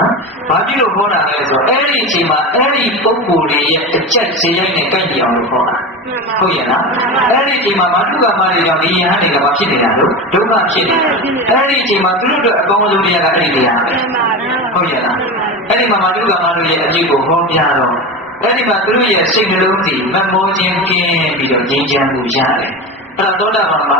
နော်။ဘာဖြစ်လို့ခေါ်တာလဲဆိုတော့အဲ့ဒီအချိန်မှာအဲ့ဒီပုံကိုယ်တွေရဲ့အချက်ဇေယိုက်နဲ့ကိုက်ကြအောင်လို့ခေါ်တာ။ဟုတ်ရဲ့လား။အဲ့ဒီအချိန်မှာဘာတုကမတွေကြောင့်ဒီယဟန်တွေကဘာဖြစ်နေတာလို့ဒုက္ခဖြစ်နေတာ။အဲ့ဒီအချိန်မှာသူတို့အတွက်အကောင်းဆုံးတရားကအဲ့ဒီတရားပဲ။ဟုတ်ရဲ့လား။အဲ့ဒီမှာဘာတုကမတို့ရဲ့အပြစ်ကိုဟောပြတော့အဲ့ဒီမှာသူတို့ရဲ့စိတ်နှလုံးတည်မမောခြင်းကင်းပြီးတော့ငြိမ်းချမ်းမှုရတယ်။အဲ့တော့သောတာပန်မှာ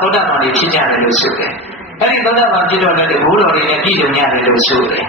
သောတာပန်တွေဖြစ်ကြတယ်လို့ဆိုတယ်။အဲ့ဒီသောတာပန်ဖြစ်တော့လည်းဘိုးတော်တွေနဲ့ပြည်စုံရတယ်လို့ဆိုတယ်။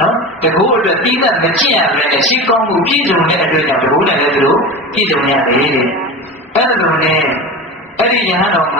နော်တကူအတွက်တိသက်မကျင့်ရတဲ့ရှိကောင်းမှုပြည့်စုံတဲ့အတွက်ကြောင့်တကူနဲ့လည်းသူတို့ပြည့်စုံရတယ်တဲ့အဲ့လိုနဲ့အဲ့ဒီယဟန်တော်900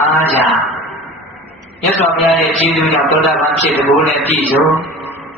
မြတ်စွာဘုရားရဲ့ကျေးဇူးကြောင့်သောတာပန်ဖြစ်တကူနဲ့ပြည့်စုံ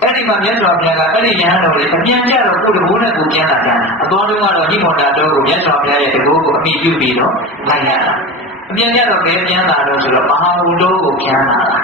အဲ့ဒီမှာမြတ်စွာဘုရားကအဲ့ဒီယဟန်တော်တွေအပြန်ကြတော့ကိုယ်တကူနဲ့ကိုပြန်လာကြတာအတော်တုန်းကတော့ညိမောတာတော်ကိုမြတ်စွာဘုရားရဲ့တကူကိုအမိပြုပြီးတော့လိုက်ရတာအပြန်ကြတော့ဘယ်ပြန်လာတော့ဆိုတော့မဟာဘုဒ္ဓကိုပြန်လာတာ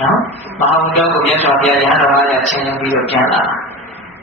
နော်မဟာဝတ္တကိုမြတ်စွာဘုရားရဟန်းတော်အားရချင်းပြီးတော့ပြန်လာ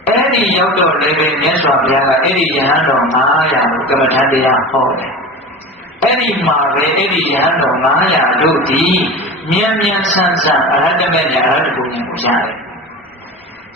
အဲ့ဒီရောက်တော့လည်းပဲမြတ်စွာဘုရားကအဲ့ဒီရဟန်းတော်900ကိုကမ္မထတရားဟောတယ်အဲ့ဒီမှာပဲအဲ့ဒီရဟန်းတော်900တို့ဒီမြန်မြန်ဆန်းဆန်းအရဟတမေညာအရဟတဘုံကိုရတယ်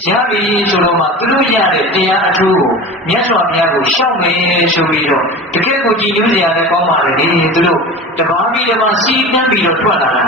ရပြီဆိုတော့မှသူတို့ရတဲ့တရားအထူးကိုမြတ်စွာဘုရားကိုရှောက်မယ်ဆိုပြီးတော့တကယ်ကိုကြည်ညိုစရာလည်းကောင်းပါလေဒီသူတို့တပါးပြီးတပါးစီးနှမ်းပြီးတော့ထွက်လာတာ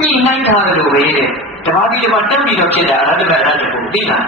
ညှိနှိုင်းထားတယ်လို့ပဲတဲ့ဓမ္မတိဓမ္မတက်ပြီးတော့ဖြစ်တာအရဟတမေအရဟတဘုံသိလား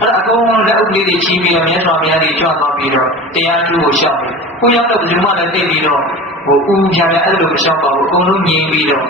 အဲ့ဒါအကုန်လုံးလက်ဥပလေးတွေချီးပြီးတော့မြတ်စွာဘုရားကြီးကြွသွားပြီးတော့တရားထူးကိုရှောက်တယ်ကိုရောက်တော့ဘယ်သူမှလည်းသိပြီးတော့ဟိုဦးပြပြအဲ့လိုမရှောက်ပါဘူးအကုန်လုံးငြိမ်ပြီးတော့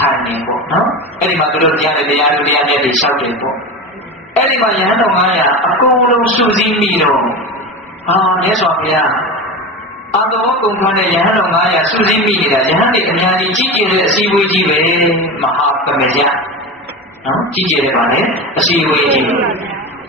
ထိုင်နေပေါ့နော်အဲ့ဒီမှာသူတို့တရားနဲ့တရားတို့တရားနဲ့တွေရှောက်တယ်ပေါ့အဲ့ဒီမှာရဟန်းတော်900အကုန်လုံးစုစည်းပြီးတော့ဟာမြတ်စွာဘုရား အာတော်ကုံထွန်းတဲ့ယဟန်တော်900စုစည်းမိနေတာယဟန်တွေအများကြီးကြီးကျယ်တဲ့အစည်းအဝေးကြီးပဲမဟာကမေယနော်ကြီးကျယ်တယ်ပါလေအစည်းအဝေးကြီး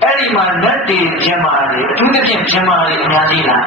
အဲ့ဒီမှာလက်တွေပြမာတွေအထူးသဖြင့်ပြမာတွေအများကြီးလား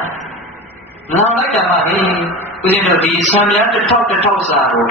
လောင်လိုက်တာမှလေဦးဇင်းတို့ဒီဆံမြန်းတစ်ထောက်တစ်ထောက်စာကို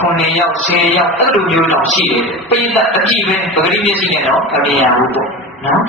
9ယောက်10ယောက်အဲ့လိုမျိုးတော့ရှိတယ်ပိဋကအကြည့်ပဲပဂတိမျက်စိနဲ့တော့အမြင်ရဘူးပေါ့နော်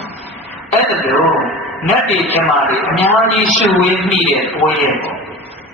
အဲ့ဒါတော့ နတ်တွေကျမတွေအများကြီးရှုဝေးမိတဲ့ပွဲရဲ့ပေါ့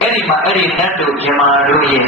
အဲ့ဒီမှာအဲ့ဒီနတ်တို့ကျမတို့ရဲ့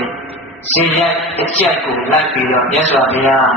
ဇေယျအကြိုက်ကိုလိုက်ပြီးတော့မြတ်စွာဘုရား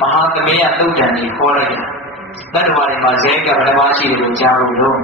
မဟာသမယသုတ်တန်ကြီးခေါ်လိုက်တယ်တတ္တဝါတွေမှာဇေယျကဘယ်နှပါးရှိတယ်လို့ကြားလို့လို့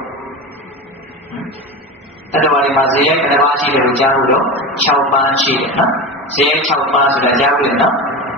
တတ္တဝါတွေမှာဇေယျဘယ်နှပါးရှိတယ်လို့ကြားလို့တော့6ပါးရှိတယ်နော်ဇေယျ6ပါးဆိုတာကြားလို့နော်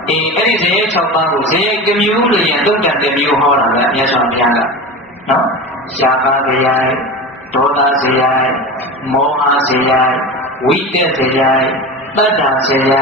အေးအဲ့ဒီဇေယျ6ပါးကိုဇေယျကမျိုးလို့ရင်သုတ်တန်တစ်မျိုးဟောတာပဲမြတ်စွာဘုရားကနော် ရှားကားဇေယျဒေါသဇေယျမောဟဇေယျဝိတက်ဇေယျတတ္တာဇေယ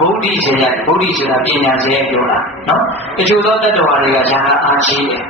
ဗုဒ္ဓဇေယဗုဒ္ဓဆိုတာပညာဇေယပြောတာနော်တချို့သောတတ္တဝါတွေကဇာကအားကြီးတယ်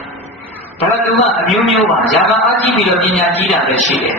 ဒါကသူကအမျိုးမျိုးပါဇာကအားကြီးပြီးတော့ပညာကြီးတာလည်းရှိတယ်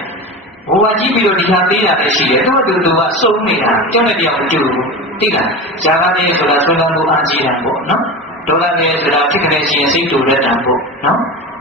ဘဝကြီးပြီးတော့ဒီဟာသေးတာလည်းရှိတယ်သူကသူသူကစုံနေတာကြောက်တဲ့တရားမကြည့်ဘူးသိလားဇာကလည်းဆိုတာဆွမ်းကမှုအားကြီးတာပေါ့နော်ဒေါသလည်းဆိုတာဖြစ်ကနေရှင်စိတ်တူတဲ့တံပေါ့နော်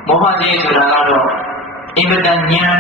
မောဟကြီးဆိုတာကတော့အင်မတန်ဉာဏ်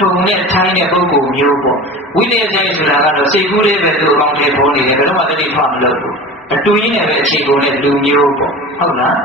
ထုံနဲ့ထိုင်းတဲ့ပုဂ္ဂိုလ်မျိုးပေါ့ဝိနည်းဆိုင်ဆိုတာကတော့စိတ်ကူးလေးပဲသူအကောင့်ထဲပေါ်နေတယ်ဘယ်တော့မှတတိဖမလုပ်ဘူးအတူရင်းနဲ့ပဲအခြေကိုနဲ့လူမျိုးပေါ့ဟုတ်လား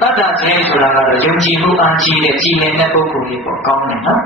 တတ္တဆိုင်ဆိုတာကတော့ယုံကြည်မှုအားကြီးတဲ့ကြည်လင်တဲ့ပုဂ္ဂိုလ်ကြီးပေါ့ကောင်းတယ်နော်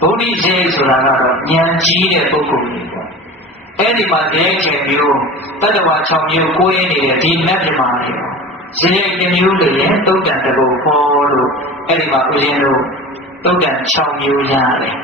ဗုဒ္ဓဆိုင်ဆိုတာကတော့ဉာဏ်ကြီးတဲ့ပုဂ္ဂိုလ်ကြီးပေါ့အဲ့ဒီမှာတဲ့ချိန်မျိုးတတ္တဝါ6မျိုးကိုးရနေတဲ့ဒီနတ်ပြမာတွေပေါ့ဇေယျတမျိုးတွေရဲ့တုတ်တန်တကူဟောလို့ အဲ့ဒီမှာဦးရင်းတို့တုတ်တန်6မျိုးရတယ်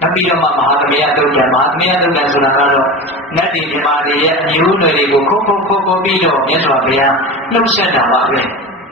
နောက်ပြီးတော့မှမဟာသမယတုတ်တံမဟာသမယတုတ်တံဆိုတာကတော့နတ်ဒီမြမာတွေရဲ့အမျိုးနွယ်တွေကိုခုတ်ခုတ်ခုတ်ခုတ်ပြီးတော့မြတ်စွာဘုရားနှုတ်ဆက်တာပါပဲ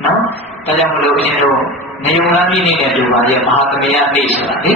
နော်ဒါကြောင့်မလို့အင်းတို့နေုံလားမိနေတဲ့တူပါရဲ့မဟာသမယနေ့ဆိုတာလေ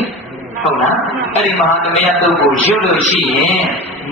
ဟုတ်လားအဲ့ဒီမဟာသမယတုတ်ကိုရွတ်လို့ရှိရင်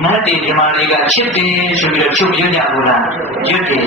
နတ်ဒီမြမာတွေကချစ်တယ်ဆိုပြီးတော့ချုပ်ပြကြဘူးလားရွတ်တယ်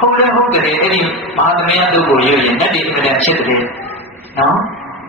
ဟုတ်တယ်ဟုတ်တယ်အဲ့ဒီမဟာသမယတုတ်ကိုရွတ်ရင်နတ်ဒီအမြဲချစ်တယ် နော်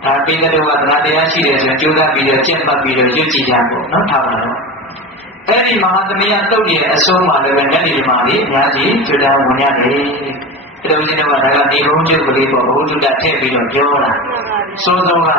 ဒါပိဋကတို့ကသနာတရားရှိတယ်ဆိုရင်ကြိုးစားပြီးတော့ကျင့်မှတ်ပြီးတော့ရွတ်ကြည့်ကြဖို့နော်ထားပါတော့အဲ့ဒီမဟာသမယတုတ်ရဲ့အဆုံးမှာလည်းပဲညနေမှာလေအများကြီးကျွတ်တာဝင်ရတယ်အဲ့တော့ဦးဇင်းတို့ကဒါကနေဘုံကျုပ်ကလေးပေါ့ဘုံကျုပ်ကထည့်ပြီးတော့ပြောတာစိုးဆုံးက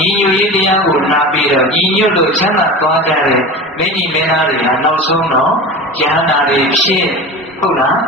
ညီညွတ်ရေးတရားကိုနားပြီးတော့ညီညွတ်လို့ချမ်းသာသွားကြတဲ့မင်းကြီးမင်းသားတွေဟာနောက်ဆုံးတော့ယဟန္တာတွေဖြစ်ဟုတ်လား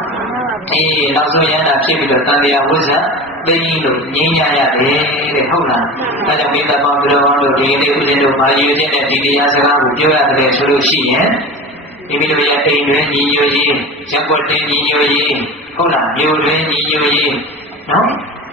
အေးနောက်ဆုံးယဟန္တာဖြစ်ပြီးတော့တန်တရားဝိဇ္ဇ သိလို့ငြင်းရရတယ်တဲ့ဟုတ်လားအဲကြောင့်မိဘပေါင်းပြောတို့ဒီနေ့ဦးဇင်းတို့ဘာရည်ရတဲ့ဒီတရားစကားကိုပြောရတယ်ဆိုလို့ရှိရင်မိမိတို့ရဲ့အိမ်တွင်ညီညွတ်ရေးရက်ွက်တင်ညီညွတ်ရေးဟုတ်လားမြို့တွင်ညီညွတ်ရေးနော်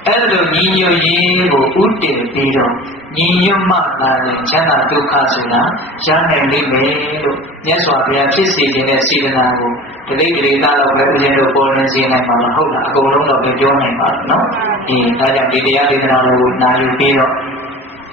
အဲ့လိုညီညွတ်ရေးကိုဥတည်ပြီးတော့ညီညွတ်မှသာလေချမ်းသာဒုက္ခဆိုတာရနိုင်လိမ့်မယ်လို့မြတ်စွာဘုရားဖြစ်စေခြင်းနဲ့စေတနာကို တတိတရေသားတော့ပဲဦးဇင်းတို့ပေါ်နေစေနိုင်မှာမဟုတ်လားအကုန်လုံးတော့ပြောနိုင်ပါတော့နော်ဒီဒါကြောင့်ဒီတရားဒေသနာကိုနာယူပြီးတော့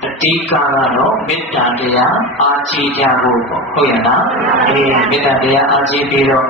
အတိကကတော့မေတ္တာတရားအားကြီးကြဖို့ပေါ့ဟုတ်ရဲ့လားအေးမေတ္တာတရားအားကြီးပြီးတော့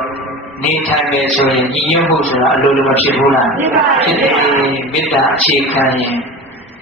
နေထိုင်မယ်ဆိုရင်ညီညွတ်ဖို့ဆိုတာအလိုလိုမဖြစ်ဘူးလားဖြစ်တယ်မေတ္တာအခြေခံရင်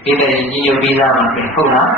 ဒီတဲ့ညီညွတ်ပြီးသားပါပဲဟုတ်လား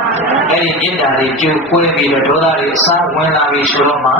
အဲ့ဒီမေတ္တာတွေကျိုးကွဲပြီးတော့ဒေါသတွေအစားဝင်လာပြီဆိုတော့မှ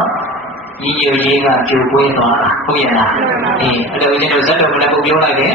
ညီညွတ်ရေးကကျိုးကွဲသွားတာဟုတ်ရဲ့လားအေးအဲ့တော့ဦးဇင်းတို့ဇတ်တော်ကလည်းပုတ်ပြောလိုက်တယ်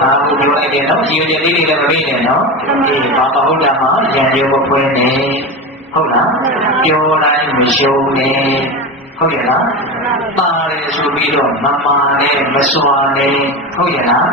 ဘာကိုပြောလိုက်တယ်နော်ညီညွတ်ရေးလေးတွေလည်းမမေ့နဲ့နော်အေးဘာမဟုတ်တာမှရံရုံမဖွဲနဲ့ဟုတ်လားပြောတိုင်းမရှုံးနဲ့ဟုတ်ရဲ့လားပါလေဆိုပြီးတော့မမာနဲ့မစွာနဲ့ဟုတ်ရဲ့လား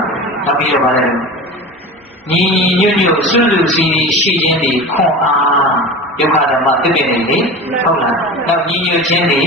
နောက်ပြီးတော့ဗါလဲညီညွတ်ညွတ်စွလူစီရှိခြင်းတွေခွန်အားဒုက္ခဓမ္မသိတဲ့နေလေဟုတ်လားနောက်ညီညွတ်ခြင်းတွေ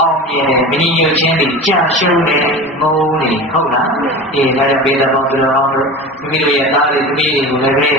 အောင်မြင်တယ်မညီညွတ်ခြင်းတွေကြာရှုံးတယ်ငုံနေဟုတ်လားအေးဒါကြောင့်ဘေးတော်ဘုရားအောင်တို့မိမိတို့ရဲ့သားတွေသမီးတွေကိုလည်းပဲ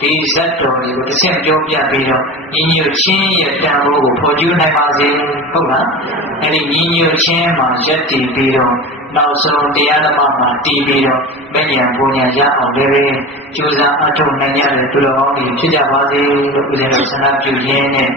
ဒီဇတ်တော်တွေကိုတစ်ဆက်ပြောပြပြီးတော့ညီညွတ်ခြင်းရဲ့တန်ဖိုးကိုဖော်ကျူးနိုင်ပါစေဟုတ်လားအဲဒီညီညွတ်ခြင်းမှာရက်တည်ပြီးတော့နောက်ဆုံးတရားဓမ္မမှာတည်ပြီးတော့မဉ္ဇဉ်ပူညာရအောင်လည်းပဲကြိုးစားအထောက်နိုင်ရတဲ့သူတော်ကောင်းတွေဖြစ်ကြပါစေလို့ဦးဇင်းတို့ဆန္ဒပြုရင်းနဲ့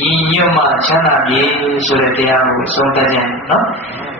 ညီညွတ်မှချမ်းသာပြီဆိုတဲ့တရားကိုဆုံးသတ်ကြနော်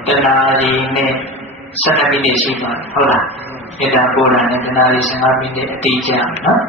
တဏှာကြီးနဲ့7မိနစ်ရှိပါဟုတ်လားမေတ္တာပို့တာနဲ့တဏှာကြီး15မိနစ်အတိအကျနော်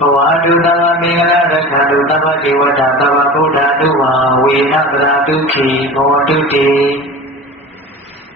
ဘဝတုတဝမင်္ဂလာရက္ခတုသဗ္ဗဒေဝတာသဗ္ဗဗုဒ္ဓတုဝါဝေနတရာဒုခိဘောတုတေ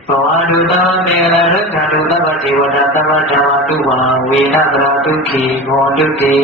ဘဝတုတဝမင်္ဂလာရက္ခတုသဗ္ဗဒေဝတာသဗ္ဗဓမ္မတုဝါဝေနတရာဒုခိဘောတုတေ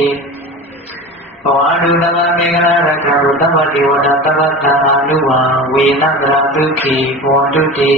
ဘဘောအတုတမမင်္ဂလာရခတုတမ္ပတိဝဒတမ္ပသံအနုဝံဝေနတရာဒုက္ခိဘောတုတိ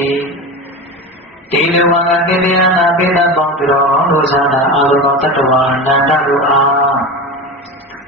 တေလဝံကေတယနာပိဏပေါင်းသူတော်တို့သာနာအာလုသောတတ္တဝါနန္ဒတို့အား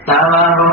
သာဝဘု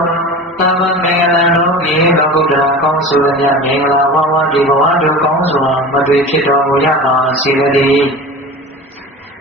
သာဝမင်္ဂလာတို့ဤလောကုတ္တရာကောင်းစွာမြတ်မင်္ဂလာဘဝဒီဘဝတို့ကောင်းစွာမတွေ့ဖြစ်တော်မူကြပါစေတည်း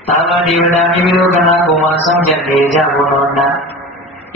သာဝတိဝဒမိမိတို့ကနာကိုမှစောင့်ကြနေကြဘုတော်နာ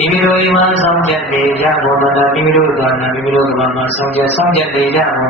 မိမိတို့အိမ်မှာဆောင်ချက်နေကြဘောမနာမိမိတို့ကနာမိမိတို့ကမှာဆောင်ချက်ဆောင်ချက်နေကြဘော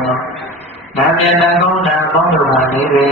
နာမြတ်တန်ကောင်းတာကောင်းတို့ပါနေပဲ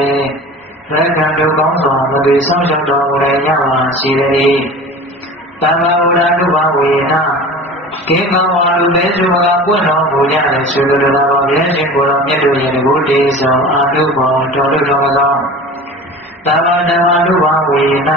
ရကံတို့ကောင်းစွာမသွေဆောင်ရှောက်တော်မူရကြပါစီတည်းတမ္မာဝရတုဘဝေနကေကဝါလူသေးစုကပွင့်တော်မူကြတယ်ဆိုလိုတော်ပါမြဲခြင်းကိုယ်တော်မြတ်တို့ရဲ့ဘုဒ္ဓေဆောင်အာတုဘောတော်တို့တော်သောတမ္မာဓမ္မတုဘဝေန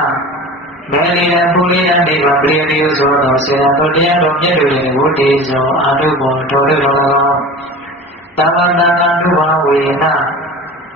မေလီယပူရိယတိဗပရိယတိယဆိုသောစေတတော်တရားတော်မြတ်တို့ရဲ့ဝတ္တိဇောအာထုဘောတော်တို့တော်၎င်းတမ္ပန္တနာတုဘဝေန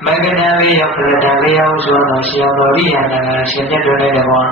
မဂ္ဂဏလေးရောက်ပြတဲ့လေးရောက်ဆိုသောရှင်တော်ရိယနာရှင်မြတ်တို့နဲ့တကွာ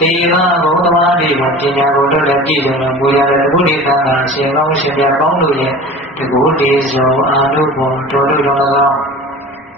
တေမဘုံသမားတွေကိုပညာကိုတို့လည်းကြည့်လို့မူရတဲ့ဘုဒ္ဓသံဃာရှင်ကောင်းရှင်ပြကောင်းတို့ရဲ့တကူတေဇောအာထုဘောတော်တို့တော်၎င်း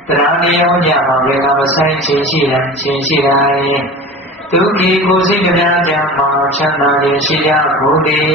တရားတရားညမှာဘယ်ကမဆိုင်ချင်းရှိတယ်ချင်းရှိတယ် သူဤကိုယ်စိတ်ကြများများမှာချမ်းသာခြင်းရှိကြကုန်သည်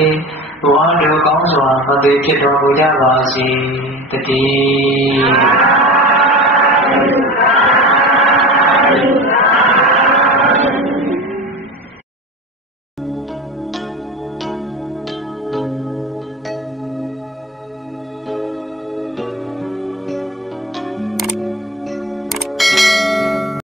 ဘဝတို့ကောင်းစွာမသိဖြစ်တော်မူကြပါစေတည်း